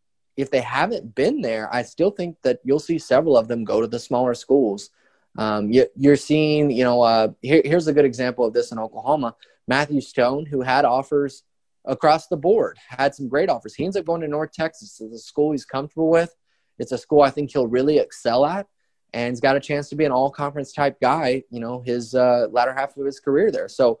if they haven't been there, I still think that you'll see several of them go to the smaller schools. Um, you, are seeing, you know, uh, here, here's a good example of this in Oklahoma. Matthew Stone, who had offers across the board, had some great offers. He ends up going to North Texas. It's a school he's comfortable with. It's a school I think he'll really excel at, and he's got a chance to be an all conference type guy, you know, his uh, latter half of his career there. So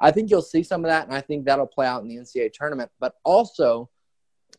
I think you'll see some of that, and I think that'll play out in the NCAA tournament. But also,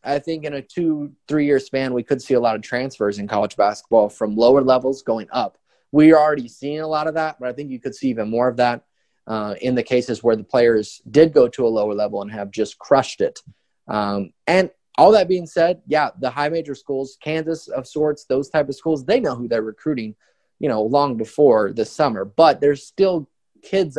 I think in a two, three year span, we could see a lot of transfers in college basketball from lower levels going up. We are already seeing a lot of that, but I think you could see even more of that uh, in the cases where the players did go to a lower level and have just crushed it. Um, and all that being said, yeah, the high major schools, Kansas of sorts, those type of schools, they know who they're recruiting, you know, long before the summer. But there's still kids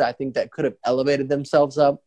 I think that could have elevated themselves up.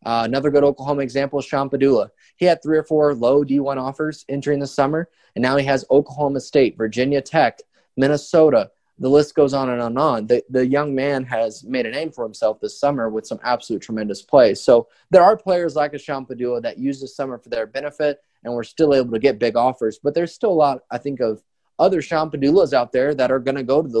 Uh, another good Oklahoma example is Sean Pedulla. He had three or four low D1 offers entering the summer, and now he has Oklahoma State, Virginia Tech, Minnesota. The list goes on and on and on. The, the young man has made a name for himself this summer with some absolute tremendous plays. So there are players like a Pedulla that use the summer for their benefit, and we're still able to get big offers. But there's still a lot, I think, of other Sean Pedullas out there that are going to go to the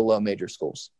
low major schools.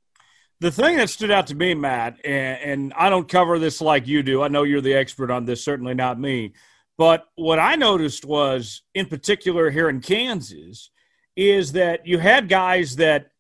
The thing that stood out to me, Matt, and, and, I don't cover this like you do. I know you're the expert on this, certainly not me. But what I noticed was, in particular here in Kansas, is that you had guys that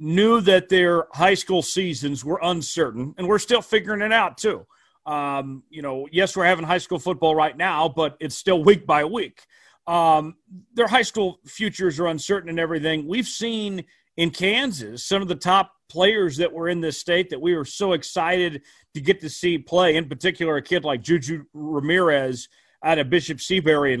knew that their high school seasons were uncertain, and we're still figuring it out too. Um, you know, yes, we're having high school football right now, but it's still week by week. Um, their high school futures are uncertain and everything. We've seen in Kansas, some of the top players that were in this state that we were so excited to get to see play, in particular, a kid like Juju Ramirez out of Bishop Seabury in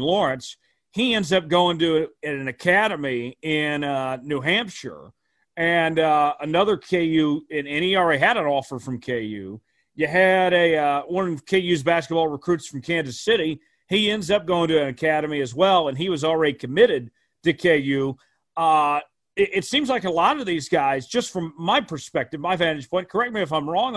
Lawrence, he ends up going to an academy in uh, New Hampshire. And uh, another KU, and, and he already had an offer from KU. You had a uh, one of KU's basketball recruits from Kansas City. He ends up going to an academy as well, and he was already committed to KU. Uh, it, it seems like a lot of these guys, just from my perspective, my vantage point, correct me if I'm wrong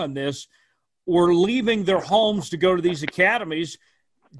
on this, were leaving their homes to go to these academies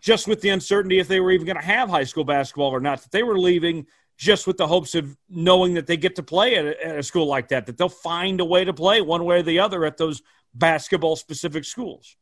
just with the uncertainty if they were even going to have high school basketball or not. That they were leaving just with the hopes of knowing that they get to play at a, at a school like that, that they'll find a way to play one way or the other at those basketball specific schools.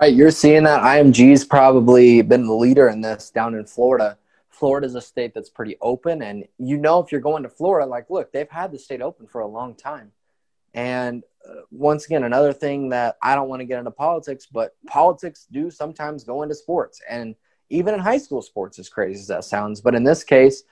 Right, you're seeing that IMG's probably been the leader in this down in Florida. Florida is a state that's pretty open, and you know if you're going to Florida, like, look, they've had the state open for a long time. And uh, once again, another thing that I don't want to get into politics, but politics do sometimes go into sports, and even in high school sports, as crazy as that sounds. But in this case,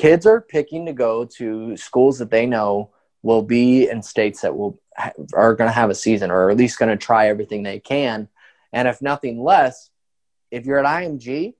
kids are picking to go to schools that they know will be in states that will are going to have a season, or at least going to try everything they can. And if nothing less, if you're at IMG,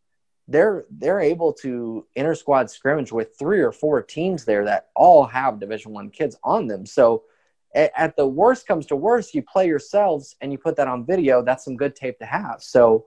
they're they're able to inter squad scrimmage with three or four teams there that all have Division One kids on them. So at the worst comes to worst, you play yourselves and you put that on video. That's some good tape to have. So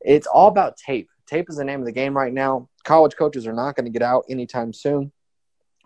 it's all about tape. Tape is the name of the game right now. College coaches are not going to get out anytime soon,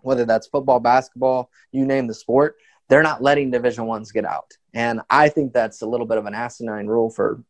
whether that's football, basketball, you name the sport. They're not letting Division ones get out, and I think that's a little bit of an asinine rule for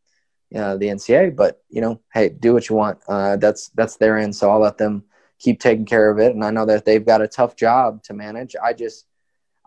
uh, the NCAA. But you know, hey, do what you want. Uh, that's that's their end, so I'll let them keep taking care of it. And I know that they've got a tough job to manage. I just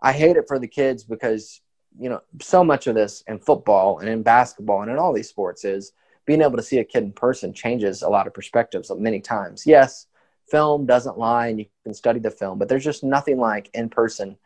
I hate it for the kids because you know so much of this in football and in basketball and in all these sports is being able to see a kid in person changes a lot of perspectives many times. Yes, film doesn't lie and you can study the film, but there's just nothing like in person.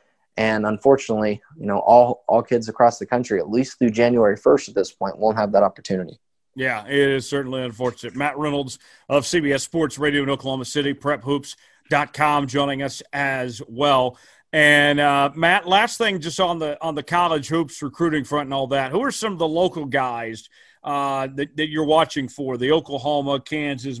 And unfortunately, you know, all all kids across the country, at least through January 1st at this point, won't have that opportunity. Yeah, it is certainly unfortunate. Matt Reynolds of CBS Sports Radio in Oklahoma City, prephoops.com, joining us as well. And uh, Matt, last thing, just on the on the college hoops recruiting front and all that. Who are some of the local guys uh, that, that you're watching for? The Oklahoma, Kansas,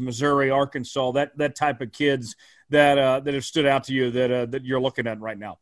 Missouri, Arkansas, that that type of kids that uh, that have stood out to you that uh, that you're looking at right now.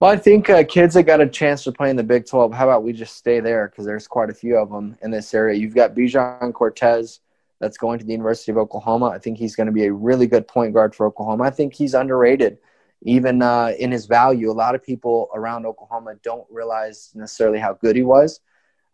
Well, I think uh, kids that got a chance to play in the Big 12. How about we just stay there because there's quite a few of them in this area. You've got Bijan Cortes that's going to the University of Oklahoma. I think he's going to be a really good point guard for Oklahoma. I think he's underrated even uh, in his value. A lot of people around Oklahoma don't realize necessarily how good he was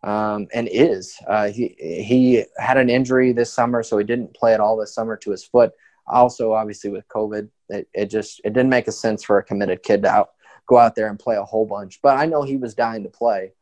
um, and is. Uh, he he had an injury this summer, so he didn't play at all this summer to his foot. Also, obviously with COVID, it, it just it didn't make a sense for a committed kid to out, go out there and play a whole bunch. But I know he was dying to play.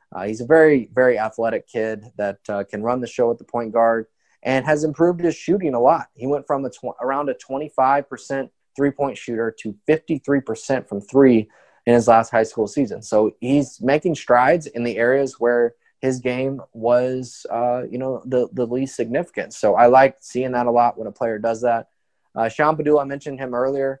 Uh, he's a very very athletic kid that uh, can run the show at the point guard and has improved his shooting a lot. He went from a tw- around a 25 percent three point shooter to 53% from three in his last high school season. So he's making strides in the areas where his game was, uh, you know, the, the least significant. So I like seeing that a lot when a player does that. Uh, Sean Pedulla, I mentioned him earlier.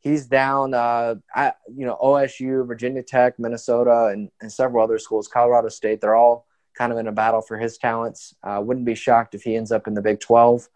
He's down uh, at, you know, OSU, Virginia Tech, Minnesota, and, and several other schools, Colorado State. They're all kind of in a battle for his talents. Uh, wouldn't be shocked if he ends up in the Big 12.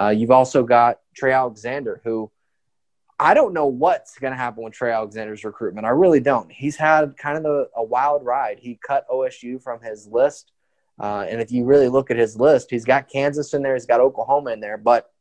Uh, you've also got Trey Alexander, who – I don't know what's going to happen with Trey Alexander's recruitment. I really don't. He's had kind of a, a wild ride. He cut OSU from his list. Uh, and if you really look at his list, he's got Kansas in there, he's got Oklahoma in there, but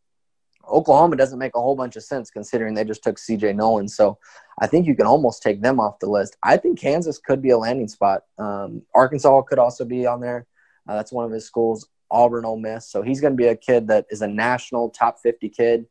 Oklahoma doesn't make a whole bunch of sense considering they just took CJ Noland. So I think you can almost take them off the list. I think Kansas could be a landing spot. Um, Arkansas could also be on there. Uh, that's one of his schools. Auburn, Ole Miss. So he's going to be a kid that is a national top 50 kid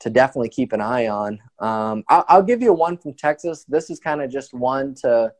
to definitely keep an eye on. Um, I'll, I'll, give you one from Texas. This is kind of just one to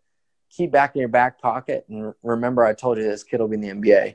keep back in your back pocket. And remember, I told you this kid will be in the NBA.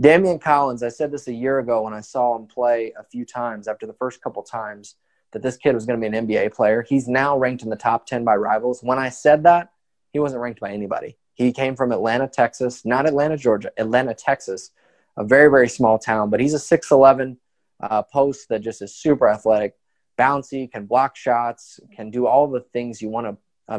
Daimion Collins, I said this a year ago when I saw him play a few times after the first couple times that this kid was going to be an NBA player. He's now ranked in the top 10 by rivals. When I said that, he wasn't ranked by anybody. He came from Atlanta, Texas, not Atlanta, Georgia, Atlanta, Texas, a very, very small town, but he's a 6'11 uh, post that just is super athletic. bouncy, can block shots, can do all the things you want a, a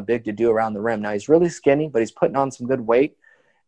big to do around the rim. Now he's really skinny, but he's putting on some good weight.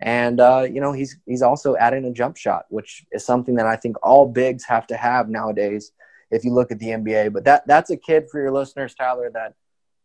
And uh, you know he's he's also adding a jump shot, which is something that I think all bigs have to have nowadays. If you look at the NBA, but that that's a kid for your listeners, Tyler. That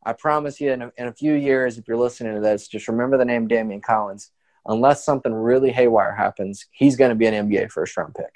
I promise you, in a, in a few years, if you're listening to this, just remember the name Daimion Collins. Unless something really haywire happens, he's going to be an NBA first round pick.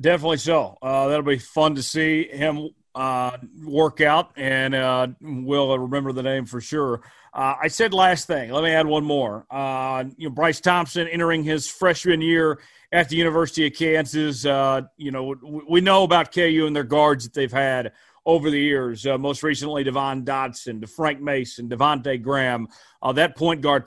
Definitely so. Uh, that'll be fun to see him uh, work out, and uh, we'll remember the name for sure. Uh, I said last thing. Let me add one more. Uh, you know, Bryce Thompson entering his freshman year at the University of Kansas. Uh, you know, we know about KU and their guards that they've had over the years. Uh, most recently, Devon Dotson, to Frank Mason, Devonte Graham. Uh, that point guard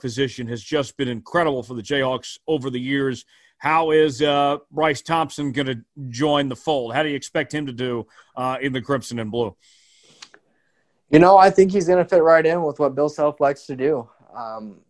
position has just been incredible for the Jayhawks over the years. How is uh, Bryce Thompson going to join the fold? How do you expect him to do uh, in the Crimson and Blue? You know, I think he's going to fit right in with what Bill Self likes to do. Um,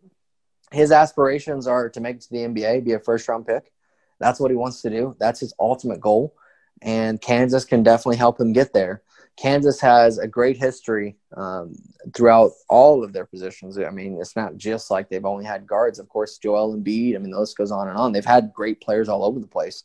his aspirations are to make it to the NBA, be a first round pick. That's what he wants to do. That's his ultimate goal. And Kansas can definitely help him get there. Kansas has a great history um, throughout all of their positions. I mean, it's not just like they've only had guards. Of course, Joel Embiid. I mean, the list goes on and on. They've had great players all over the place.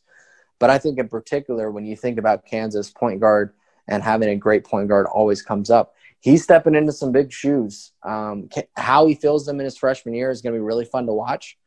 But I think in particular, when you think about Kansas point guard and having a great point guard always comes up he's stepping into some big shoes. Um, how he fills them in his freshman year is going to be really fun to watch.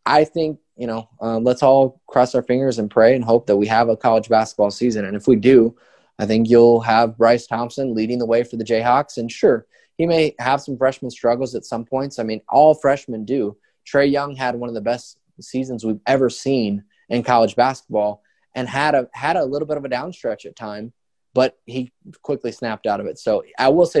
I think, you know, um, let's all cross our fingers and pray and hope that we have a college basketball season. And if we do, I think you'll have Bryce Thompson leading the way for the Jayhawks. And sure, he may have some freshman struggles at some points. I mean, all freshmen do. Trae Young had one of the best seasons we've ever seen in college basketball and had a had a little bit of a downstretch at time but he quickly snapped out of it. So I will say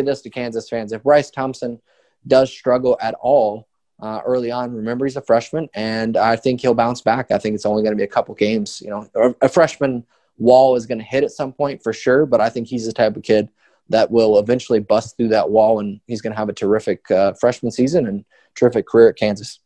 this to Kansas fans: if Bryce Thompson does struggle at all uh, early on, remember he's a freshman, and I think he'll bounce back. I think it's only going to be a couple games. You know, a freshman wall is going to hit at some point for sure, but I think he's the type of kid that will eventually bust through that wall, and he's going to have a terrific uh, freshman season and terrific career at Kansas.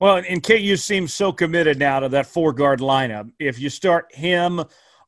Well, and KU seems so committed now to that four guard lineup. If you start him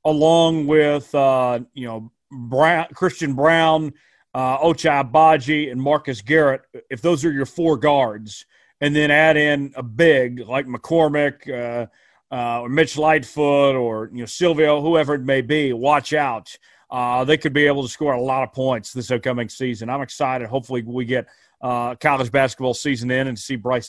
along with uh, you know Braun, Christian Braun, uh, Ochai Agbaji, and Marcus Garrett, if those are your four guards, and then add in a big like McCormack. uh, uh, or Mitch Lightfoot or you know Silvio, whoever it may be, watch out. Uh, they could be able to score a lot of points this upcoming season. I'm excited. Hopefully, we get uh, college basketball season in and see Bryce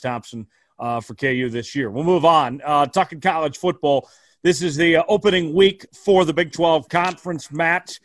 Thompson uh, for KU this year. We'll move on. Uh, talking college football. This is the uh, opening week for the Big 12 Conference, Matt.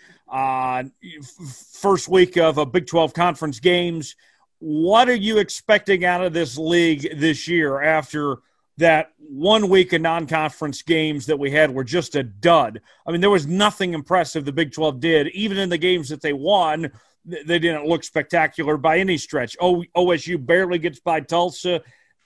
First week of a Big 12 Conference games. What are you expecting out of this league this year after that one week of non conference games that we had were just a dud? I mean, there was nothing impressive the Big 12 did. Even in the games that they won, they didn't look spectacular by any stretch. O- OSU barely gets by Tulsa.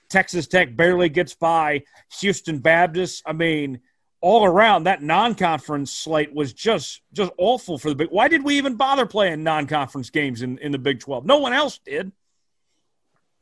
Texas Tech barely gets by Houston Baptist. I mean, all around that non-conference slate was just just awful for the big. Why did we even bother playing non-conference games in, in the Big Twelve? No one else did.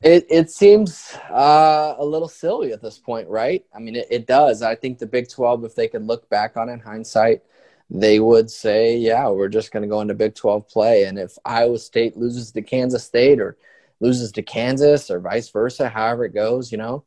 It it seems uh, a little silly at this point, right? I mean, it, it does. I think the Big Twelve, if they could look back on it in hindsight, they would say, "Yeah, we're just going to go into Big Twelve play." And if Iowa State loses to Kansas State or loses to Kansas or vice versa, however it goes, you know,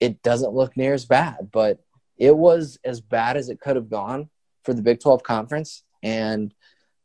it doesn't look near as bad. But it was as bad as it could have gone for the Big 12 conference. And,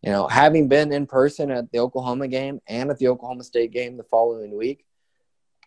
you know, having been in person at the Oklahoma game and at the Oklahoma State game the following week,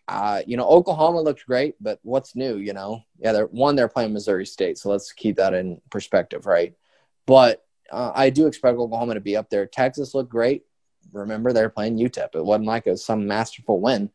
uh, you know, Oklahoma looked great, but what's new, you know? Yeah, they're one, they're playing Missouri State, so let's keep that in perspective, right? But uh, I do expect Oklahoma to be up there. Texas looked great. Remember, they're playing UTEP. It wasn't like it was some masterful win.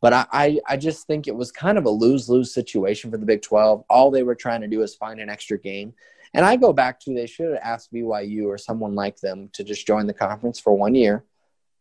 But I, I, I just think it was kind of a lose lose situation for the Big 12. All they were trying to do is find an extra game. And I go back to they should have asked BYU or someone like them to just join the conference for one year.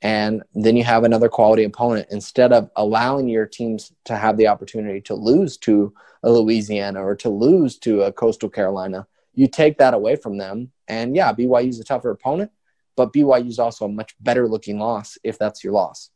And then you have another quality opponent instead of allowing your teams to have the opportunity to lose to a Louisiana or to lose to a Coastal Carolina. You take that away from them. And yeah, BYU is a tougher opponent, but BYU is also a much better looking loss if that's your loss.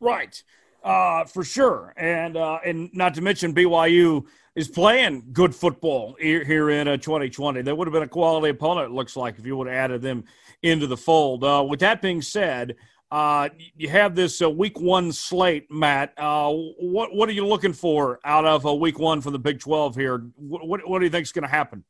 Right. Uh, for sure, and uh, and not to mention BYU is playing good football here, here in uh, 2020. They would have been a quality opponent, it looks like, if you would have added them into the fold. Uh, with that being said, uh, you have this uh, week one slate, Matt. Uh, what what are you looking for out of a week one from the Big 12 here? What, what, what do you think is going to happen?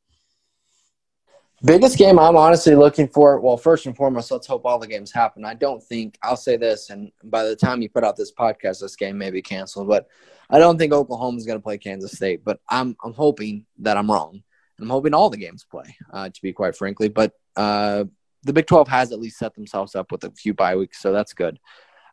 Biggest game I'm honestly looking for. Well, first and foremost, let's hope all the games happen. I don't think I'll say this, and by the time you put out this podcast, this game may be canceled. But I don't think Oklahoma is going to play Kansas State. But I'm I'm hoping that I'm wrong. I'm hoping all the games play, uh, to be quite frankly. But uh, the Big 12 has at least set themselves up with a few bye weeks, so that's good.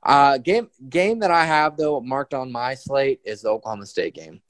Uh, game game that I have though marked on my slate is the Oklahoma State game,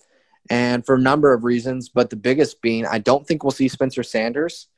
and for a number of reasons. But the biggest being, I don't think we'll see Spencer Sanders.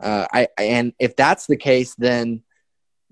Uh, I and if that's the case, then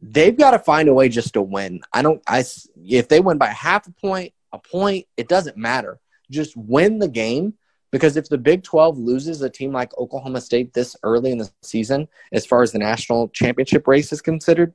they've got to find a way just to win. I don't. I if they win by half a point, a point, it doesn't matter. Just win the game because if the Big 12 loses a team like Oklahoma State this early in the season, as far as the national championship race is considered,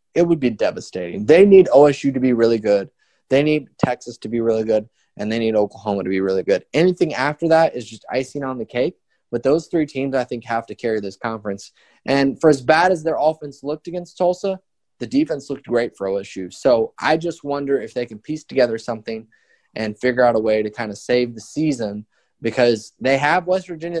it would be devastating. They need OSU to be really good. They need Texas to be really good, and they need Oklahoma to be really good. Anything after that is just icing on the cake. But those three teams, I think, have to carry this conference. And for as bad as their offense looked against Tulsa, the defense looked great for OSU. So I just wonder if they can piece together something and figure out a way to kind of save the season because they have West Virginia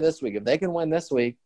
this week. If they can win this week,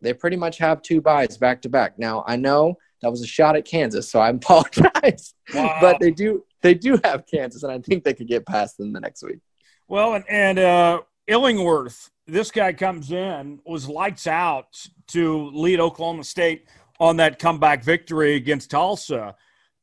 they pretty much have two byes back to back. Now I know that was a shot at Kansas, so I apologize. Wow. but they do they do have Kansas, and I think they could get past them the next week. Well, and, and uh, Illingworth this guy comes in, was lights out to lead Oklahoma State on that comeback victory against Tulsa.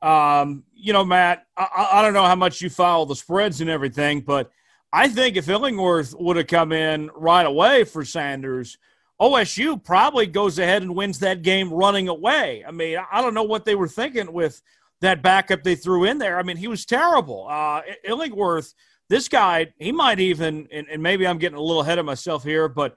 Um, you know, Matt, I, I, don't know how much you follow the spreads and everything, but I think if Illingworth would have come in right away for Sanders, OSU probably goes ahead and wins that game running away. I mean, I don't know what they were thinking with that backup they threw in there. I mean, he was terrible. Uh, Illingworth – this guy, he might even, and, and, maybe I'm getting a little ahead of myself here, but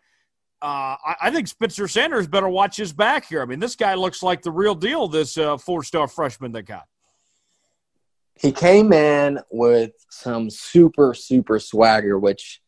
uh, I, I, think Spencer Sanders better watch his back here. I mean, this guy looks like the real deal, this uh, four star freshman they got. He came in with some super, super swagger, which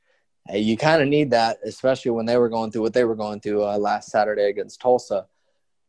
hey, you kind of need that, especially when they were going through what they were going through uh, last Saturday against Tulsa.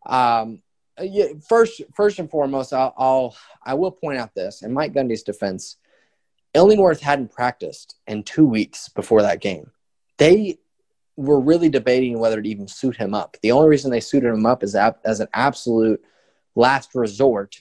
Um, yeah, first, first and foremost, I'll, I'll I will point out this in Mike Gundy's defense Illingworth hadn't practiced in two weeks before that game. They were really debating whether to even suit him up. The only reason they suited him up is as an absolute last resort.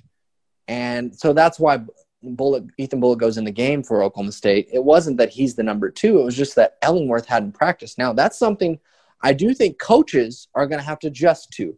And so that's why Bullock, Ethan Bullock goes in the game for Oklahoma State. It wasn't that he's the number two, it was just that Illingworth hadn't practiced. Now, that's something I do think coaches are going to have to adjust to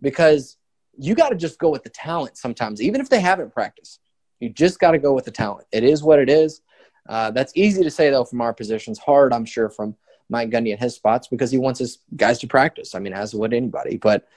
because you got to just go with the talent sometimes, even if they haven't practiced. You just got to go with the talent. It is what it is. Uh, that's easy to say though from our positions. Hard, I'm sure, from Mike Gundy and his spots because he wants his guys to practice. I mean, as would anybody. But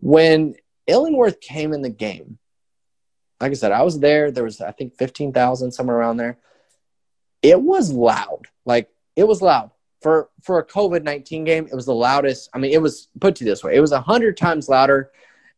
when Illingworth came in the game, like I said, I was there. There was I think fifteen thousand somewhere around there. It was loud. Like it was loud for for a COVID nineteen game. It was the loudest. I mean, it was put to this way: it was hundred times louder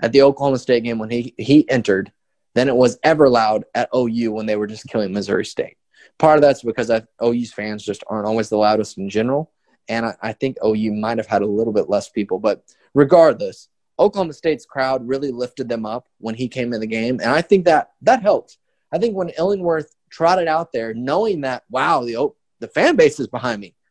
at the Oklahoma State game when he he entered than it was ever loud at OU when they were just killing Missouri State. Part of that's because I, OU's fans just aren't always the loudest in general. And I, I think OU might have had a little bit less people. But regardless, Oklahoma State's crowd really lifted them up when he came in the game. And I think that that helped. I think when Illingworth trotted out there, knowing that, wow, the, the fan base is behind me.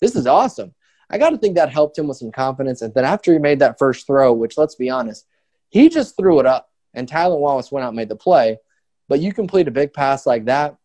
This is awesome. I got to think that helped him with some confidence. And then after he made that first throw, which let's be honest, he just threw it up and Tylan Wallace went out and made the play. But you complete a big pass like that,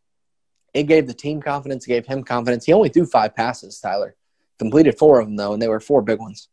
it gave the team confidence, gave him confidence. He only threw five passes, Tyler. Completed four of them, though, and they were four big ones.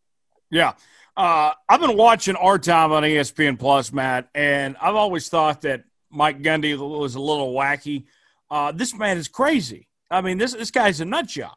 Yeah. Uh, I've been watching our time on ESPN Plus, Matt, and I've always thought that Mike Gundy was a little wacky. Uh, this man is crazy. I mean, this this guy's a nut job.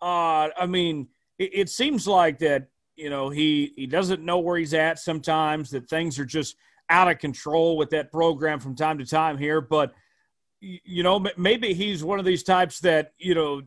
Uh, I mean, it, it, seems like that you know he he doesn't know where he's at sometimes. That things are just out of control with that program from time to time here, but you know, maybe he's one of these types that, you know,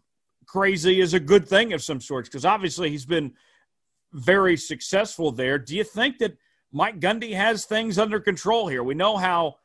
crazy is a good thing of some sorts because obviously he's been very successful there. Do you think that Mike Gundy has things under control here? We know how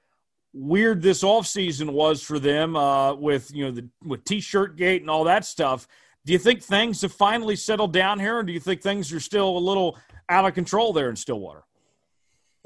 weird this offseason was for them uh, with, you know, the with t-shirt gate and all that stuff. Do you think things have finally settled down here, or do you think things are still a little out of control there in Stillwater?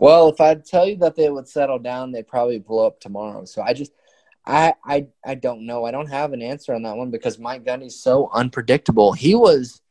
Well, if I tell you that they would settle down, they'd probably blow up tomorrow. So I just, I, I, I don't know. I don't have an answer on that one because Mike Gundy's so unpredictable. He was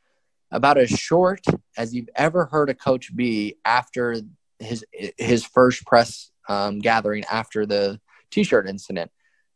about as short as you've ever heard a coach be after his his first press um, gathering after the t-shirt incident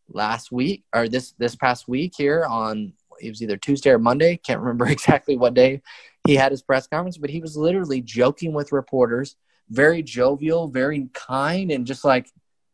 last week or this this past week here on it was either Tuesday or Monday. Can't remember exactly what day he had his press conference, but he was literally joking with reporters, very jovial, very kind, and just like,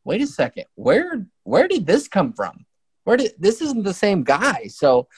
wait a second, where where did this come from? Where did this isn't the same guy? So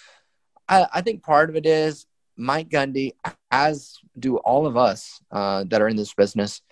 I, I think part of it is Mike Gundy, as do all of us uh, that are in this business.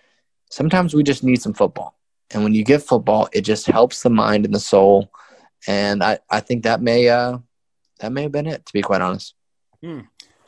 Sometimes we just need some football, and when you get football, it just helps the mind and the soul. And I, I think that may uh, that may have been it, to be quite honest. Hmm.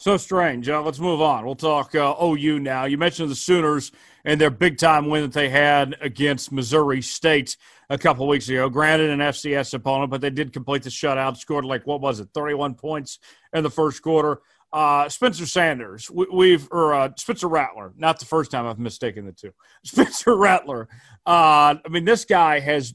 So strange. Uh, let's move on. We'll talk uh, OU now. You mentioned the Sooners and their big time win that they had against Missouri State a couple weeks ago. Granted, an FCS opponent, but they did complete the shutout. Scored like what was it, thirty-one points in the first quarter. Uh, Spencer Sanders, we, have or uh, Spencer Rattler. Not the first time I've mistaken the two. Spencer Rattler. Uh, I mean, this guy has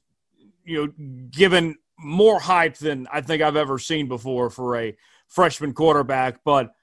you know given more hype than I think I've ever seen before for a freshman quarterback. But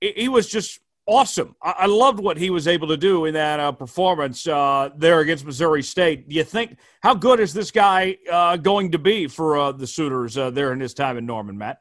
he was just awesome. I loved what he was able to do in that uh, performance uh, there against Missouri State. Do you think how good is this guy uh, going to be for uh, the Sooners uh, there in his time in Norman, Matt?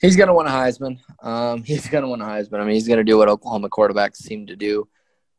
He's going to win a Heisman. Um, he's going to win a Heisman. I mean, he's going to do what Oklahoma quarterbacks seem to do.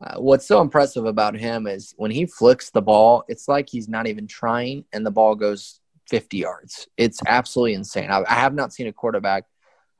Uh, what's so impressive about him is when he flicks the ball, it's like he's not even trying, and the ball goes 50 yards. It's absolutely insane. I, I have not seen a quarterback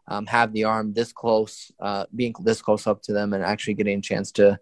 um, have the arm this close, uh, being this close up to them, and actually getting a chance to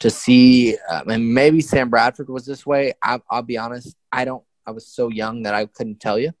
to see. Uh, and maybe Sam Bradford was this way. I, will be honest. I don't. I was so young that I couldn't tell you.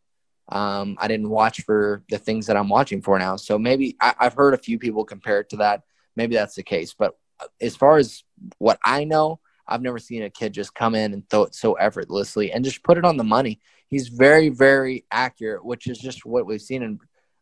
Um, I didn't watch for the things that I'm watching for now. So maybe I, I've heard a few people compare it to that. Maybe that's the case. But uh, as far as what I know, I've never seen a kid just come in and throw it so effortlessly and just put it on the money. He's very, very accurate, which is just what we've seen in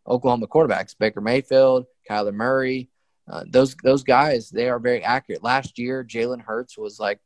Oklahoma quarterbacks. Baker Mayfield, Kyler Murray, uh, those those guys, they are very accurate. Last year, Jalen Hurts was like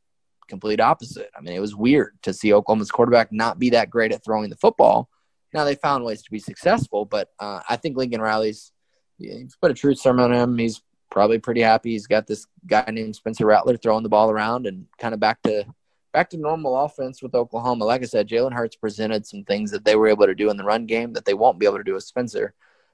complete opposite. I mean, it was weird to see Oklahoma's quarterback not be that great at throwing the football. Now they found ways to be successful, but uh, I think Lincoln Riley's he's put a truth sermon on him. He's probably pretty happy. He's got this guy named Spencer Rattler throwing the ball around and kind of back to back to normal offense with Oklahoma. Like I said, Jalen Hurts presented some things that they were able to do in the run game that they won't be able to do with Spencer.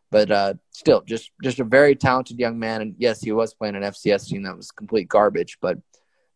But uh, still, just just a very talented young man. And yes, he was playing an FCS team that was complete garbage. But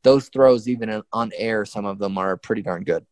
those throws, even on air, some of them are pretty darn good.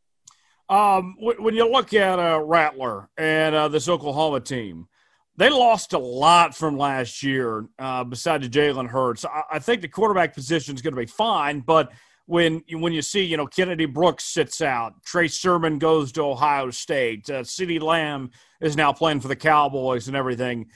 Um, when you look at uh, Rattler and uh, this Oklahoma team, they lost a lot from last year. Uh, besides Jalen Hurts, I, I think the quarterback position is going to be fine, but when when you see you know Kennedy Brooks sits out, Trey Sermon goes to Ohio State, uh, CeeDee Lamb is now playing for the Cowboys and everything.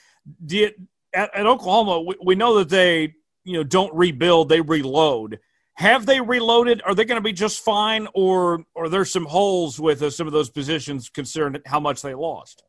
You, at, at, Oklahoma, we, we know that they you know don't rebuild, they reload. Have they reloaded? Are they going to be just fine, or are there some holes with uh, some of those positions considering how much they lost?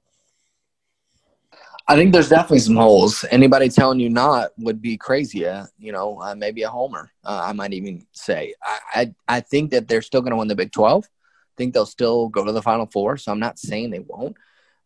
I think there's definitely some holes. Anybody telling you not would be crazy. Uh, you know, uh, maybe a homer. Uh, I might even say. I, I, I think that they're still going to win the Big Twelve. I think they'll still go to the Final Four. So I'm not saying they won't,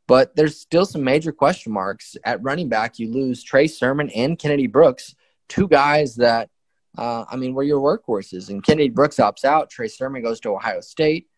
but there's still some major question marks at running back. You lose Trey Sermon and Kennedy Brooks, two guys that uh, I mean were your workhorses. And Kennedy Brooks opts out. Trey Sermon goes to Ohio State,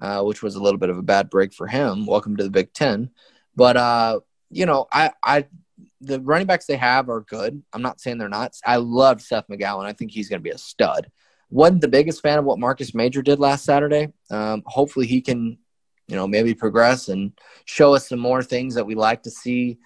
uh, which was a little bit of a bad break for him. Welcome to the Big Ten. But uh, you know, I, I, the running backs they have are good. I'm not saying they're not. I love Seth McGowan. I think he's going to be a stud. Wasn't the biggest fan of what Marcus Major did last Saturday. Um, hopefully he can, you know, maybe progress and show us some more things that we like to see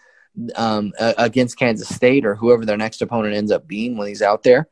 um, against Kansas State or whoever their next opponent ends up being when he's out there.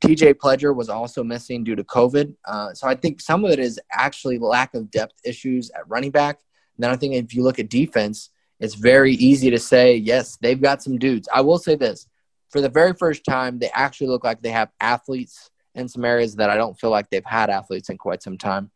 TJ Pledger was also missing due to COVID. Uh, so I think some of it is actually lack of depth issues at running back. And then I think if you look at defense, it's very easy to say, yes, they've got some dudes. I will say this for the very first time, they actually look like they have athletes in some areas that I don't feel like they've had athletes in quite some time.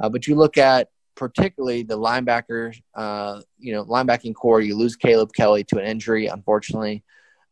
Uh, but you look at particularly the linebacker, uh, you know, linebacking core, you lose Caleb Kelly to an injury, unfortunately.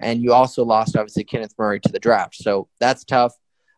and you also lost obviously Kenneth Murray to the draft. So that's tough.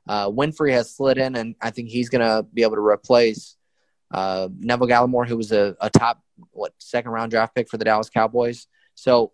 Uh, Winfrey has slid in, and I think he's going to be able to replace uh, Neville Gallimore, who was a, a top what second round draft pick for the Dallas Cowboys. So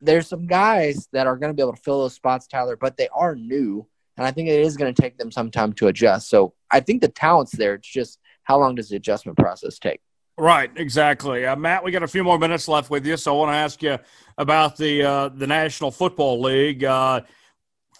there's some guys that are going to be able to fill those spots, Tyler, but they are new, and I think it is going to take them some time to adjust. So I think the talent's there. It's just how long does the adjustment process take? Right, exactly. Uh, Matt, we got a few more minutes left with you, so I want to ask you about the uh, the National Football League. Uh,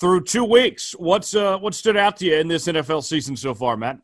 through two weeks, what's uh, what stood out to you in this NFL season so far, Matt?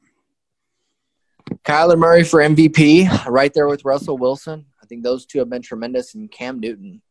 Kyler Murray for MVP, right there with Russell Wilson. I think those two have been tremendous, and Cam Newton,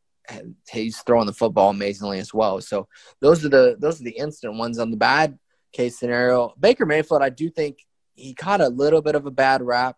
he's throwing the football amazingly as well. So those are the those are the instant ones. On the bad case scenario, Baker Mayfield, I do think he caught a little bit of a bad rap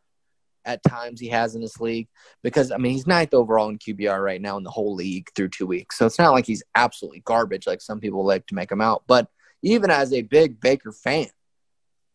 at times he has in this league because I mean he's ninth overall in QBR right now in the whole league through two weeks. So it's not like he's absolutely garbage like some people like to make him out. But even as a big Baker fan,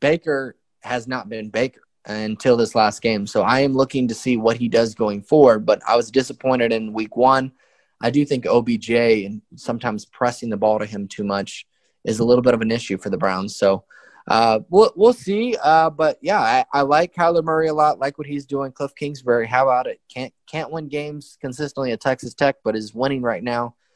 Baker has not been Baker until this last game. So I am looking to see what he does going forward. But I was disappointed in week one. I do think OBJ and sometimes pressing the ball to him too much is a little bit of an issue for the Browns. So uh, we'll we'll see. Uh, but yeah, I, I like Kyler Murray a lot. Like what he's doing. Cliff Kingsbury, how about it? Can't can't win games consistently at Texas Tech, but is winning right now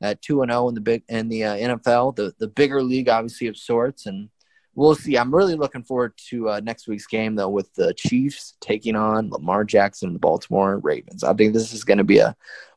at two and zero oh in the big in the uh, NFL, the the bigger league, obviously of sorts. And we'll see. I'm really looking forward to uh, next week's game though, with the Chiefs taking on Lamar Jackson, and the Baltimore Ravens. I think this is going to be a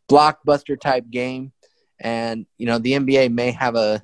blockbuster type game, and you know the NBA may have a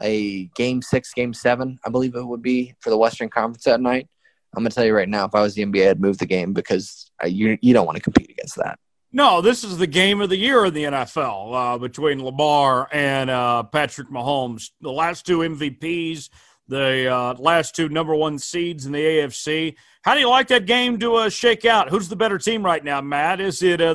a game six, game seven, I believe it would be for the Western Conference that night. I'm going to tell you right now, if I was the NBA, I'd move the game because uh, you you don't want to compete against that. No, this is the game of the year in the NFL uh, between Lamar and uh, Patrick Mahomes. The last two MVPs, the uh, last two number one seeds in the AFC. How do you like that game to uh, shake out? Who's the better team right now, Matt? Is it uh,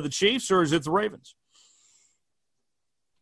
the Chiefs or is it the Ravens?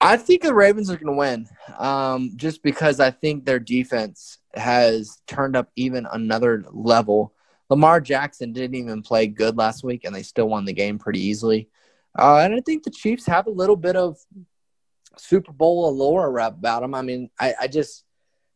I think the Ravens are going to win, um, just because I think their defense has turned up even another level. Lamar Jackson didn't even play good last week, and they still won the game pretty easily. Uh, and I think the Chiefs have a little bit of Super Bowl allure about them. I mean, I, I, just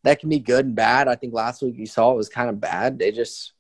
that can be good and bad. I think last week you saw it was kind of bad. They just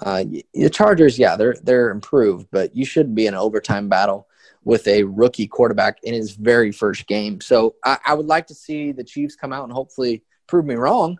uh, the Chargers, yeah, they're they're improved, but you shouldn't be an overtime battle with a rookie quarterback in his very first game. So I, I would like to see the Chiefs come out and hopefully prove me wrong.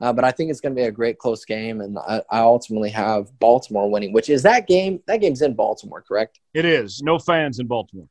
Uh, but I think it's going to be a great close game, and I, I, ultimately have Baltimore winning. Which is that game? That game's in Baltimore, correct? It is. No fans in Baltimore.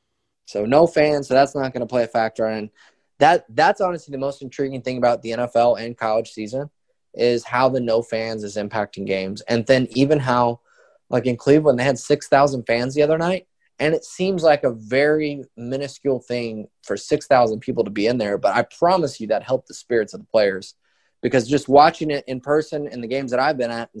So no fans. So that's not going to play a factor. And that that's honestly the most intriguing thing about the NFL and college season is how the no fans is impacting games, and then even how, like in Cleveland, they had six thousand fans the other night, and it seems like a very minuscule thing for 6,000 people to be in there. But I promise you that helped the spirits of the players because just watching it in person in the games that I've been at in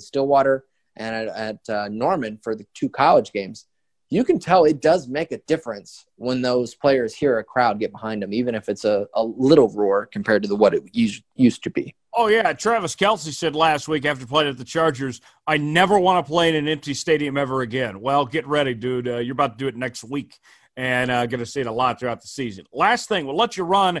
Stillwater and at, at uh, Norman for the two college games, you can tell it does make a difference when those players hear a crowd get behind them, even if it's a, a little roar compared to the, what it used, used to be. Oh yeah, Travis Kelce said last week after playing at the Chargers, "I never want to play in an empty stadium ever again." Well, get ready, dude. Uh, you're about to do it next week, and uh, going to see it a lot throughout the season. Last thing, we'll let you run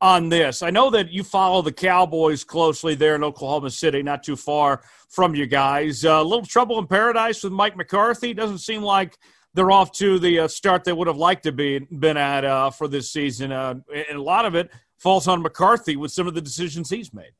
on this. I know that you follow the Cowboys closely there in Oklahoma City, not too far from you guys. Uh, a little trouble in paradise with Mike McCarthy. Doesn't seem like they're off to the uh, start they would have liked to be been at uh, for this season, uh, and a lot of it falls on McCarthy with some of the decisions he's made.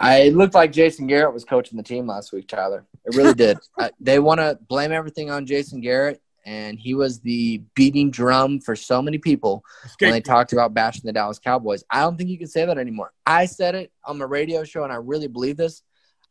I looked like Jason Garrett was coaching the team last week, Tyler. It really did. I, they want to blame everything on Jason Garrett, and he was the beating drum for so many people when they talked about bashing the Dallas Cowboys. I don't think you can say that anymore. I said it on my radio show, and I really believe this.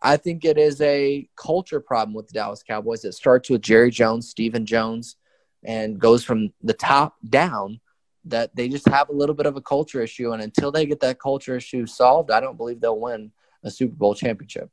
I think it is a culture problem with the Dallas Cowboys. It starts with Jerry Jones, Stephen Jones, and goes from the top down. That they just have a little bit of a culture issue, and until they get that culture issue solved, I don't believe they'll win a Super Bowl championship.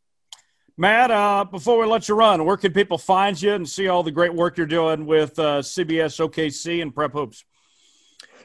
Matt, uh, before we let you run, where can people find you and see all the great work you're doing with uh, CBS OKC and Prep Hoops?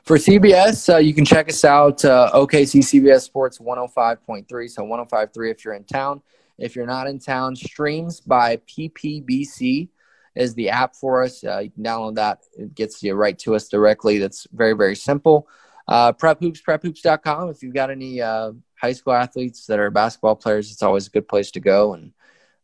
For CBS, uh, you can check us out, uh, OKC CBS Sports 105.3. So 105.3 if you're in town. If you're not in town, streams by PPBC is the app for us. Uh, you can download that. It gets you right to us directly. That's very, very simple. uh, prep hoops, prephoops.com. If you've got any uh, high school athletes that are basketball players, it's always a good place to go. And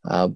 uh,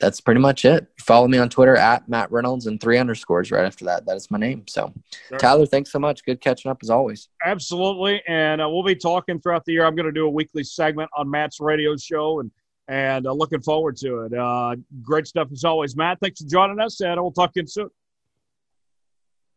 that's pretty much it. Follow me on Twitter at Matt Reynolds and three underscores right after that. That is my name. So, sure. Tyler, thanks so much. Good catching up as always. Absolutely. And uh, we'll be talking throughout the year. I'm going to do a weekly segment on Matt's radio show and and uh, looking forward to it. Uh, great stuff as always, Matt. Thanks for joining us, and we'll talk again soon.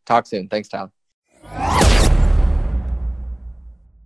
Talk soon. Thanks, Tom.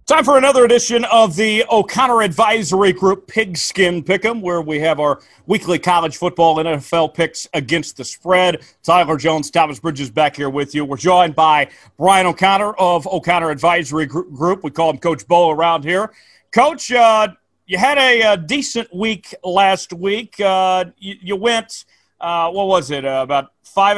Time for another edition of the O'Connor Advisory Group Pigskin Pick'em, where we have our weekly college football and NFL picks against the spread. Tyler Jones, Thomas Bridges back here with you. We're joined by Brian O'Connor of O'Connor Advisory Group. We call him Coach Bo around here. Coach, uh, you had a, a, decent week last week. Uh, you, you, went, uh, what was it, uh, about five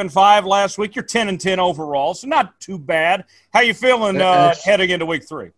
and five last week. You're ten and ten overall, so not too bad. How you feeling uh, heading into week three?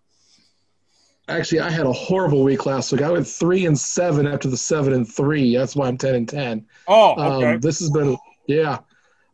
Actually, I had a horrible week last week. I went three and seven after the seven and three. That's why I'm ten and ten. Oh, okay. Um, this has been, yeah.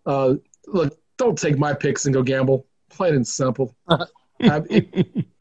Uh, look, don't take my picks and go gamble. Plain and simple. I'm,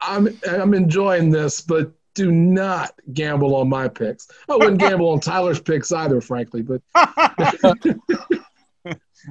I'm I'm enjoying this, but do not gamble on my picks. I wouldn't gamble on Tyler's picks either, frankly. But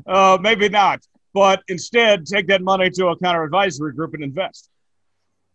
uh, maybe not. But instead, take that money to O'Connor Advisory Group and invest.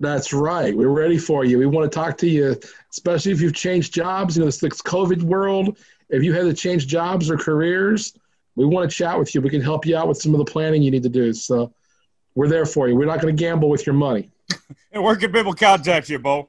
That's right. We're ready for you. We want to talk to you, especially if you've changed jobs. You know, this, this COVID world. If you had to change jobs or careers, we want to chat with you. We can help you out with some of the planning you need to do. So we're there for you. We're not going to gamble with your money. and where can people contact you, Bo?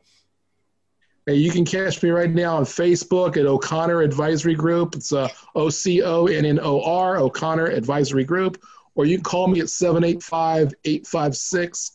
Hey, you can catch me right now on Facebook at O'Connor Advisory Group. It's uh, O C O N N O R, O'Connor Advisory Group. Or you can call me at 785 856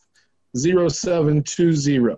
0720.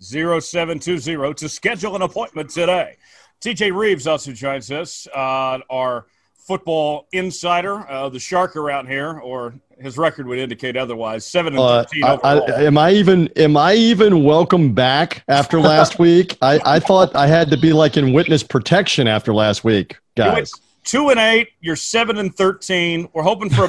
0720 to schedule an appointment today. TJ Reeves also joins us, on our football insider, uh, the shark around here, or his record would indicate otherwise. Seven and uh, thirteen uh, I, I, am I even am I even welcome back after last week? I, I thought I had to be like in witness protection after last week, guys two and eight. You're seven and thirteen. We're hoping for a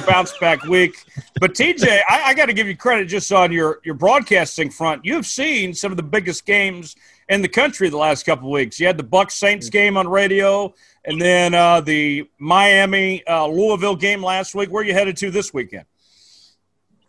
bounce back week. But TJ, I, I got to give you credit just on your your broadcasting front. You've seen some of the biggest games in the country the last couple weeks. You had the Bucs Saints game on radio, and then uh, the Miami uh, Louisville game last week. Where are you headed to this weekend?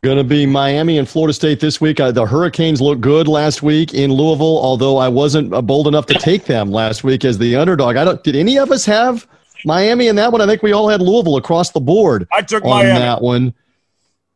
Going to be Miami and Florida State this week. Uh, the Hurricanes looked good last week in Louisville, although I wasn't uh, bold enough to take them last week as the underdog. I don't. Did any of us have Miami in that one. I think we all had Louisville across the board. I took on Miami. that one.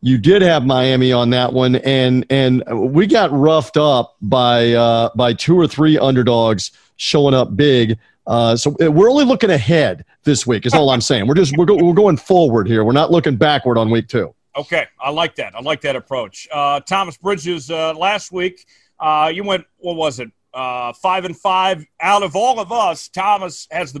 You did have Miami on that one, and and we got roughed up by uh, by two or three underdogs showing up big. Uh, so uh, we're only looking ahead this week. Is all I'm saying. We're just we're, go, we're going forward here. We're not looking backward on week two. Okay, I like that. I like that approach. Uh, Thomas Bridges uh, last week. Uh, you went. What was it? uh, five and five. Out of all of us, Thomas has the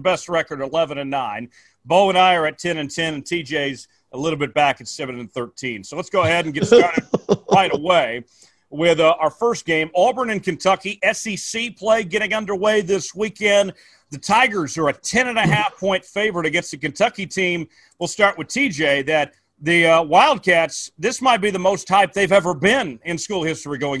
best record, eleven and nine. Bo and I are at ten and ten, and TJ's a little bit back at seven and thirteen. So let's go ahead and get started right away with uh, our first game. Auburn and Kentucky SEC play getting underway this weekend. The Tigers are a ten and a half point favorite against the Kentucky team. We'll start with TJ. That the uh, Wildcats. This might be the most hype they've ever been in school history going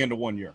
into one year.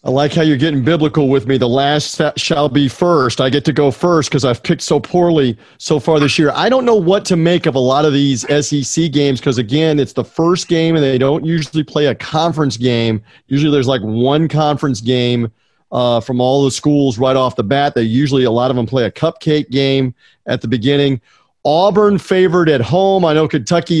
I like how you're getting biblical with me. The last shall be first. I get to go first because I've picked so poorly so far this year. I don't know what to make of a lot of these SEC games because, again, it's the first game and they don't usually play a conference game. Usually there's like one conference game uh, from all the schools right off the bat. They usually, a lot of them play a cupcake game at the beginning. Auburn favored at home. I know Kentucky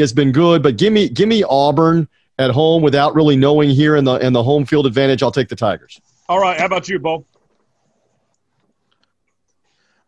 has been good, but give me, give me Auburn at home without really knowing here in the in the home field advantage, I'll take the Tigers. All right. How about you, Bo?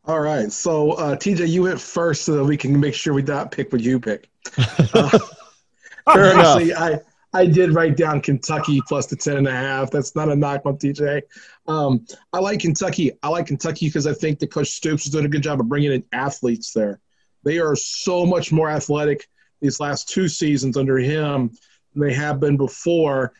All right. So, uh, TJ, you went first so that we can make sure we not pick what you pick. Uh, Fair enough. I, I did write down Kentucky plus the 10 and a half. That's not a knock on TJ. Um, I like Kentucky. I like Kentucky because I think that Coach Stoops has done a good job of bringing in athletes there. They are so much more athletic these last two seasons under him than they have been before.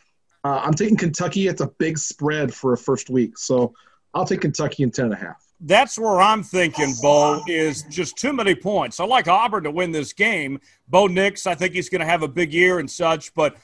Uh, I'm taking Kentucky. It's a big spread for a first week, so I'll take Kentucky in ten and a half. That's where I'm thinking, Bo, is just too many points. I like Auburn to win this game. Bo Nix, I think he's going to have a big year and such, but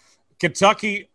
Kentucky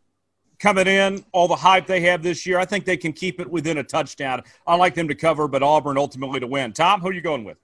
coming in, all the hype they have this year. I think they can keep it within a touchdown. I like them to cover, but Auburn ultimately to win. Tom, who are you going with?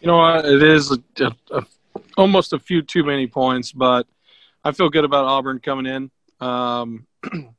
You know? It is a, a, almost a few too many points, but I feel good about Auburn coming in. Um,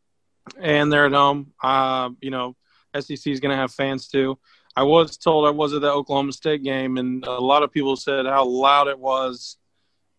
and they're at home. Uh, you know, SEC is going to have fans too. I was told I was at the Oklahoma State game, and a lot of people said how loud it was,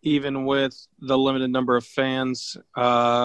even with the limited number of fans. Uh,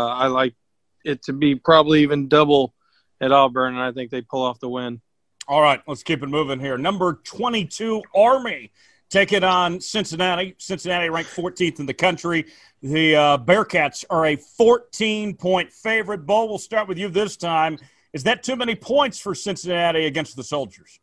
I like it to be probably even double at Auburn, and I think they pull off the win. All right, let's keep it moving here. Number 22, Army. Take it on Cincinnati. Cincinnati ranked 14th in the country. The uh, Bearcats are a 14 point favorite. Bo, we'll start with you this time. Is that too many points for Cincinnati against the Soldiers?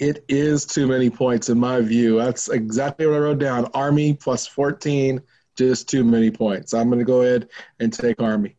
It is too many points in my view. That's exactly what I wrote down. Army plus 14, just too many points. I'm going to go ahead and take Army.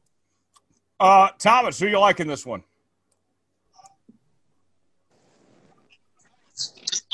Uh, Thomas, who you like in this one?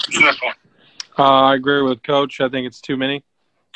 Uh, I agree with Coach. I think it's too many.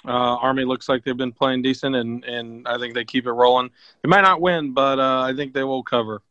Uh, Army looks like they've been playing decent, and, and I think they keep it rolling. They might not win, but uh, I think they will cover.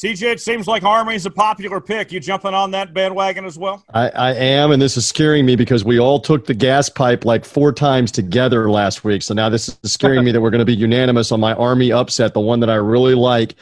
TJ, it seems like Army is a popular pick. You jumping on that bandwagon as well? I, I, am, and this is scaring me because we all took the gas pipe like four times together last week. So now this is scaring me that we're going to be unanimous on my Army upset, the one that I really like.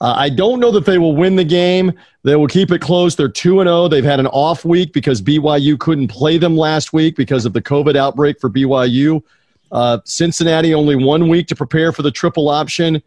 Uh, I don't know that they will win the game. They will keep it close. They're 2 0. They've had an off week because BYU couldn't play them last week because of the COVID outbreak for BYU. Uh, Cincinnati only one week to prepare for the triple option.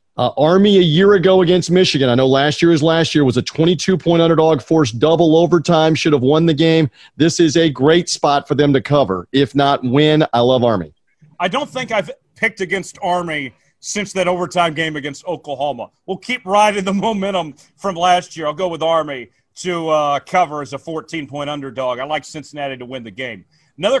Uh, Army a year ago against Michigan. I know last year is last year was a 22 point underdog, forced double overtime, should have won the game. This is a great spot for them to cover. If not win, I love Army. I don't think I've picked against Army since that overtime game against Oklahoma. We'll keep riding the momentum from last year. I'll go with Army to uh, cover as a 14 point underdog. I like Cincinnati to win the game. Another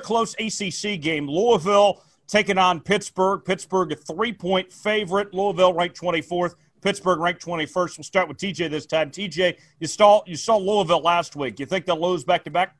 close ACC game Louisville taking on Pittsburgh. Pittsburgh, a three point favorite. Louisville ranked 24th. Pittsburgh ranked 21st. We'll start with TJ this time. TJ, you saw, you saw Louisville last week. You think they'll lose back to back?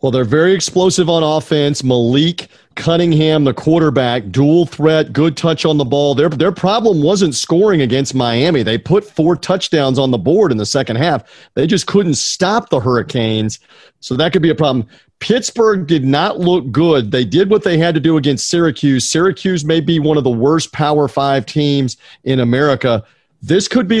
Well, they're very explosive on offense. Malik Cunningham, the quarterback, dual threat, good touch on the ball. Their their problem wasn't scoring against Miami. They put four touchdowns on the board in the second half. They just couldn't stop the Hurricanes. So that could be a problem. Pittsburgh did not look good. They did what they had to do against Syracuse. Syracuse may be one of the worst Power 5 teams in America. This could be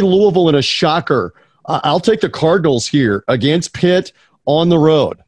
Louisville in a shocker. I'll take the Cardinals here against Pitt on the road.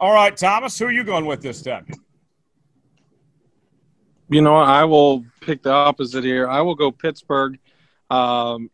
All right, Thomas, who are you going with this time? You know, I will pick the opposite here. I will go Pittsburgh. Um,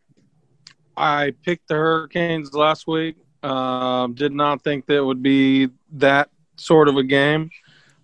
I picked the Hurricanes last week. Um, did not think that would be that sort of a game.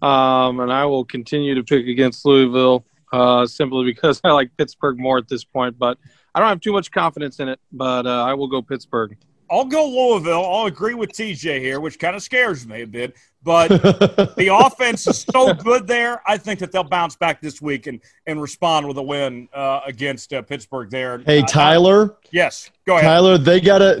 Um, and I will continue to pick against Louisville uh, simply because I like Pittsburgh more at this point. But I don't have too much confidence in it, but uh, I will go Pittsburgh. I'll go Louisville. I'll agree with TJ here, which kind of scares me a bit. But the offense is so good there. I think that they'll bounce back this week and, and respond with a win uh, against uh, Pittsburgh there. Hey, uh, Tyler. yes, go ahead. Tyler, they got a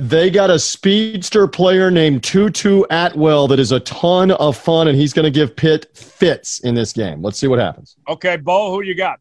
they got a speedster player named Tutu Atwell that is a ton of fun, and he's going to give Pitt fits in this game. Let's see what happens. Okay, Bo, who you got?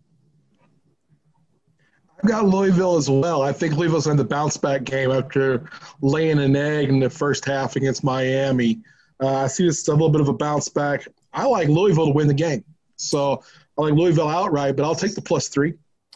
Got Louisville as well. I think Louisville's in the bounce back game after laying an egg in the first half against Miami. Uh, I see this a little bit of a bounce back. I like Louisville to win the game. So I like Louisville outright, but I'll take the plus three.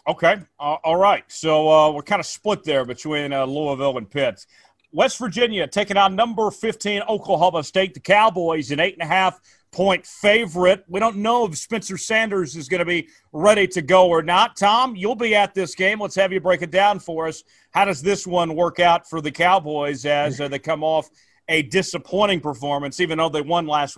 Okay. Uh, all right. So uh, we're kind of split there between uh, Louisville and Pitt. West Virginia taking on number 15 Oklahoma State. The Cowboys, an eight and a half point favorite. We don't know if Spencer Sanders is going to be ready to go or not. Tom, you'll be at this game. Let's have you break it down for us. How does this one work out for the Cowboys as uh, they come off a disappointing performance, even though they won last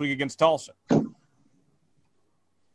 week against Tulsa?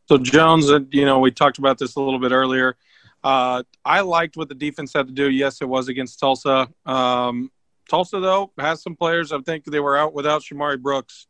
So, Jones, uh, you know, we talked about this a little bit earlier. Uh, I liked what the defense had to do. Yes, it was against Tulsa. Um, Tulsa, though, has some players. I think they were out without Shamari Brooks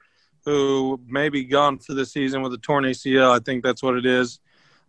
who may be gone for the season with a torn ACL. I think that's what it is.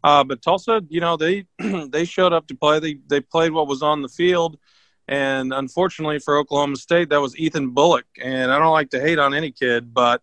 Uh, but Tulsa, you know, they they showed up to play. They they played what was on the field, and unfortunately for Oklahoma State, that was Ethan Bullock. And I don't like to hate on any kid, but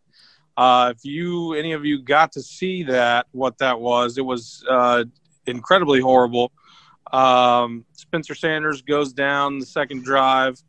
uh, if you any of you got to see that, what that was, it was uh, incredibly horrible. Um, Spencer Sanders goes down the second drive,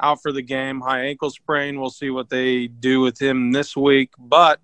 out for the game, high ankle sprain. We'll see what they do with him this week. But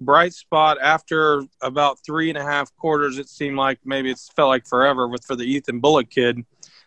bright spot after about three and a half quarters, it seemed like maybe it's felt like forever with for the Ethan Bullock kid.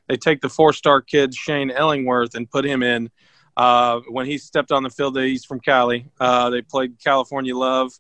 They take the four-star kid Shane Illingworth and put him in. Uh, when he stepped on the field, he's from Cali. Uh, they played California Love,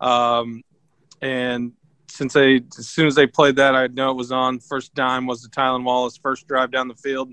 um, and since they as soon as they played that, I know it was on. First dime was the Tylan Wallace first drive down the field.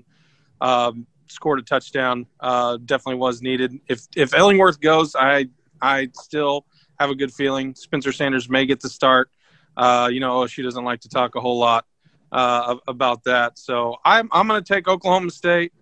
Um, scored a touchdown. Uh, definitely was needed. If if Illingworth goes, I I still have a good feeling. Spencer Sanders may get the start. Uh, you know, she doesn't like to talk a whole lot uh, about that. So I'm I'm going to take Oklahoma State.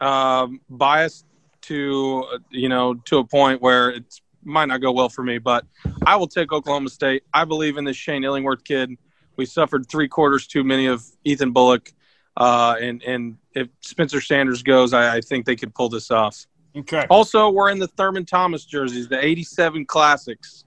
Um, biased to you know to a point where it might not go well for me, but I will take Oklahoma State. I believe in this Shane Illingworth kid. We suffered three quarters too many of Ethan Bullock, uh, and and if Spencer Sanders goes, I, I, think they could pull this off. Okay. Also, we're in the Thurman Thomas jerseys, the '87 Classics,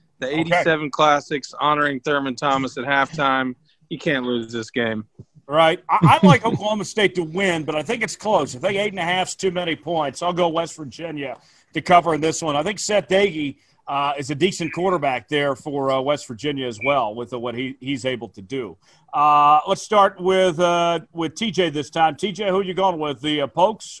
the '87 okay. Classics honoring Thurman Thomas at halftime. You can't lose this game. Right. I, I like Oklahoma State to win, but I think it's close. I think eight and a half is too many points. I'll go West Virginia to cover in this one. I think Seth Doege uh, is a decent quarterback there for uh, West Virginia as well with uh, what he, he's able to do. Uh, let's start with uh, with TJ this time. TJ, who are you going with, the Pokes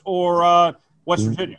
or West Virginia?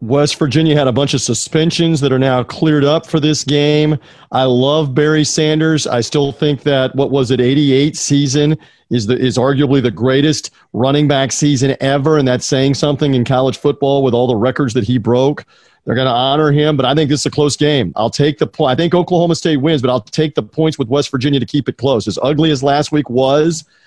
West Virginia had a bunch of suspensions that are now cleared up for this game. I love Barry Sanders. I still think that what was it, 88 season is the is arguably the greatest running back season ever, and that's saying something in college football with all the records that he broke. They're going to honor him, but I think this is a close game. I'll take the point. I think Oklahoma State wins, but I'll take the points with West Virginia to keep it close. As ugly as last week was,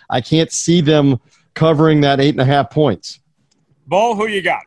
I can't see them covering that eight and a half points. Bo, who you got?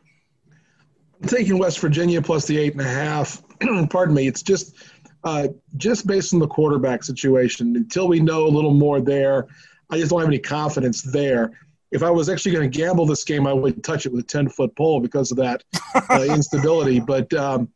I'm taking West Virginia plus the eight and a half. Pardon me. It's just uh, just based on the quarterback situation. Until we know a little more there, I just don't have any confidence there. If I was actually going to gamble this game, I would touch it with a ten foot pole because of that uh, instability. But um,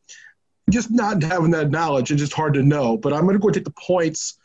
just not having that knowledge, it's just hard to know. But I'm going to go take the points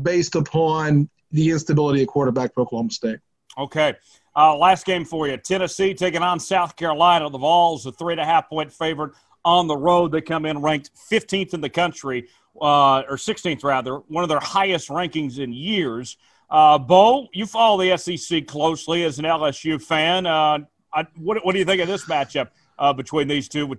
based upon the instability of quarterback for Oklahoma State. Okay. Uh, last game for you Tennessee taking on South Carolina. The Vols, a three and a half point favorite on the road. They come in ranked 15th in the country, uh, or 16th rather, one of their highest rankings in years. Uh, Bo, you follow the SEC closely as an LSU fan. Uh, I, what, what, do you think of this matchup uh, between these two with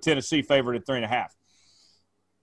Tennessee favored at three and a half?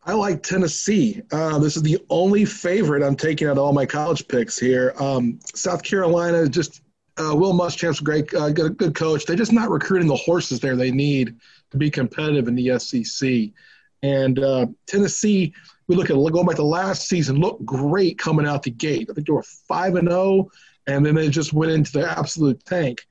I like Tennessee. Uh, this is the only favorite I'm taking out of all my college picks here. Um, South Carolina just uh, Will Muschamp's great, uh, good, good coach. They're just not recruiting the horses there they need to be competitive in the SEC. And uh, Tennessee, we look at going back to last season, looked great coming out the gate. I think they were five and zero, oh, and then they just went into the absolute tank.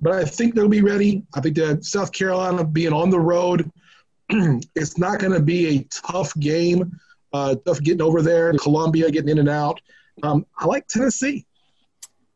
But I think they'll be ready. I think that South Carolina being on the road, it's not going to be a tough game. Uh, tough getting over there. Columbia getting in and out. Um, I like Tennessee.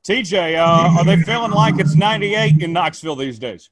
TJ, uh, are they feeling like it's 98 in Knoxville these days?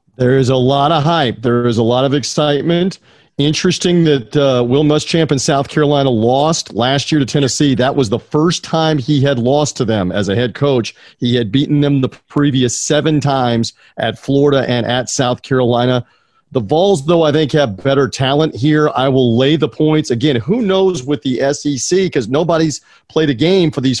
There is a lot of hype. There is a lot of excitement. Interesting that uh, Will Muschamp in South Carolina lost last year to Tennessee. That was the first time he had lost to them as a head coach. He had beaten them the previous seven times at Florida and at South Carolina. The Vols, though, I think have better talent here. I will lay the points. Again, who knows with the SEC because nobody's played a game for these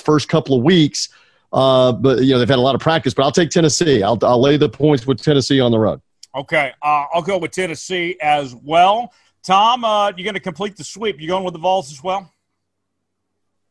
first couple of weeks. Uh, but, you know, they've had a lot of practice, but I'll take Tennessee. I'll, I'll lay the points with Tennessee on the road. Okay. Uh, I'll go with Tennessee as well. Tom, uh, you're going to complete the sweep. You going with the Vols as well?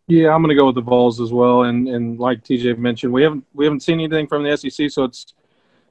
Yeah, I'm going to go with the Vols as well. And and like TJ mentioned, we haven't we haven't seen anything from the SEC, so it's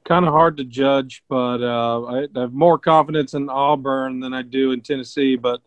kind of hard to judge, but uh, I, I have more confidence in Auburn than I do in Tennessee. But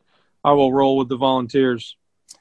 I will roll with the Volunteers.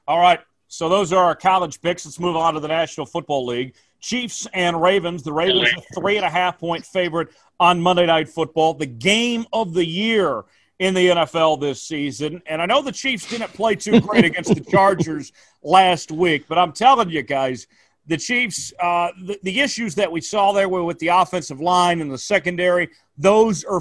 All right. So those are our college picks. Let's move on to the National Football League. Chiefs and Ravens. The Ravens a three and a half point favorite on Monday Night Football. The game of the year in the NFL this season. And I know the Chiefs didn't play too great against the Chargers last week, but I'm telling you guys, the Chiefs, uh, the, the, issues that we saw there were with the offensive line and the secondary, those are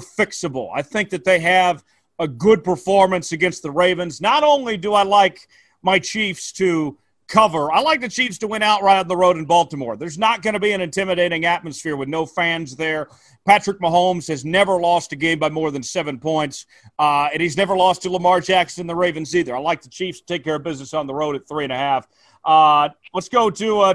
fixable. I think that they have a good performance against the Ravens. Not only do I like my Chiefs to cover. I like the Chiefs to win outright on the road in Baltimore. There's not going to be an intimidating atmosphere with no fans there. Patrick Mahomes has never lost a game by more than seven points, uh, and he's never lost to Lamar Jackson the Ravens either. I like the Chiefs to take care of business on the road at three and a half. Uh, let's go to uh,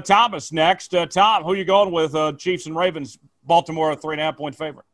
Thomas next. Uh, Tom, who are you going with? Uh, Chiefs and Ravens. Baltimore a three and a half point favorite.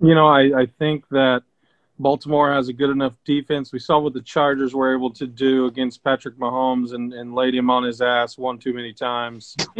You know, I, I think that Baltimore has a good enough defense. We saw what the Chargers were able to do against Patrick Mahomes and, and laid him on his ass one too many times.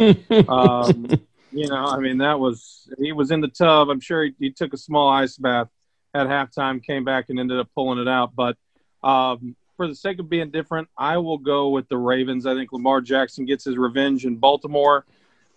um, you know, I mean, that was he was in the tub. I'm sure he, he, took a small ice bath at halftime, came back and ended up pulling it out. But um, for the sake of being different, I will go with the Ravens. I think Lamar Jackson gets his revenge in Baltimore.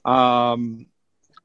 Um,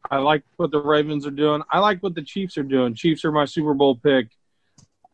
I like what the Ravens are doing. I like what the Chiefs are doing. Chiefs are my Super Bowl pick.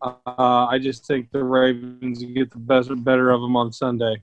Uh, I just think the Ravens get the best better of them on Sunday.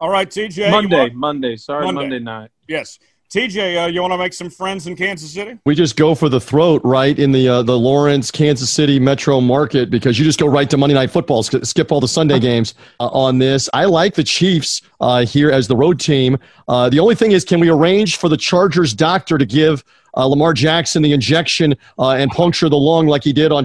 All right, TJ. Monday, Monday. Sorry, Monday. Monday night. Yes. TJ, uh, you want to make some friends in Kansas City? We just go for the throat, right, in the uh, the Lawrence, Kansas City metro market because you just go right to Monday Night Football, skip all the Sunday games uh, on this. I like the Chiefs uh, here as the road team. Uh, the only thing is, can we arrange for the Chargers doctor to give uh, Lamar Jackson the injection and puncture the lung like he did on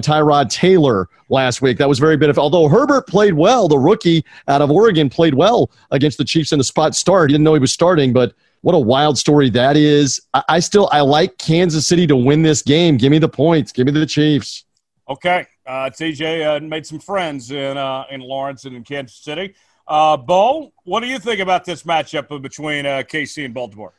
Tyrod Taylor last week? That was very beneficial. Although Herbert played well, the rookie out of Oregon played well against the Chiefs in the spot start. He didn't know he was starting, but what a wild story that is. I, I still I like Kansas City to win this game. Give me the points. Give me the Chiefs. Okay, uh, TJ uh, made some friends in uh, in Lawrence and in Kansas City. Uh, Bo, what do you think about this matchup between uh, KC and Baltimore?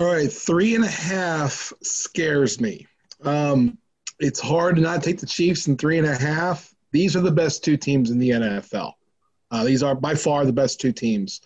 All right, three and a half scares me. Um, it's hard to not take the Chiefs in three and a half. These are the best two teams in the NFL. Uh, these are by far the best two teams.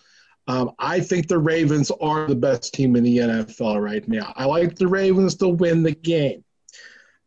Um, I think the Ravens are the best team in the NFL right now. I like the Ravens to win the game.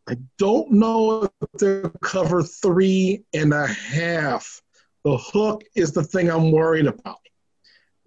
I don't know if they'll cover three and a half. The hook is the thing I'm worried about.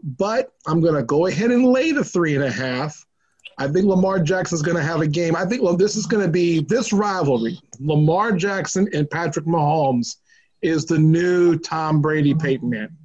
But I'm going to go ahead and lay the three and a half. I think Lamar Jackson's going to have a game. I think well, this is going to be this rivalry. Lamar Jackson and Patrick Mahomes is the new Tom Brady Peyton Manning.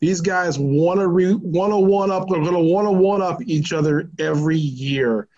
These guys want to re- want to one up. They're going to want to one up each other every year.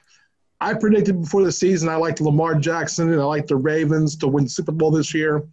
I predicted before the season I liked Lamar Jackson and I like the Ravens to win Super Bowl this year.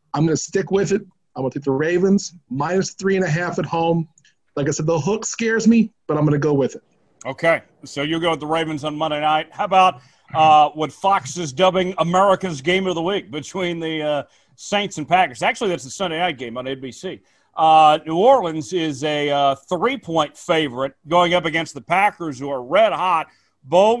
I'm going to stick with it. I'm going to take the Ravens minus three and a half at home. Like I said, the hook scares me, but I'm going to go with it. Okay, so you'll go with the Ravens on Monday night. How about uh, what Fox is dubbing America's Game of the Week between the uh, Saints and Packers? Actually, that's the Sunday night game on NBC. Uh, New Orleans is a uh, three-point favorite going up against the Packers, who are red hot. Bo,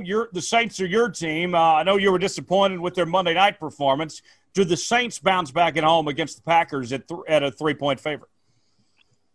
you're, the Saints are your team. Uh, I know you were disappointed with their Monday night performance. Do the Saints bounce back at home against the Packers at, th- at a three-point favorite?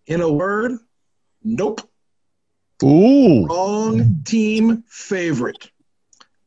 In a word, nope. Ooh. Wrong team favorite.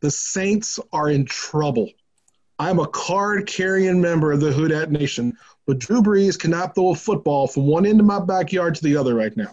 The Saints are in trouble. I'm a card carrying member of the Who Dat Nation. But Drew Brees cannot throw a football from one end of my backyard to the other right now.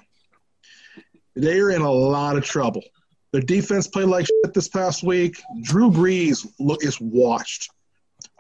They are in a lot of trouble. Their defense played like shit this past week. Drew Brees look is washed.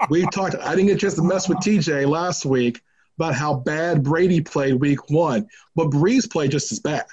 We talked. I didn't get a chance to mess with TJ last week about how bad Brady played week one, but Brees played just as bad.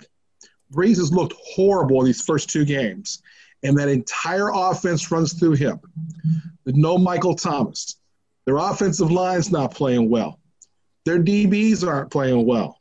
Brees has looked horrible in these first two games, and that entire offense runs through him. No Michael Thomas. Their offensive line's not playing well. Their DBs aren't playing well.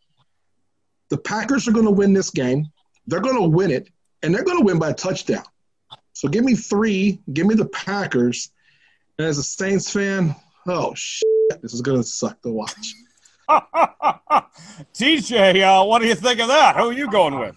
The Packers are going to win this game. They're going to win it, and they're going to win by a touchdown. So give me three. Give me the Packers. And as a Saints fan, oh shit, this is going to suck to watch. TJ, uh, what do you think of that? Who are you going with?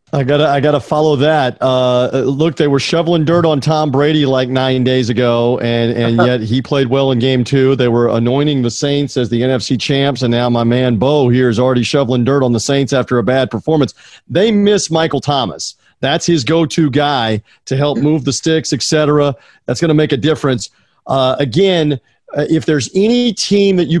I gotta, I gotta follow that. Uh, look, they were shoveling dirt on Tom Brady like nine days ago, and and yet he played well in Game Two. They were anointing the Saints as the NFC champs, and now my man Bo here is already shoveling dirt on the Saints after a bad performance. They miss Michael Thomas. That's his go-to guy to help move the sticks, etc. That's going to make a difference. Uh, again, uh, if there's any team that you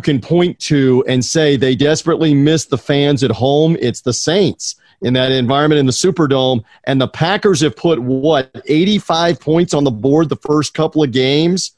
can point to and say they desperately miss the fans at home, it's the Saints in that environment in the Superdome. And the Packers have put what 85 points on the board the first couple of games.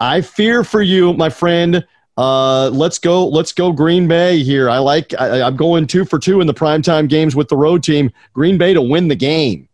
I fear for you, my friend. Uh, let's go. Let's go Green Bay here. I like. I, I'm going two for two in the primetime games with the road team. Green Bay to win the game.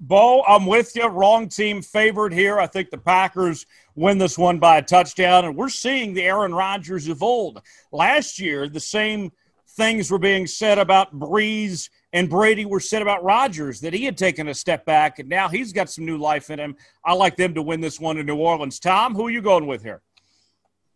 Bo, I'm with you. Wrong team favored here. I think the Packers win this one by a touchdown, and we're seeing the Aaron Rodgers of old. Last year, the same things were being said about Brees and Brady were said about Rodgers that he had taken a step back, and now he's got some new life in him. I like them to win this one in New Orleans. Tom, who are you going with here?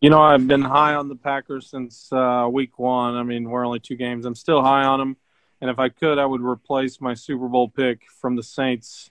You know, I've been high on the Packers since uh, week one. I mean, we're only two games. I'm still high on them. And if I could, I would replace my Super Bowl pick from the Saints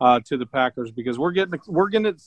uh, to the Packers because we're getting we're getting it.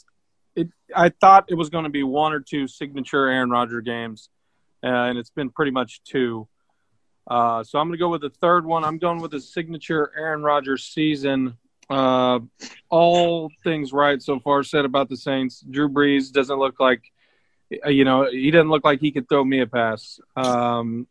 it I thought it was going to be one or two signature Aaron Rodgers games, uh, and it's been pretty much two. Uh, so I'm going to go with the third one. I'm going with the signature Aaron Rodgers season. Uh, all things right so far said about the Saints. Drew Brees doesn't look like uh, you know, he didn't look like he could throw me a pass. Um,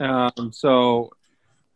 um, so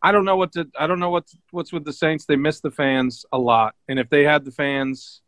I don't know what to. I don't know what what's with the Saints. They miss the fans a lot, and if they had the fans,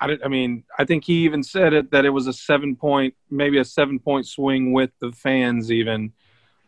I, I mean, I think he even said it that it was a seven point, maybe a seven point swing with the fans even.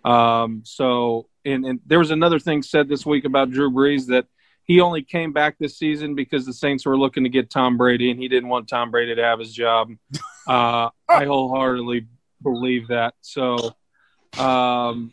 Um, so, and, and there was another thing said this week about Drew Brees that he only came back this season because the Saints were looking to get Tom Brady, and he didn't want Tom Brady to have his job. Uh, I wholeheartedly believe that. So um,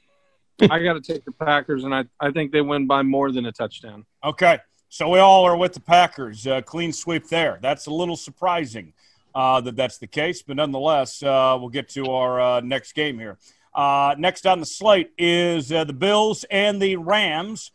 I got to take the Packers, and I, I think they win by more than a touchdown. Okay. So we all are with the Packers. Uh, clean sweep there. That's a little surprising uh, that that's the case, but nonetheless, uh, we'll get to our uh, next game here. Uh, next on the slate is uh, the Bills and the Rams.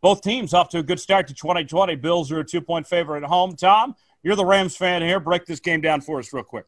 Both teams off to a good start to 2020. Bills are a two point favorite at home. Tom, you're the Rams fan here. Break this game down for us real quick.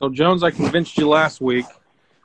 So Jones, I convinced you last week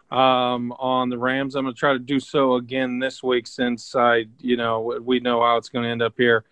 um, on the Rams. I'm going to try to do so again this week since I, you know, we know how it's going to end up here.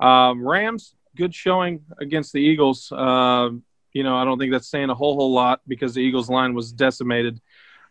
Um, Rams, good showing against the Eagles. Uh, you know, I don't think that's saying a whole whole lot because the Eagles line was decimated.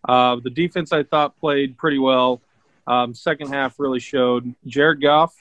Uh, the defense I thought played pretty well. Um, second half really showed. Jared Goff,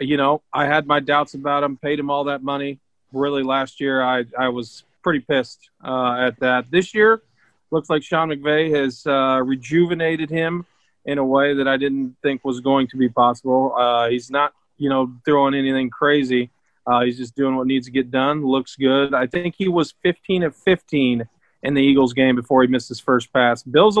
you know, I had my doubts about him. Paid him all that money. Really, last year I I was pretty pissed uh, at that. This year, looks like Sean McVay has uh, rejuvenated him in a way that I didn't think was going to be possible. Uh, he's not, you know, throwing anything crazy. Uh, he's just doing what needs to get done. Looks good. I think he was 15 of 15 in the Eagles game before he missed his first pass. Bill's a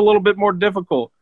little bit more difficult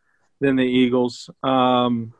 than the Eagles. Um,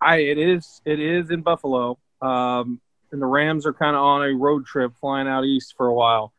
I it is it is in Buffalo, um, and the Rams are kind of on a road trip, flying out east for a while.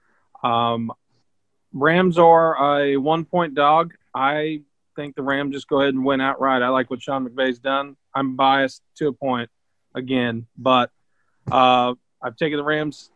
Um, Rams are a one point dog. I think the Rams just go ahead and win outright. I like what Sean McVay's done. I'm biased to a point again, but uh, I've taken the Rams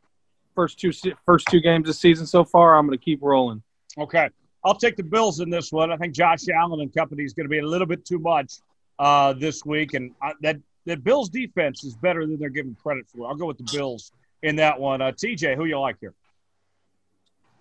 first two first two games this season so far. I'm going to keep rolling. Okay, I'll take the Bills in this one. I think Josh Allen and company is going to be a little bit too much uh, this week, and I, that that Bills defense is better than they're giving credit for. I'll go with the Bills in that one. Uh, TJ, who you like here?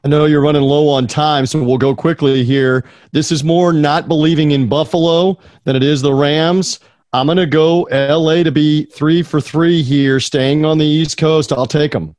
I know you're running low on time, so we'll go quickly here. This is more not believing in Buffalo than it is the Rams. I'm going to go LA to be three for three here, staying on the East Coast. I'll take them.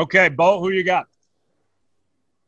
Okay, Bo, who you got?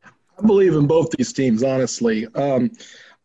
I believe in both these teams, honestly. Um,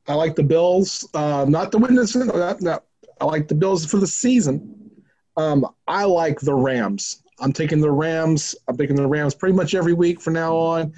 I like the Bills, uh, not the not, I like the Bills for the season. Um, I like the Rams. I'm taking the Rams. I'm taking the Rams pretty much every week from now on.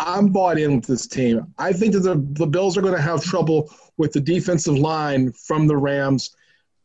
I'm bought in with this team. I think that the, the Bills are going to have trouble with the defensive line from the Rams.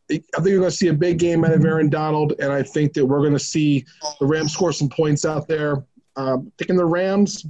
I think you're going to see a big game out of Aaron Donald, and I think that we're going to see the Rams score some points out there. Um, taking the Rams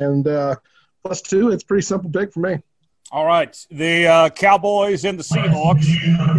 and uh, plus two, it's pretty simple pick for me. All right, the uh, Cowboys and the Seahawks.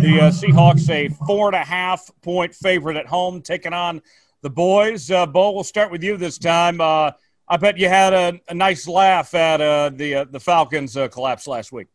The uh, Seahawks a four and a half point favorite at home, taking on the boys. Uh, Bo, we'll start with you this time. Uh, I bet you had a, a nice laugh at uh, the uh, the Falcons collapse last week.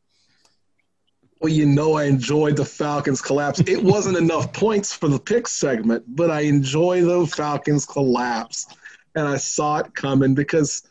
Well, you know, I enjoyed the Falcons collapse. It wasn't enough points for the pick segment, but I enjoy the Falcons collapse, and I saw it coming because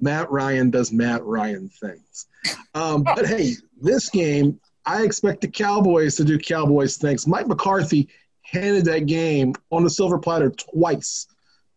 Matt Ryan does Matt Ryan things. Um, but hey, this game, I expect the Cowboys to do Cowboys things. Mike McCarthy handed that game on the silver platter twice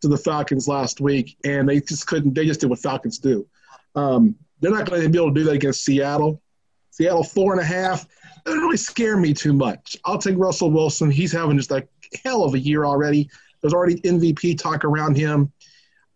to the Falcons last week, and they just couldn't. They just did what Falcons do. Um, They're not going to be able to do that against Seattle. Seattle four and a half. That doesn't really scare me too much. I'll take Russell Wilson. He's having just a hell of a year already. There's already MVP talk around him.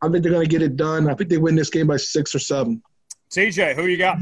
I think they're going to get it done. I think they win this game by six or seven. TJ, who you got?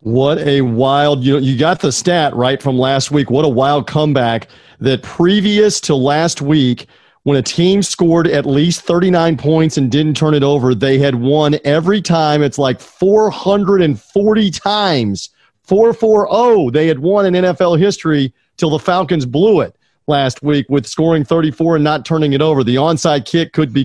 What a wild you you got the stat right from last week. What a wild comeback that previous to last week when a team scored at least 39 points and didn't turn it over, they had won every time. It's like 440 times. 440 they had won in NFL history till the Falcons blew it last week with scoring 34 and not turning it over. The onside kick could be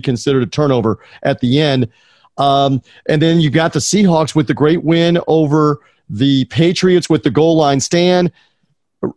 considered a turnover at the end. Um, and then you got the Seahawks with the great win over the Patriots with the goal line stand.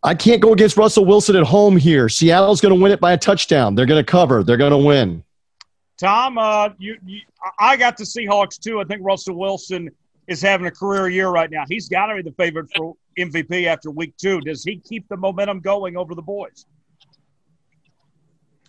I can't go against Russell Wilson at home here. Seattle's going to win it by a touchdown. They're going to cover. They're going to win. Tom, uh, you, you, I got the Seahawks too. I think Russell Wilson is having a career year right now. He's got to be the favorite for MVP after week two. Does he keep the momentum going over the boys?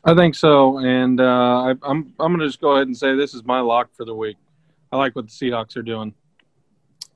I think so, and uh, I, I'm I'm going to just go ahead and say this is my lock for the week. I like what the Seahawks are doing.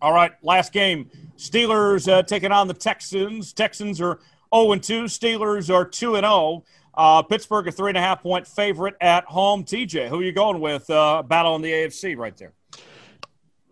All right, last game. Steelers uh, taking on the Texans. Texans are 0 2. Steelers are 2 and 0. Uh, Pittsburgh, a three and a half point favorite at home. TJ, who are you going with? Uh, battle in the AFC right there.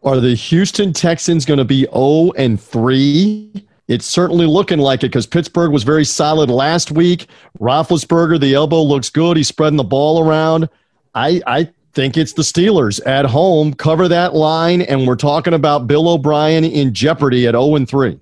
Are the Houston Texans going to be 0 and 3? It's certainly looking like it because Pittsburgh was very solid last week. Roethlisberger, the elbow looks good. He's spreading the ball around. I, I think it's the Steelers at home. Cover that line, and we're talking about Bill O'Brien in jeopardy at 0 and 3.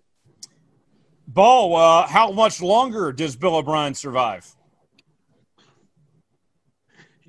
Bo, uh, how much longer does Bill O'Brien survive?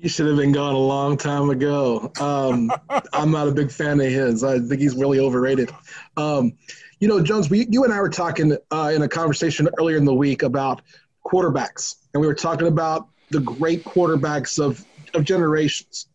He should have been gone a long time ago. Um, I'm not a big fan of his. I think he's really overrated. Um, you know, Jones, we, you and I were talking uh, in a conversation earlier in the week about quarterbacks, and we were talking about the great quarterbacks of, of generations.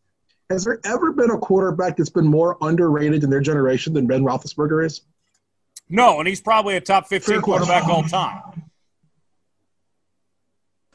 Has there ever been a quarterback that's been more underrated in their generation than Ben Roethlisberger is? No, and he's probably a top 15 quarterback all time.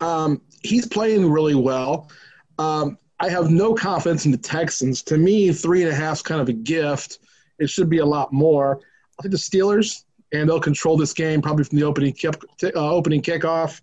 Um, he's playing really well. Um, I have no confidence in the Texans. To me, three and a half is kind of a gift. It should be a lot more. I think the Steelers, and they'll control this game probably from the opening kick, uh, opening kickoff.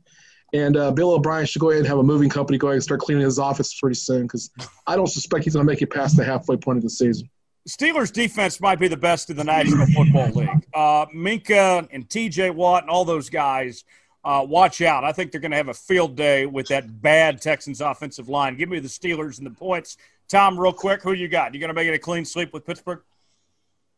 And uh, Bill O'Brien should go ahead and have a moving company go ahead and start cleaning his office pretty soon because I don't suspect he's going to make it past the halfway point of the season. Steelers defense might be the best in the National Football League. Uh, Minkah and T.J. Watt and all those guys, uh, watch out. I think they're going to have a field day with that bad Texans offensive line. Give me the Steelers and the points. Tom, real quick, who you got? You going to make it a clean sweep with Pittsburgh?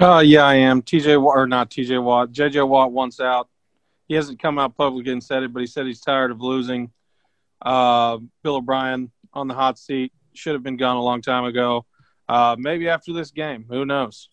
Uh, yeah, I am. TJ Watt or not TJ Watt. JJ Watt wants out he hasn't come out publicly and said it, but he said he's tired of losing. Uh, Bill O'Brien on the hot seat should have been gone a long time ago. Uh, maybe after this game, who knows?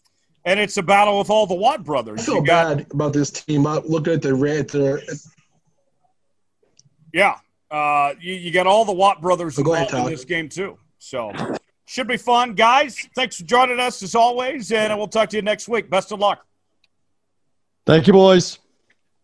And it's a battle with all the Watt brothers. I feel got, bad about this team. I look at the red. There. Yeah, uh, you, you, got all the Watt brothers involved ahead, in this game too. So should be fun, guys. Thanks for joining us as always, and we'll talk to you next week. Best of luck. Thank you, boys.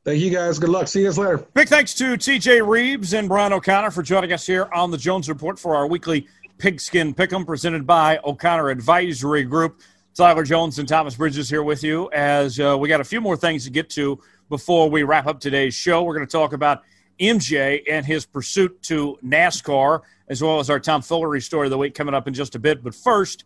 Thank you guys. Good luck. See you guys later. Big thanks to TJ Reeves and Brian O'Connor for joining us here on the Jones Report for our weekly Pigskin Pick'em presented by O'Connor Advisory Group. Tyler Jones and Thomas Bridges here with you as uh, we got a few more things to get to before we wrap up today's show. We're going to talk about MJ and his pursuit to NASCAR, as well as our Tom Fillery story of the week coming up in just a bit. But first,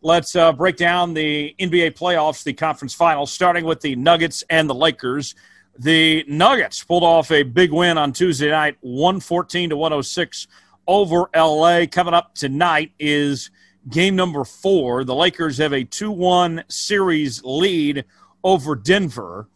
let's uh, break down the NBA playoffs, the conference finals, starting with the Nuggets and the Lakers. The Nuggets pulled off a big win on Tuesday night, 114 to 106 over LA. Coming up tonight is game number four. The Lakers have a 2 1 series lead over Denver.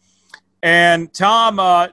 And Tom, uh,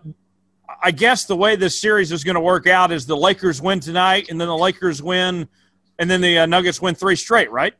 I guess the way this series is going to work out is the Lakers win tonight, and then the Lakers win, and then the uh, Nuggets win three straight, right?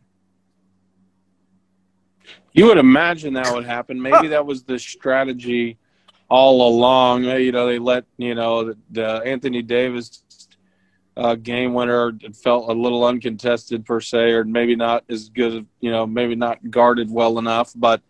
You would imagine that would happen. Maybe that was the strategy all along. You know, they let you know the, the Anthony Davis uh, game winner felt a little uncontested per se, or maybe not as good. You know, maybe not guarded well enough, but.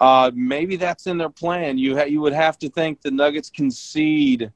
Uh, maybe that's in their plan. You ha- you would have to think the Nuggets concede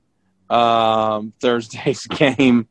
um, Thursday's game,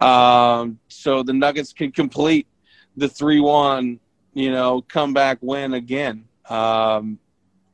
um, so the Nuggets can complete the three one you know, comeback win again. Um,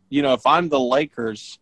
you know, if I'm the Lakers,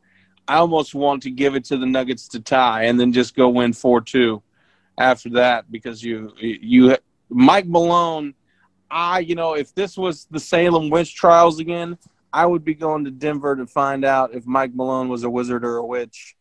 I almost want to give it to the Nuggets to tie and then just go win four two after that because you you Mike Malone. I you know if this was the Salem witch trials again, I would be going to Denver to find out if Mike Malone was a wizard or a witch.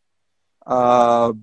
Uh,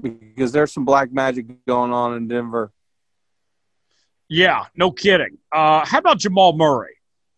because there's some black magic going on in Denver. Yeah, no kidding. Uh, how about Jamal Murray?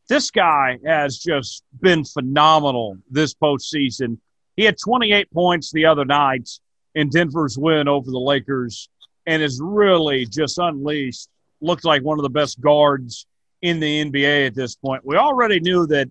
This guy has just been phenomenal this postseason. He had 28 points the other night in Denver's win over the Lakers and has really just unleashed, looked like one of the best guards in the NBA at this point. We already knew that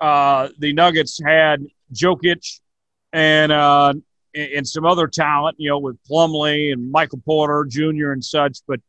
uh, the Nuggets had Jokic and uh, and some other talent, you know, with Plumlee and Michael Porter Jr. and such. But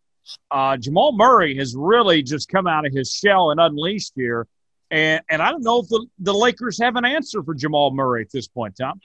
uh, Jamal Murray has really just come out of his shell and unleashed here. And, and I don't know if the, the Lakers have an answer for Jamal Murray at this point, Tom.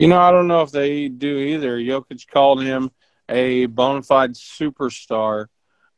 You know, I don't know if they do either. Jokic called him a bona fide superstar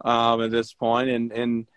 um, at this point, and and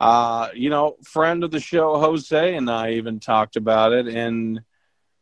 uh, you know, friend of the show Jose and I even talked about it, and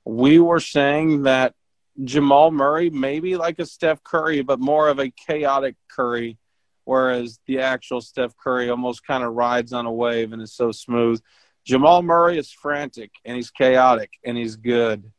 we were saying that Jamal Murray maybe like a Steph Curry, but more of a chaotic Curry, whereas the actual Steph Curry almost kind of rides on a wave and is so smooth. Jamal Murray is frantic and he's chaotic and he's good,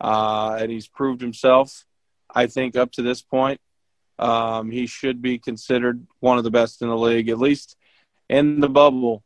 uh, and he's proved himself. I think up to this point, um, he should be considered one of the best in the league, at least in the bubble,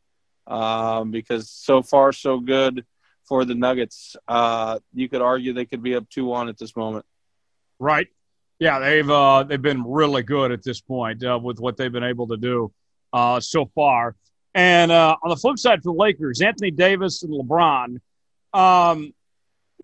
um, because so far so good for the Nuggets. Uh, you could argue they could be up two one at this moment. Right. Yeah, they've uh, they've been really good at this point uh, with what they've been able to do uh, so far. And uh, on the flip side for the Lakers, Anthony Davis and LeBron. Um,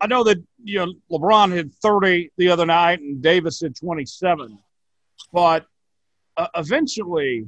I know that you know LeBron had 30 the other night and Davis had 27, but uh, eventually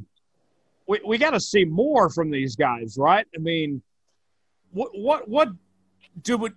we, we got to see more from these guys, right? I mean, what what what do we,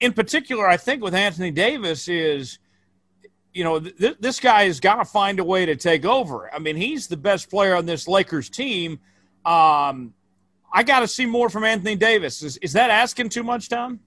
in particular, I think with Anthony Davis is, you know, th- this guy has got to find a way to take over. I mean, he's the best player on this Lakers team. Um, I got to see more from Anthony Davis. Is, is that asking too much, Tom?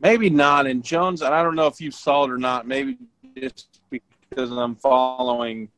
Maybe not. And Jones, and I don't know if you saw it or not. Maybe just because I'm following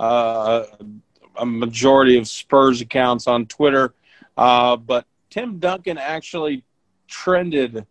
uh, a majority of Spurs accounts on Twitter, uh, but Tim Duncan actually trended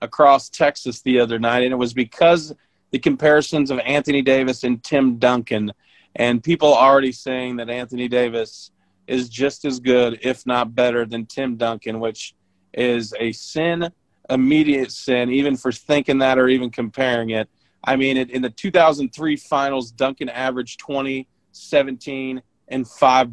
across Texas the other night, and it was because the comparisons of Anthony Davis and Tim Duncan, and people already saying that Anthony Davis is just as good, if not better, than Tim Duncan, which is a sin, immediate sin, even for thinking that or even comparing it. I mean, in the 2003 finals, Duncan averaged 20, 17, and five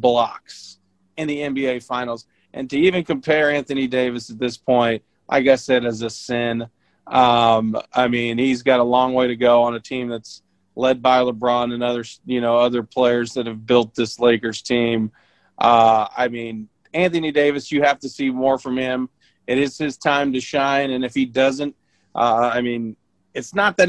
blocks in the NBA finals. And to even compare Anthony Davis at this point, I guess as a sin. Um, I mean, he's got a long way to go on a team that's led by LeBron and other, you know, other players that have built this Lakers team. Uh, I mean, Anthony Davis, you have to see more from him. It is his time to shine, and if he doesn't, uh, I mean, it's not that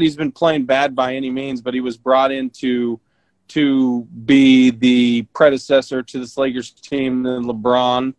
he's been playing bad by any means, but he was brought in to to be the predecessor to this Lakers team than LeBron.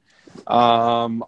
Um,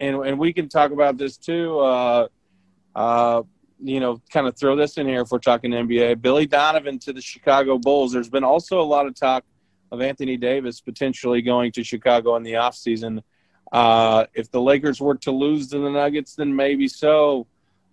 and and we can talk about this too. Uh, uh, you know, kind of throw this in here if we're talking NBA. Billy Donovan to the Chicago Bulls. There's been also a lot of talk of Anthony Davis potentially going to Chicago in the offseason. Uh, if the Lakers were to lose to the Nuggets, then maybe so.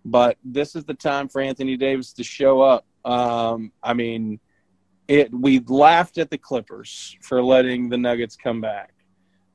But this is the time for Anthony Davis to show up. Um, I mean, it. We laughed at the Clippers for letting the Nuggets come back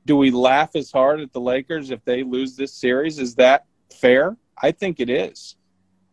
do we laugh as hard at the Lakers if they lose this series? Is that fair? I think it is.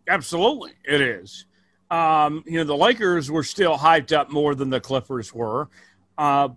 Absolutely, it is. Um, you know, the Lakers were still hyped up more than the Clippers were, uh,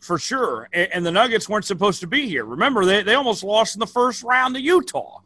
for sure. And, and, the Nuggets weren't supposed to be here. Remember, they, they almost lost in the first round to Utah,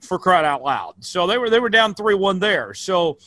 for crying out loud. So they were they were down three one there. So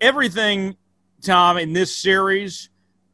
everything, Tom, in this series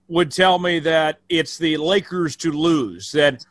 would tell me that it's the Lakers to lose. That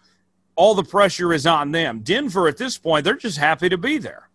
all the pressure is on them. Denver at this point, they're just happy to be there.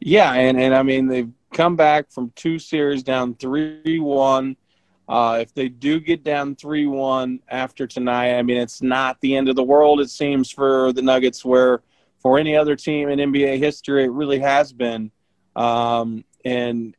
Yeah, and, and I mean they've come back from two series down three one. Uh, if they do get down 3 1 after tonight, I mean, it's not the end of the world, it seems, for the Nuggets, where for any other team in NBA history, it really has been. Um, and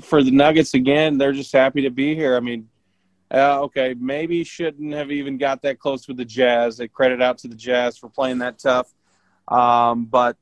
for the Nuggets, again, they're just happy to be here. I mean, uh, okay, maybe shouldn't have even got that close with the Jazz. They credit out to the Jazz for playing that tough. Um, but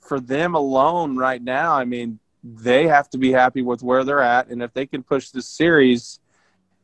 for them alone right now, I mean, they have to be happy with where they're at. And if they can push this series,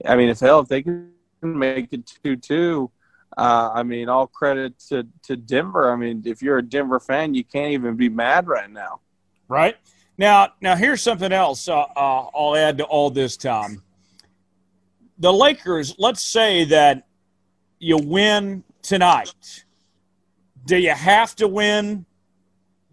I mean, if hell, if they can make it 2 2, uh, I mean, all credit to, to Denver. I mean, if you're a Denver fan, you can't even be mad right now. Right. Now, now here's something else uh, uh, I'll add to all this, Tom. The Lakers, let's say that you win tonight. Do you have to win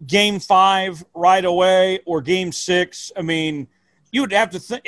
game five right away or game six? I mean, you would have to think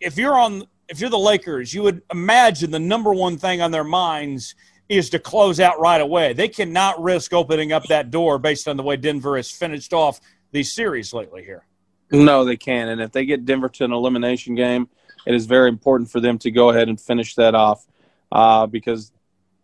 if, you're on if you're the Lakers, you would imagine the number one thing on their minds is to close out right away. They cannot risk opening up that door based on the way Denver has finished off these series lately here. No, they can't. And if they get Denver to an elimination game, it is very important for them to go ahead and finish that off. Uh, because,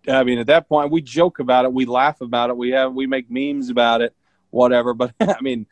I mean, at that point, we joke about it, we laugh about it, we have we make memes about it, whatever. But I mean,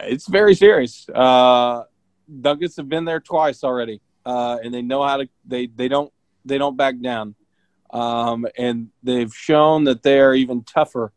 it's very serious. Uh, Nuggets have been there twice already, uh, and they know how to. They they don't they don't back down, um, and they've shown that they are even tougher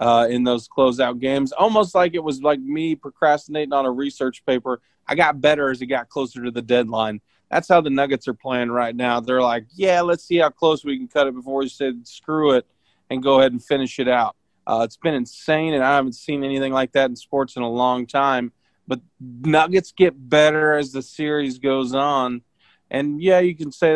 uh, in those closeout games. Almost like it was like me procrastinating on a research paper. I got better as it got closer to the deadline. That's how the Nuggets are playing right now. They're like, yeah, let's see how close we can cut it before we said screw it and go ahead and finish it out. Uh, it's been insane, and I haven't seen anything like that in sports in a long time. But Nuggets get better as the series goes on. And yeah, you can say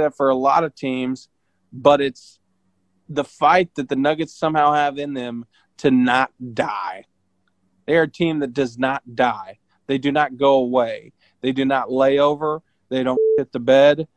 that for a lot of teams, but it's the fight that the Nuggets somehow have in them to not die. They are a team that does not die. They do not go away. They do not lay over. They don't hit the bed.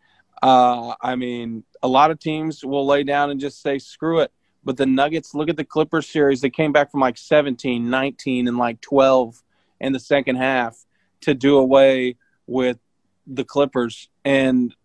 Uh, I mean, a lot of teams will lay down and just say, screw it. But the Nuggets, look at the Clippers series. They came back from like 17, 19, and like 12 in the second half to do away with the Clippers. And,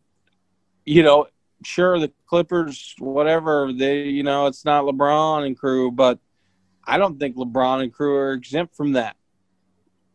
you know, sure, the Clippers, whatever, they, you know, it's not LeBron and crew, but – I don't think LeBron and crew are exempt from that.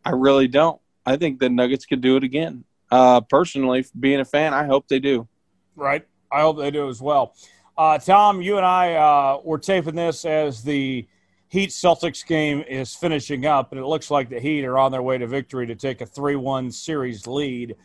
I really don't. I think the Nuggets could do it again. Uh, personally, being a fan, I hope they do. Right. I hope they do as well. Uh, Tom, you and I uh, were taping this as the Heat Celtics game is finishing up, and it looks like the Heat are on their way to victory to take a 3 1 series lead.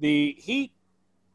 The Heat,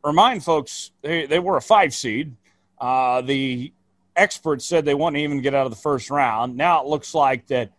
remind folks, they, they were a five seed. Uh, the experts said they wouldn't even get out of the first round. Now it looks like that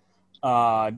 uh,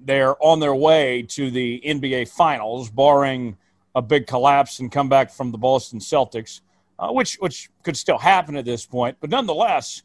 they're on their way to the NBA Finals, barring a big collapse and comeback from the Boston Celtics, uh, which which could still happen at this point. But nonetheless,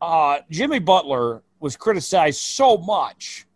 uh, Jimmy Butler was criticized so much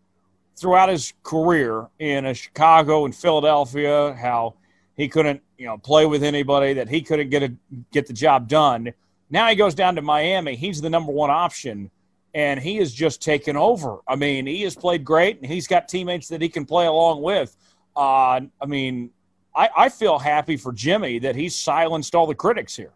throughout his career in uh, Chicago and Philadelphia, how he couldn't you know play with anybody, that he couldn't get a, get the job done now he goes down to Miami. He's the number one option, and he has just taken over. I mean, he has played great, and he's got teammates that he can play along with. Uh, I mean, I, I feel happy for Jimmy that he's silenced all the critics here.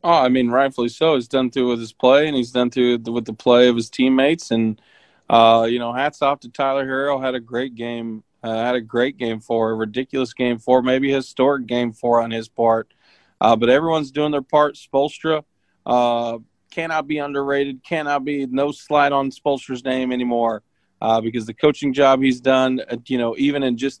Oh, I mean, rightfully so. He's done through with his play, and he's done through with the play of his teammates. And uh, you know, hats off to Tyler Herro. Had a great game. Uh, had a great game for a ridiculous game for maybe historic game for on his part. Uh, but everyone's doing their part. Spoelstra uh, cannot be underrated. Cannot be no slide on Spoelstra's name anymore uh, because the coaching job he's done, uh, you know, even in just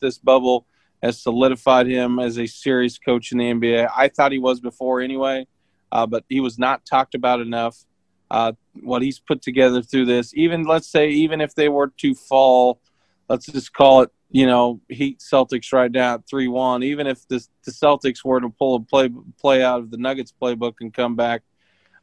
this bubble, has solidified him as a serious coach in the NBA. I thought he was before anyway, uh, but he was not talked about enough. Uh, what he's put together through this, even let's say, even if they were to fall, let's just call it you know, Heat Celtics right now three one. Even if the the Celtics were to pull a play play out of the Nuggets playbook and come back,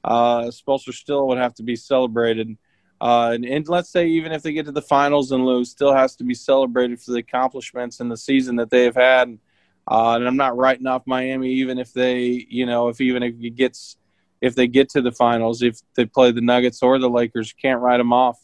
uh, Spoelstra still would have to be celebrated. Uh, and, and, let's say even if they get to the finals and lose, still has to be celebrated for the accomplishments and the season that they have had. Uh, and I'm not writing off Miami, even if they, you know, if even if it gets, if they get to the finals, if they play the Nuggets or the Lakers, can't write them off.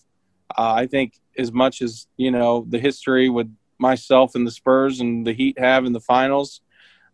Uh, I think as much as you know the history with myself and the Spurs and the Heat have in the finals.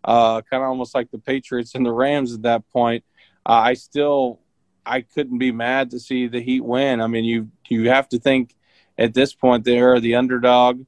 uh, kind of almost like the Patriots and the Rams at that point. Uh, I still I couldn't be mad to see the Heat win. I mean, you you have to think at this point they are the underdog.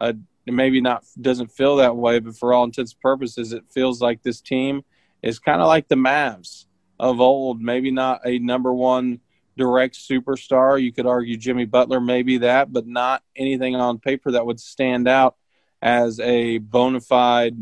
Uh, maybe not doesn't feel that way, but for all intents and purposes, it feels like this team is kind of like the Mavs of old. Maybe not a number one direct superstar. You could argue Jimmy Butler, maybe that, but not anything on paper that would stand out as a bona fide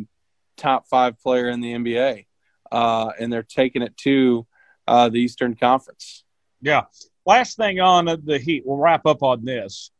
top five player in the NBA. Uh, and they're taking it to uh, the Eastern Conference. Yeah. Last thing on the Heat, we'll wrap up on this.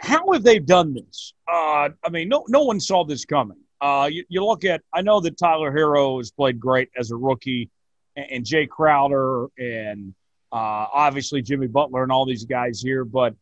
How have they done this? Uh, I mean, no, no one saw this coming. Uh, you, you, look at, I know that Tyler Herro has played great as a rookie, and, and Jae Crowder, and uh, obviously Jimmy Butler, and all these guys here, but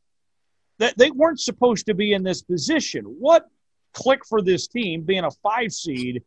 they, they weren't supposed to be in this position. What clicked for this team being a five seed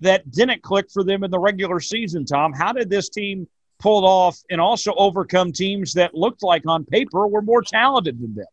that didn't click for them in the regular season, Tom? How did this team pull off and also overcome teams that looked like on paper were more talented than them?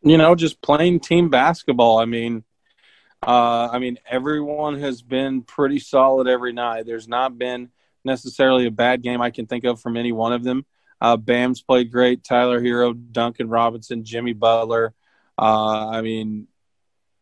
You know, just playing team basketball. I mean, uh, I mean, everyone has been pretty solid every night. There's not been necessarily a bad game I can think of from any one of them. Uh, Bam's played great. Tyler Herro, Duncan Robinson, Jimmy Butler. Uh, I mean,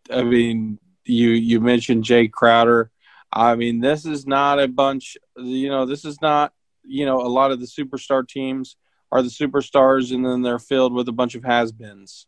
I mean, you you mentioned Jae Crowder. I mean, this is not a bunch. You know, this is not. You know, a lot of the superstar teams are the superstars, and then they're filled with a bunch of has-beens.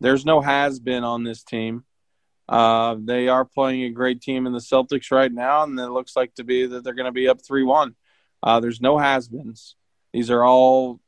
There's no has-been on this team. Uh, they are playing a great team in the Celtics right now, and it looks like to be that they're going to be up three one. Uh, there's no has-beens. These are all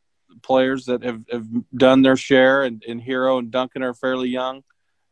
players that have, have done their share, and, and Herro and Duncan are fairly young.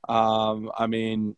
Um, I mean,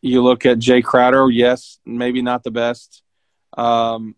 you look at Jae Crowder, yes, maybe not the best. Um,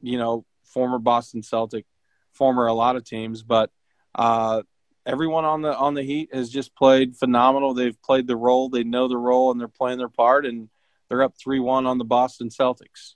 you know, former Boston Celtic, former a lot of teams, but uh, everyone on the on the Heat has just played phenomenal. They've played the role, they know the role, and they're playing their part, and they're up three one on the Boston Celtics.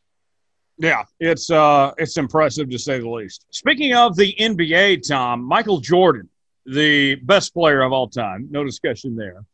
Yeah, it's uh, it's impressive to say the least. Speaking of the NBA, Tom Michael Jordan, the best player of all time, no discussion there.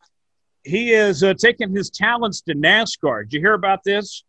He is uh, taking his talents to NASCAR. Did you hear about this?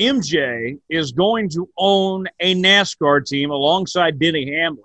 MJ is going to own a NASCAR team alongside Denny Hamlin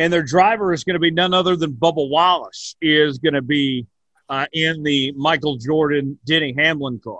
and their driver is going to be none other than Bubba Wallace is going to be uh, in the Michael Jordan Denny Hamlin car.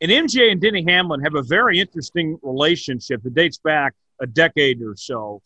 And MJ and Denny Hamlin have a very interesting relationship that dates back a decade or so.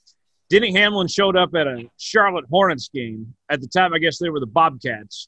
Denny Hamlin showed up at a Charlotte Hornets game. At the time, I guess they were the Bobcats.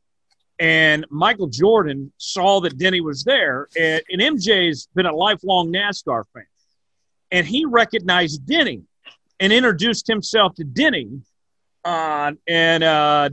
And Michael Jordan saw that Denny was there. And, and MJ's been a lifelong NASCAR fan. And he recognized Denny and introduced himself to Denny. Uh, and uh,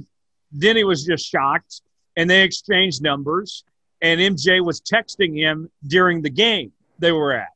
Denny was just shocked, and they exchanged numbers. And MJ was texting him during the game they were at,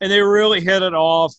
and they really hit it off.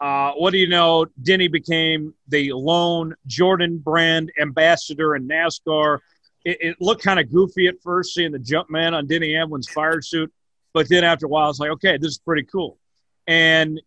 Uh, what do you know? Denny became the lone Jordan brand ambassador in NASCAR. It, it looked kind of goofy at first, seeing the jump man on Denny Hamlin's fire suit, but then after a while, it's like, okay, this is pretty cool. And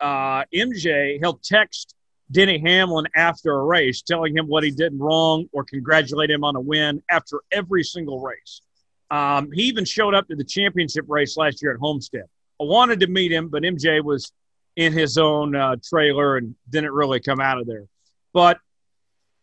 uh, MJ, he'll text Denny Hamlin after a race, telling him what he did wrong or congratulate him on a win after every single race. Um, he even showed up to the championship race last year at Homestead. I wanted to meet him, but MJ was in his own uh, trailer and didn't really come out of there. But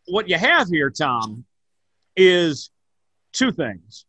what you have here, Tom, is two things.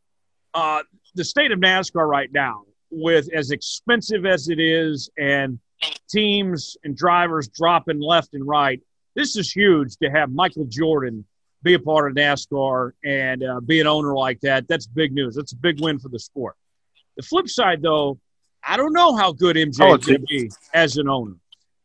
Uh, the state of NASCAR right now, with as expensive as it is and teams and drivers dropping left and right. This is huge to have Michael Jordan be a part of NASCAR and uh, be an owner like that. That's big news. That's a big win for the sport. The flip side, though, I don't know how good MJ oh, can be as an owner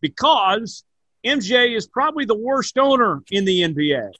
because MJ is probably the worst owner in the NBA.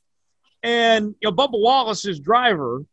And you know, Bubba Wallace's driver,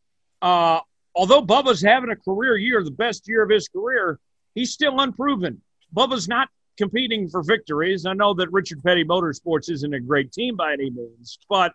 uh, although Bubba's having a career year, the best year of his career, he's still unproven. Bubba's not competing for victories. I know that Richard Petty Motorsports isn't a great team by any means, but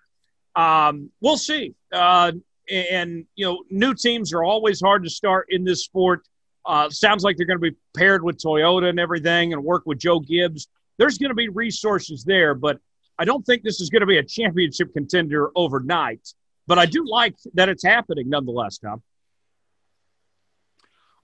um, we'll see. Uh, and, you know, new teams are always hard to start in this sport. Uh, sounds like they're going to be paired with Toyota and everything and work with Joe Gibbs. There's going to be resources there, but I don't think this is going to be a championship contender overnight. But I do like that it's happening nonetheless, Tom.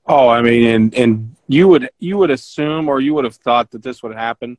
Oh, I mean, and and you would you would assume or you would have thought that this would happen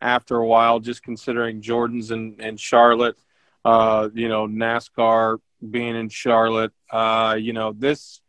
after a while, just considering Jordan's and and Charlotte, uh, you know, NASCAR being in Charlotte, uh, you know, this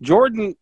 Jordan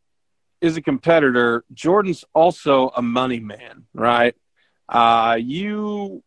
is a competitor. Jordan's also a money man, right? Uh, you,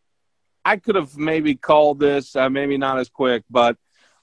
I could have maybe called this, uh, maybe not as quick, but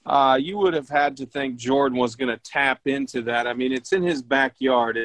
uh, you would have had to think Jordan was going to tap into that. I mean, it's in his backyard,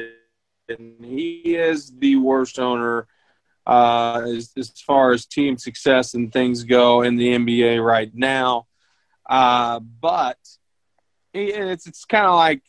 and he is the worst owner uh, as, as far as team success and things go in the NBA right now. Uh, but it's it's kind of like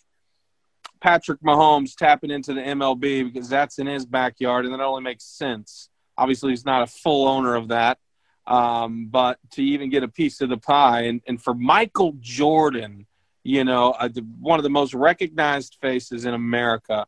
Patrick Mahomes tapping into the MLB because that's in his backyard, and that only makes sense. Obviously, he's not a full owner of that, um, but to even get a piece of the pie, and, and for Michael Jordan, you know, uh, one of the most recognized faces in America,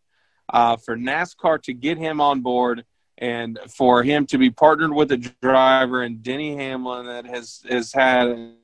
uh, for NASCAR to get him on board and for him to be partnered with a driver and Denny Hamlin that has has had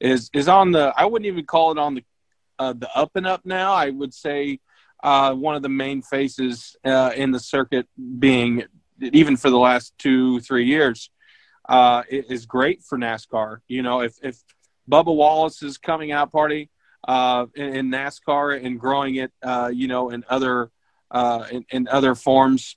is is on the I wouldn't even call it on the uh, the up and up now. I would say uh, one of the main faces uh, in the circuit, being even for the last two three years, uh, is great for NASCAR. You know, if if Bubba Wallace's coming out party uh, in, in, NASCAR and growing it, uh, you know, in other in, in, other forms.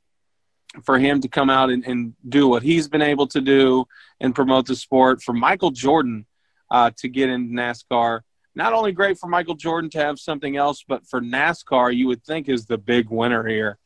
For him to come out and, and do what he's been able to do and promote the sport, for Michael Jordan to get in NASCAR, not only great for Michael Jordan to have something else, but for NASCAR, you would think is the big winner here.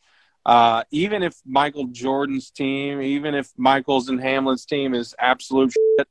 Uh, even if Michael Jordan's team, even if Michael's and Hamlin's team is absolute shit,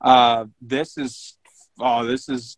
uh, this is oh, this is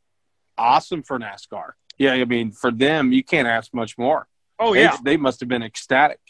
awesome for NASCAR. Yeah, I mean, for them, you can't ask much more. Oh yeah, they, they must have been ecstatic.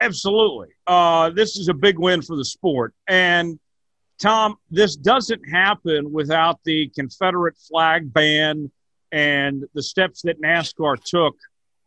Absolutely. Uh, this is a big win for the sport, and Tom, this doesn't happen without the Confederate flag ban and the steps that NASCAR took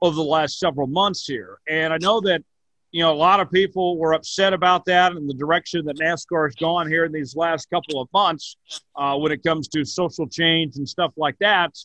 over the last several months here. And I know that, you know, a lot of people were upset about that and the direction that NASCAR has gone here in these last couple of months uh, when it comes to social change and stuff like that.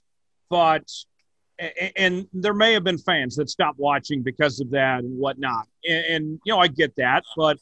But, and there may have been fans that stopped watching because of that and whatnot. And, and you know, I get that. But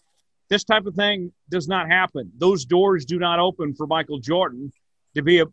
this type of thing does not happen. Those doors do not open for Michael Jordan to be a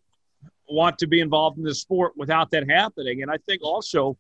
want to be involved in this sport without that happening. And I think also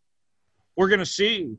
we're going to see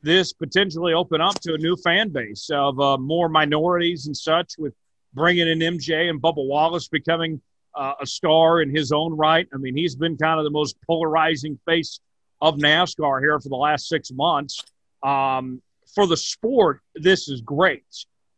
this potentially open up to a new fan base of uh, more minorities and such with bringing in MJ and Bubba Wallace becoming uh, a star in his own right. I mean, he's been kind of the most polarizing face of NASCAR here for the last six months. Um, for the sport, this is great.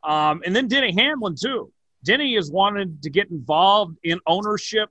Um, and then Denny Hamlin, too. Denny has wanted to get involved in ownership.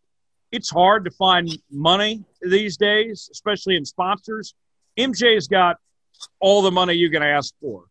It's hard to find money these days, especially in sponsors. MJ's got all the money you can ask for.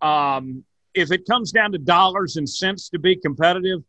Um, if it comes down to dollars and cents to be competitive,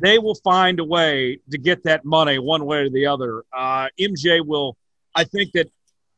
they will find a way to get that money one way or the other. Uh, MJ will, I think that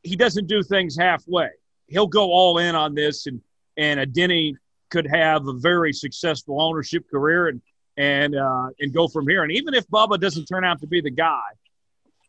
he doesn't do things halfway. He'll go all in on this, and and a Denny could have a very successful ownership career and and uh, and go from here. And even if Bubba doesn't turn out to be the guy,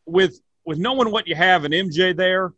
with with knowing what you have in MJ there,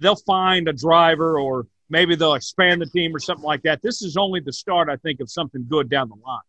they'll find a driver or maybe they'll expand the team or something like that. This is only the start, I think, of something good down the line.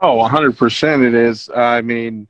Oh, 100% it is. I mean,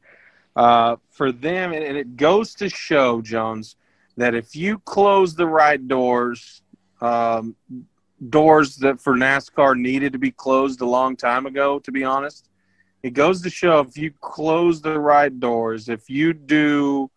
uh, for them, and it goes to show, Jones, that if you close the right doors um, doors that for NASCAR needed to be closed a long time ago, to be honest. It goes to show if you close the right doors, if you do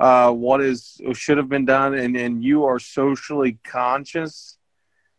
uh, what is should have been done, and, and you are socially conscious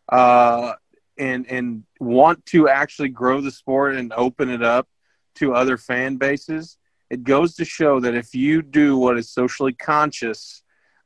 uh, and and want to actually grow the sport and open it up to other fan bases, it goes to show that if you do what is socially conscious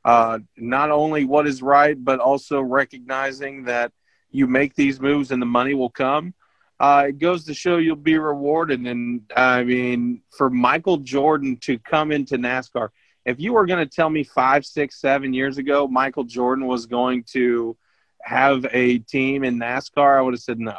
uh, not only what is right, but also recognizing that you make these moves and the money will come. Uh, it goes to show you'll be rewarded. And I mean, for Michael Jordan to come into NASCAR, if you were going to tell me five, six, seven years ago Michael Jordan was going to have a team in NASCAR, I would have said no.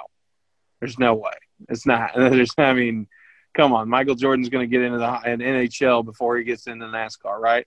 There's no way. It's not. There's. I mean, come on. Michael Jordan's going to get into the NHL before he gets into NASCAR, right?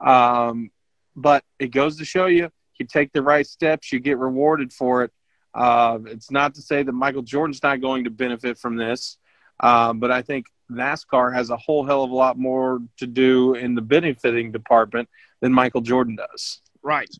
Um, but it goes to show you, you take the right steps, you get rewarded for it. Uh, it's not to say that Michael Jordan's not going to benefit from this, um, but I think NASCAR has a whole hell of a lot more to do in the benefiting department than Michael Jordan does. Right.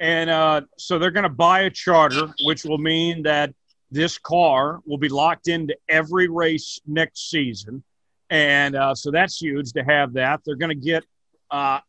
And uh, so they're going to buy a charter, which will mean that this car will be locked into every race next season. And uh, so that's huge to have that. They're going to get uh,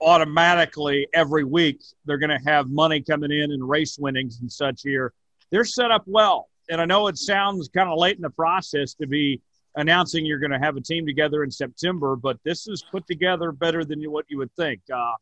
automatically every week, they're going to have money coming in and race winnings and such here. They're set up well. And I know it sounds kind of late in the process to be announcing you're going to have a team together in September, but this is put together better than what you would think. Uh,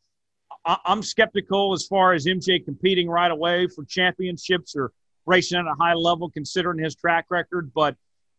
I- am skeptical as far as MJ competing right away for championships or racing at a high level, considering his track record. But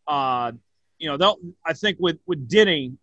uh, you know. I think with with Denny,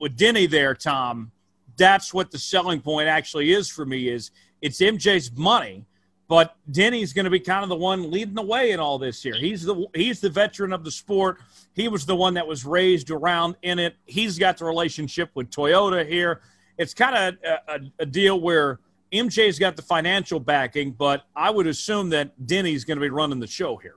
with Denny there, Tom, that's what the selling point actually is for me. Is it's MJ's money, but Denny's going to be kind of the one leading the way in all this here. He's the he's the veteran of the sport. He was the one that was raised around in it. He's got the relationship with Toyota here. It's kind of a, a, a deal where MJ's got the financial backing, but I would assume that Denny's going to be running the show here.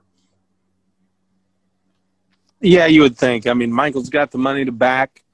Yeah, you would think. I mean, Michael's got the money to back.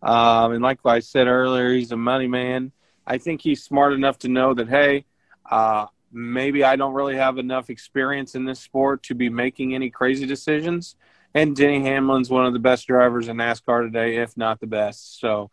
Um, and like I said earlier, he's a money man. I think he's smart enough to know that, hey, uh, maybe I don't really have enough experience in this sport to be making any crazy decisions. And Denny Hamlin's one of the best drivers in NASCAR today, if not the best. So,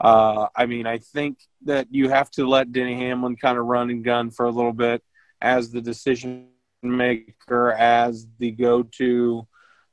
uh, I mean, I think that you have to let Denny Hamlin kind of run and gun for a little bit as the decision maker, as the go to.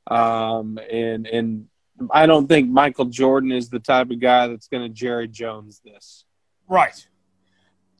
Um, and, and I don't think Michael Jordan is the type of guy that's going to Jerry Jones this. Right.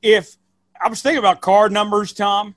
If I was thinking about card numbers, Tom,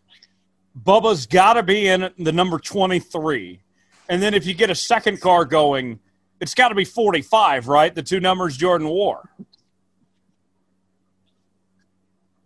Bubba's got to be in the number 23. And then if you get a second car going, it's got to be 45, right? The two numbers Jordan wore.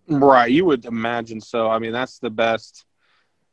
Right. You would imagine so. I mean, that's the best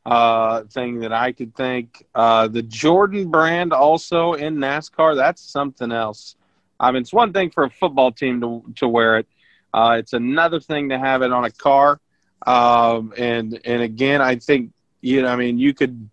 uh, thing that I could think. Uh, the Jordan brand also in NASCAR, that's something else. I mean, it's one thing for a football team to, to wear it. Uh, it's another thing to have it on a car. Um, and, and again, I think, you know, I mean, you could,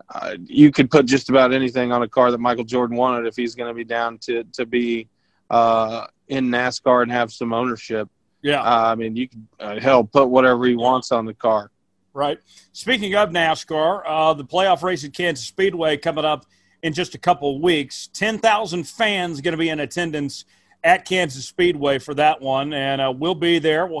uh, you could put just about anything on a car that Michael Jordan wanted if he's going to be down to, to be uh, in NASCAR and have some ownership. Yeah. Uh, I mean, you can, uh, hell, put whatever he wants on the car. Right. Speaking of NASCAR, uh, the playoff race at Kansas Speedway coming up in just a couple of weeks. 10,000 fans going to be in attendance at Kansas Speedway for that one, and uh, we'll be there. We'll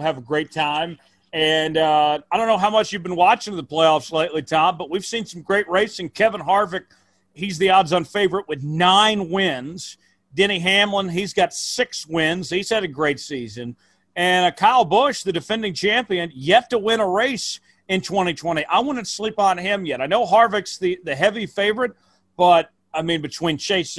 have a great time. And uh, I don't know how much you've been watching the playoffs lately, Tom, but we've seen some great racing. Kevin Harvick, he's the odds on favorite with nine wins. Denny Hamlin, he's got six wins. He's had a great season. And uh, Kyle Busch, the defending champion, yet to win a race in 2020. I wouldn't sleep on him yet. I know Harvick's the, the heavy favorite, but I mean, between Chase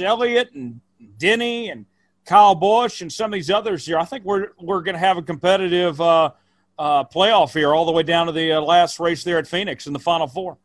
Elliott and Denny and Kyle Busch and some of these others here, I think we're, we're going to have a competitive uh, uh, playoff here all the way down to the uh, last race there at Phoenix in the Final Four.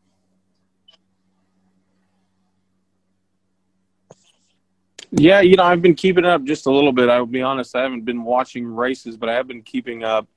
Yeah, you know, I've been keeping up just a little bit. I will be honest, I haven't been watching races, but I have been keeping up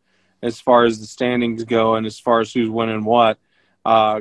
as far as the standings go and as far as who's winning what. Uh,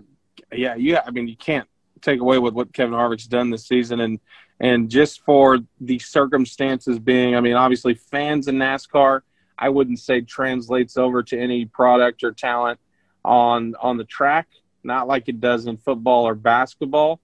yeah, yeah. I mean, you can't take away with what Kevin Harvick's done this season, and and just for the circumstances being, I mean, obviously fans in NASCAR, I wouldn't say translates over to any product or talent on on the track, not like it does in football or basketball.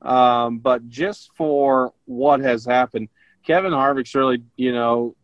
Um, but just for what has happened, Kevin Harvick's really, you know,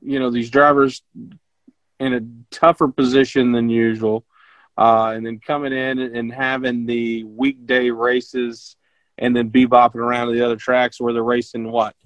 you know, these drivers in a tougher position than usual. Uh, and then coming in and having the weekday races and then bebopping around to the other tracks where they're racing what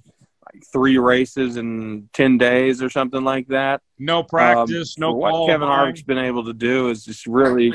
like three races in 10 days or something like that no practice um, no what kevin harvick's been able to do is just really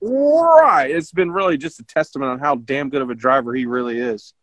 right it's been really just a testament on how damn good of a driver he really is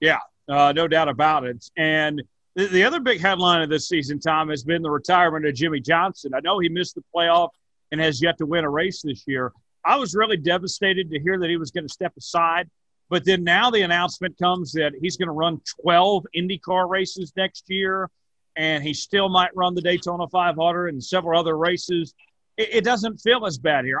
yeah uh, no doubt about it and the, the other big headline of this season, Tom, has been the retirement of Jimmie Johnson. I know he missed the playoff and has yet to win a race this year. I was really devastated to hear that he was going to step aside. But then now the announcement comes that he's going to run 12 IndyCar races next year. and he still might run the Daytona 500 and several other races. It, it doesn't feel as bad here.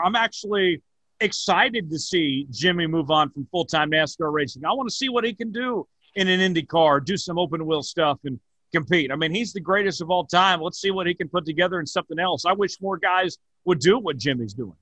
I'm actually excited to see Jimmie move on from full time NASCAR racing. I want to see what he can do in an IndyCar, do some open wheel stuff, and compete. I mean, he's the greatest of all time. Let's see what he can put together in something else. I wish more guys would do what Jimmie's doing.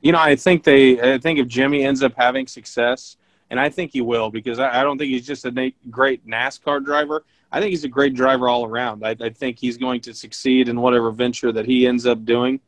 You know, I think they. I think if Jimmie ends up having success, and I think he will, because I, I don't think he's just a great NASCAR driver. I think he's a great driver all around. I, I think he's going to succeed in whatever venture that he ends up doing.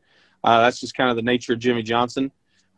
Uh, that's just kind of the nature of Jimmie Johnson.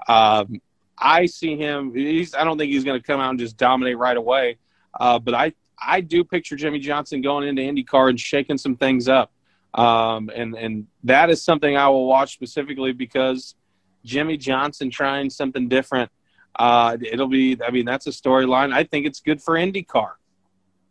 Um, I see him. I don't think he's going to come out and just dominate right away. Uh, but I, I do picture Jimmie Johnson going into IndyCar and shaking some things up. Um, and and that is something I will watch specifically because Jimmie Johnson trying something different. Uh, it'll be. I mean, that's a storyline. I think it's good for IndyCar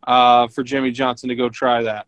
uh, for Jimmie Johnson to go try that.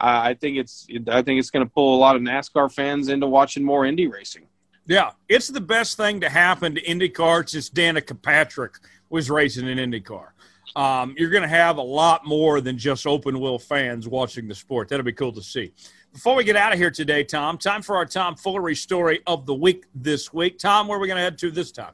I think it's. I think it's going to pull a lot of NASCAR fans into watching more Indy racing. Yeah, it's the best thing to happen to IndyCar since Danica Patrick was racing in IndyCar. Um, you're going to have a lot more than just open wheel fans watching the sport. That'll be cool to see. Before we get out of here today, Tom, time for our Tom Foolery story of the week this week. Tom, where are we going to head to this time?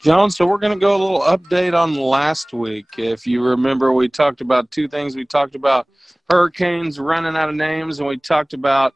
John, so we're going to go a little update on last week. If you remember, we talked about two things. We talked about hurricanes running out of names, and we talked about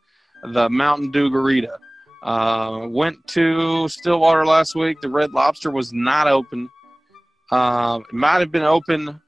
the Mountain Dewgarita. Uh, went to Stillwater last week. The Red Lobster was not open. Uh, it might have been open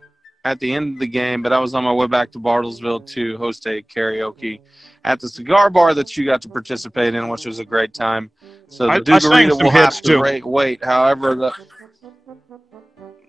at the end of the game, but I was on my way back to Bartlesville to host a karaoke at the cigar bar that you got to participate in, which was a great time. So the Dewgarita will have to rate, wait. However, the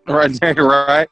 right there, right.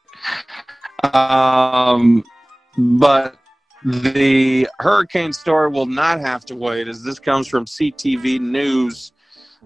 Um, but the hurricane story will not have to wait, as this comes from CTV News.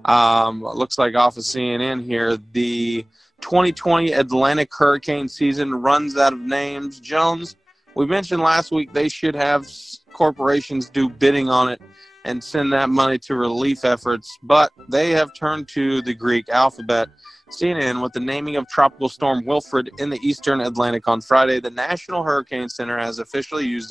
Um, looks like off of CNN here. The 2020 Atlantic hurricane season runs out of names. Jones, we mentioned last week they should have corporations do bidding on it and send that money to relief efforts, but they have turned to the Greek alphabet. CNN with the naming of Tropical Storm Wilfred in the eastern Atlantic on Friday, the National Hurricane Center has officially used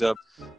up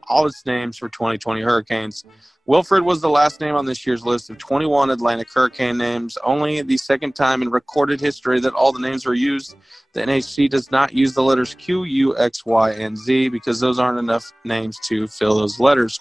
all its names for 2020 hurricanes. Wilfred was the last name on this year's list of 21 Atlantic hurricane names, only the second time in recorded history that all the names were used. The NHC does not use the letters Q, U, X, Y, and Z because those aren't enough names to fill those letters.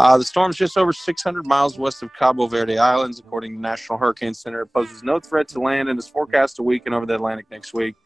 Uh, the storm's just over 600 miles west of Cabo Verde Islands, according to the National Hurricane Center. It poses no threat to land and is forecast to weaken over the Atlantic next week.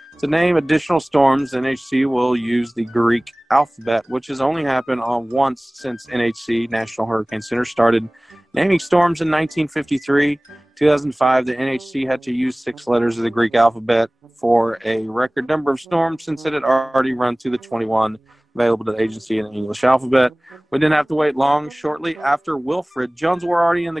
To name additional storms, NHC will use the Greek alphabet, which has only happened on once since NHC National Hurricane Center started naming storms in 1953. 2005, the NHC had to use six letters of the Greek alphabet for a record number of storms since it had already run through the 21 available to the agency in the English alphabet. We didn't have to wait long. Shortly after Wilfred, Jones were already in the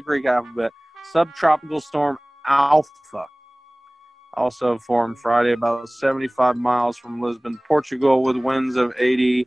Greek alphabet. Subtropical storm Alpha also formed Friday about 75 miles from Lisbon, Portugal, with winds of 80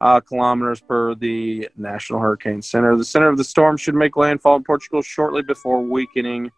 uh, kilometers per the National Hurricane Center. The center of the storm should make landfall in Portugal shortly before weakening.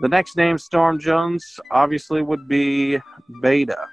The next name, Storm Jones, obviously would be Beta.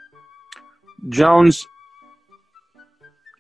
Jones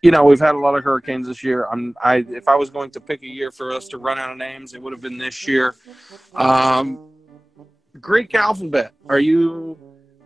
you know, we've had a lot of hurricanes this year. I'm, I, if I was going to pick a year for us to run out of names, it would have been this year. Um, Greek alphabet. Are you,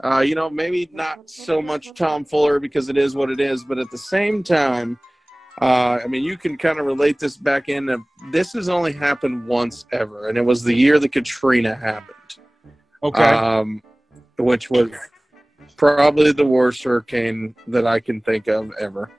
uh, you know, maybe not so much Tom Fuller because it is what it is, but at the same time, uh, I mean, you can kind of relate this back into this has only happened once ever, and it was the year that Katrina happened. Okay. Um, which was probably the worst hurricane that I can think of ever.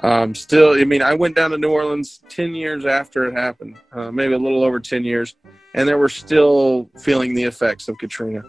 Um, still, I mean, I went down to New Orleans 10 years after it happened, uh, maybe a little over 10 years, and they were still feeling the effects of Katrina.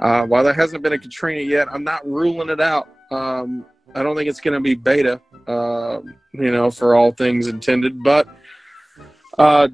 Uh, while there hasn't been a Katrina yet, I'm not ruling it out. Um, I don't think it's going to be beta, uh, you know, for all things intended. But uh,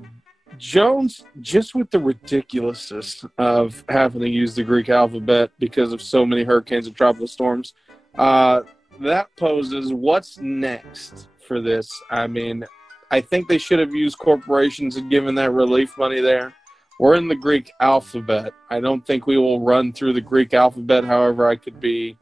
Jones, just with the ridiculousness of having to use the Greek alphabet because of so many hurricanes and tropical storms, uh, that poses what's next for this. I mean, I think they should have used corporations and given that relief money there. We're in the Greek alphabet. I don't think we will run through the Greek alphabet. However, I could be,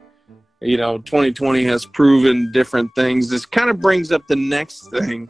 you know, 2020 has proven different things. This kind of brings up the next thing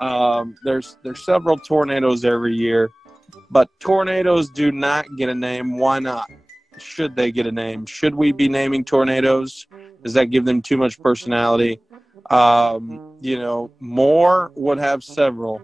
Um, there's there's several tornadoes every year, but tornadoes do not get a name. Why not? Should they get a name? Should we be naming tornadoes? Does that give them too much personality? Um, you know, more would have several.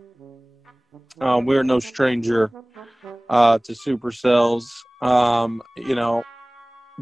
Uh, we're no stranger uh, to supercells. Um, you know,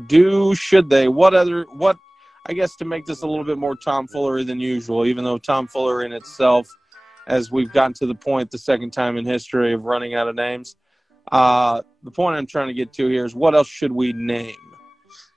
do should they? What other what? I guess to make this a little bit more tomfoolery than usual, even though tomfoolery in itself, as we've gotten to the point the second time in history of running out of names. Uh, the point I'm trying to get to here is what else should we name?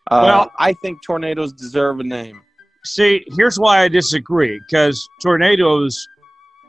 Uh, well, I think tornadoes deserve a name. See, here's why I disagree because tornadoes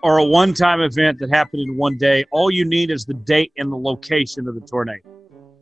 are a one time event that happened in one day. All you need is the date and the location of the tornado.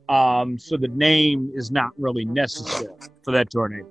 Um, so the name is not really necessary for that tornado.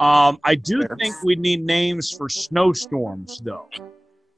Um, I do Fair. think we need names for snowstorms, though,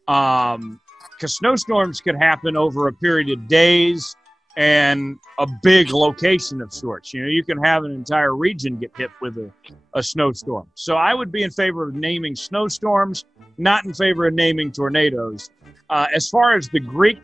because um, snowstorms could happen over a period of days and a big location of sorts. You know, you can have an entire region get hit with a, a snowstorm. So I would be in favor of naming snowstorms, not in favor of naming tornadoes. Uh, as far as the Greek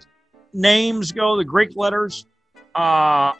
names go, the Greek letters, uh,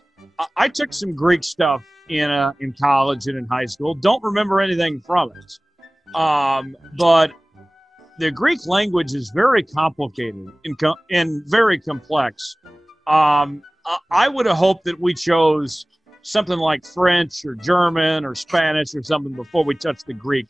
I took some Greek stuff in uh, in college and in high school. Don't remember anything from it, um, but the Greek language is very complicated and, co- and very complex. Um, I would have hoped that we chose something like French or German or Spanish or something before we touch the Greek.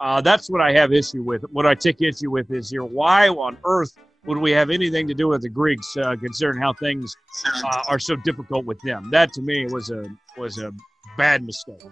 Uh, that's what I have issue with. What I take issue with is here, why on earth would we have anything to do with the Greeks, uh, considering how things uh, are so difficult with them? That to me was a was a bad mistake.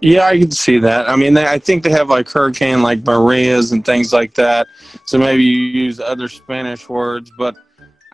Yeah, I can see that. I mean, they, I think they have like hurricane, like Marias and things like that. So maybe you use other Spanish words, but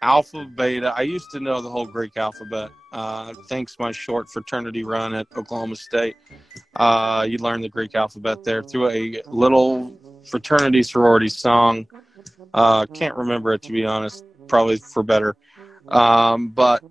Alpha, Beta. I used to know the whole Greek alphabet. Uh, thanks my short fraternity run at Oklahoma State. Uh, you learned the Greek alphabet there through a little fraternity sorority song. Uh, can't remember it to be honest. Probably for better. Um, but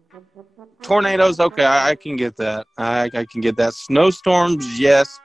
tornadoes, okay, I, I can get that. I, I can get that. Snowstorms, yes.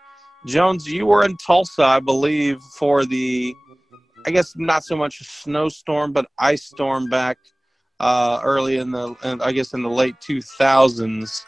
Jones, you were in Tulsa, I believe, for the, I guess not so much a snowstorm, but ice storm back uh, early in the, I guess in the late 2000s.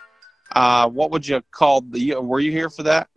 Uh, what would you call the? Were you here for that?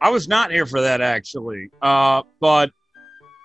I was not here for that actually, uh, but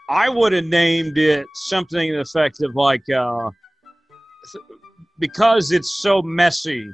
I would have named it something in the effect of like uh, because it's so messy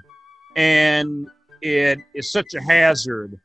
and it is such a hazard.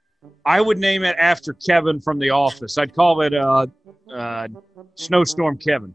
I would name it after Kevin from The Office. I'd call it uh, uh, Snowstorm Kevin.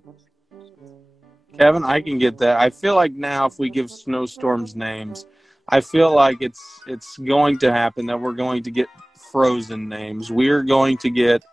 Kevin, I can get that. I feel like now if we give snowstorms names, I feel like it's it's going to happen that we're going to get frozen names. We're going to get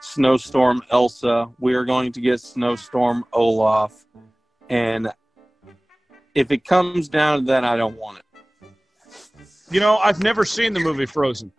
snowstorm Elsa. We are going to get snowstorm Olaf. And if it comes down to that, I don't want it. You know, I've never seen the movie Frozen.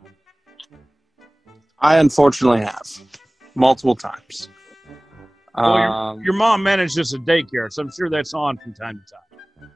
I unfortunately have multiple times. Well, your, um, your, mom manages a daycare, so I'm sure that's on from time to time.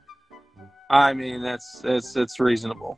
I mean, that's that's that's reasonable,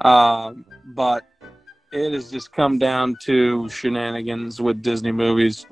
um, but it has just come down to shenanigans with Disney movies.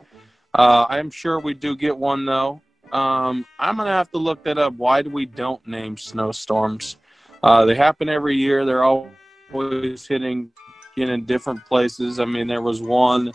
Uh, I'm sure we do get one though. Um, I'm gonna have to look that up. Why do we don't name snowstorms? Uh, they happen every year. They're always hitting in different places. I mean, there was one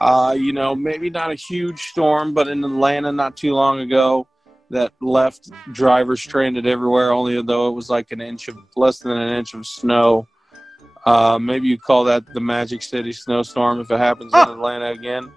uh, you know, maybe not a huge storm, but in Atlanta not too long ago that left drivers stranded everywhere, only though it was like an inch of less than an inch of snow. Uh, maybe you call that the Magic City snowstorm if it happens in Atlanta again.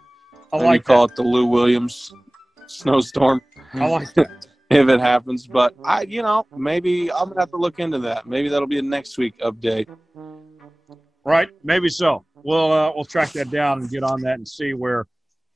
I like you call it the Lou Williams snowstorm. I like that. if it happens, but I, you know, maybe I'm gonna have to look into that. Maybe that'll be a next week update. Right, maybe so. We'll uh, we'll track that down and get on that and see where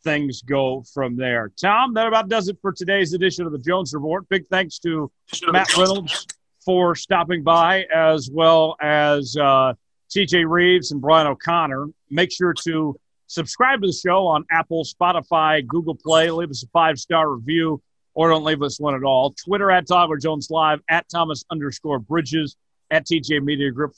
things go from there. Tom, that about does it for today's edition of the Jones Report. Big thanks to Matt Reynolds for stopping by, as well as uh, TJ Reeves and Brian O'Connor. Make sure to subscribe to the show on Apple, Spotify, Google Play. Leave us a five star review or don't leave us one at all. Twitter at Tyler Jones Live, at Thomas underscore Bridges at TJ Media Group,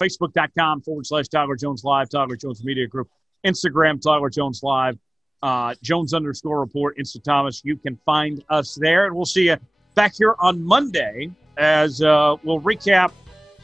Facebook.com forward slash Tyler Jones Live, Tyler Jones Media Group, Instagram, Tyler Jones Live, uh, Jones underscore report, Insta Thomas. You can find us there. And we'll see you back here on Monday as uh, we'll recap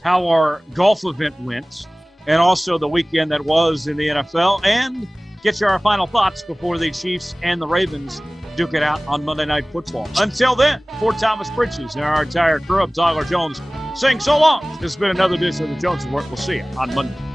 how our golf event went and also the weekend that was in the NFL and get you our final thoughts before the Chiefs and the Ravens duke it out on Monday Night Football. Until then, for Thomas Bridges and our entire crew of Tyler Jones saying so long. This has been another edition of the Jones Report. We'll see you on Monday.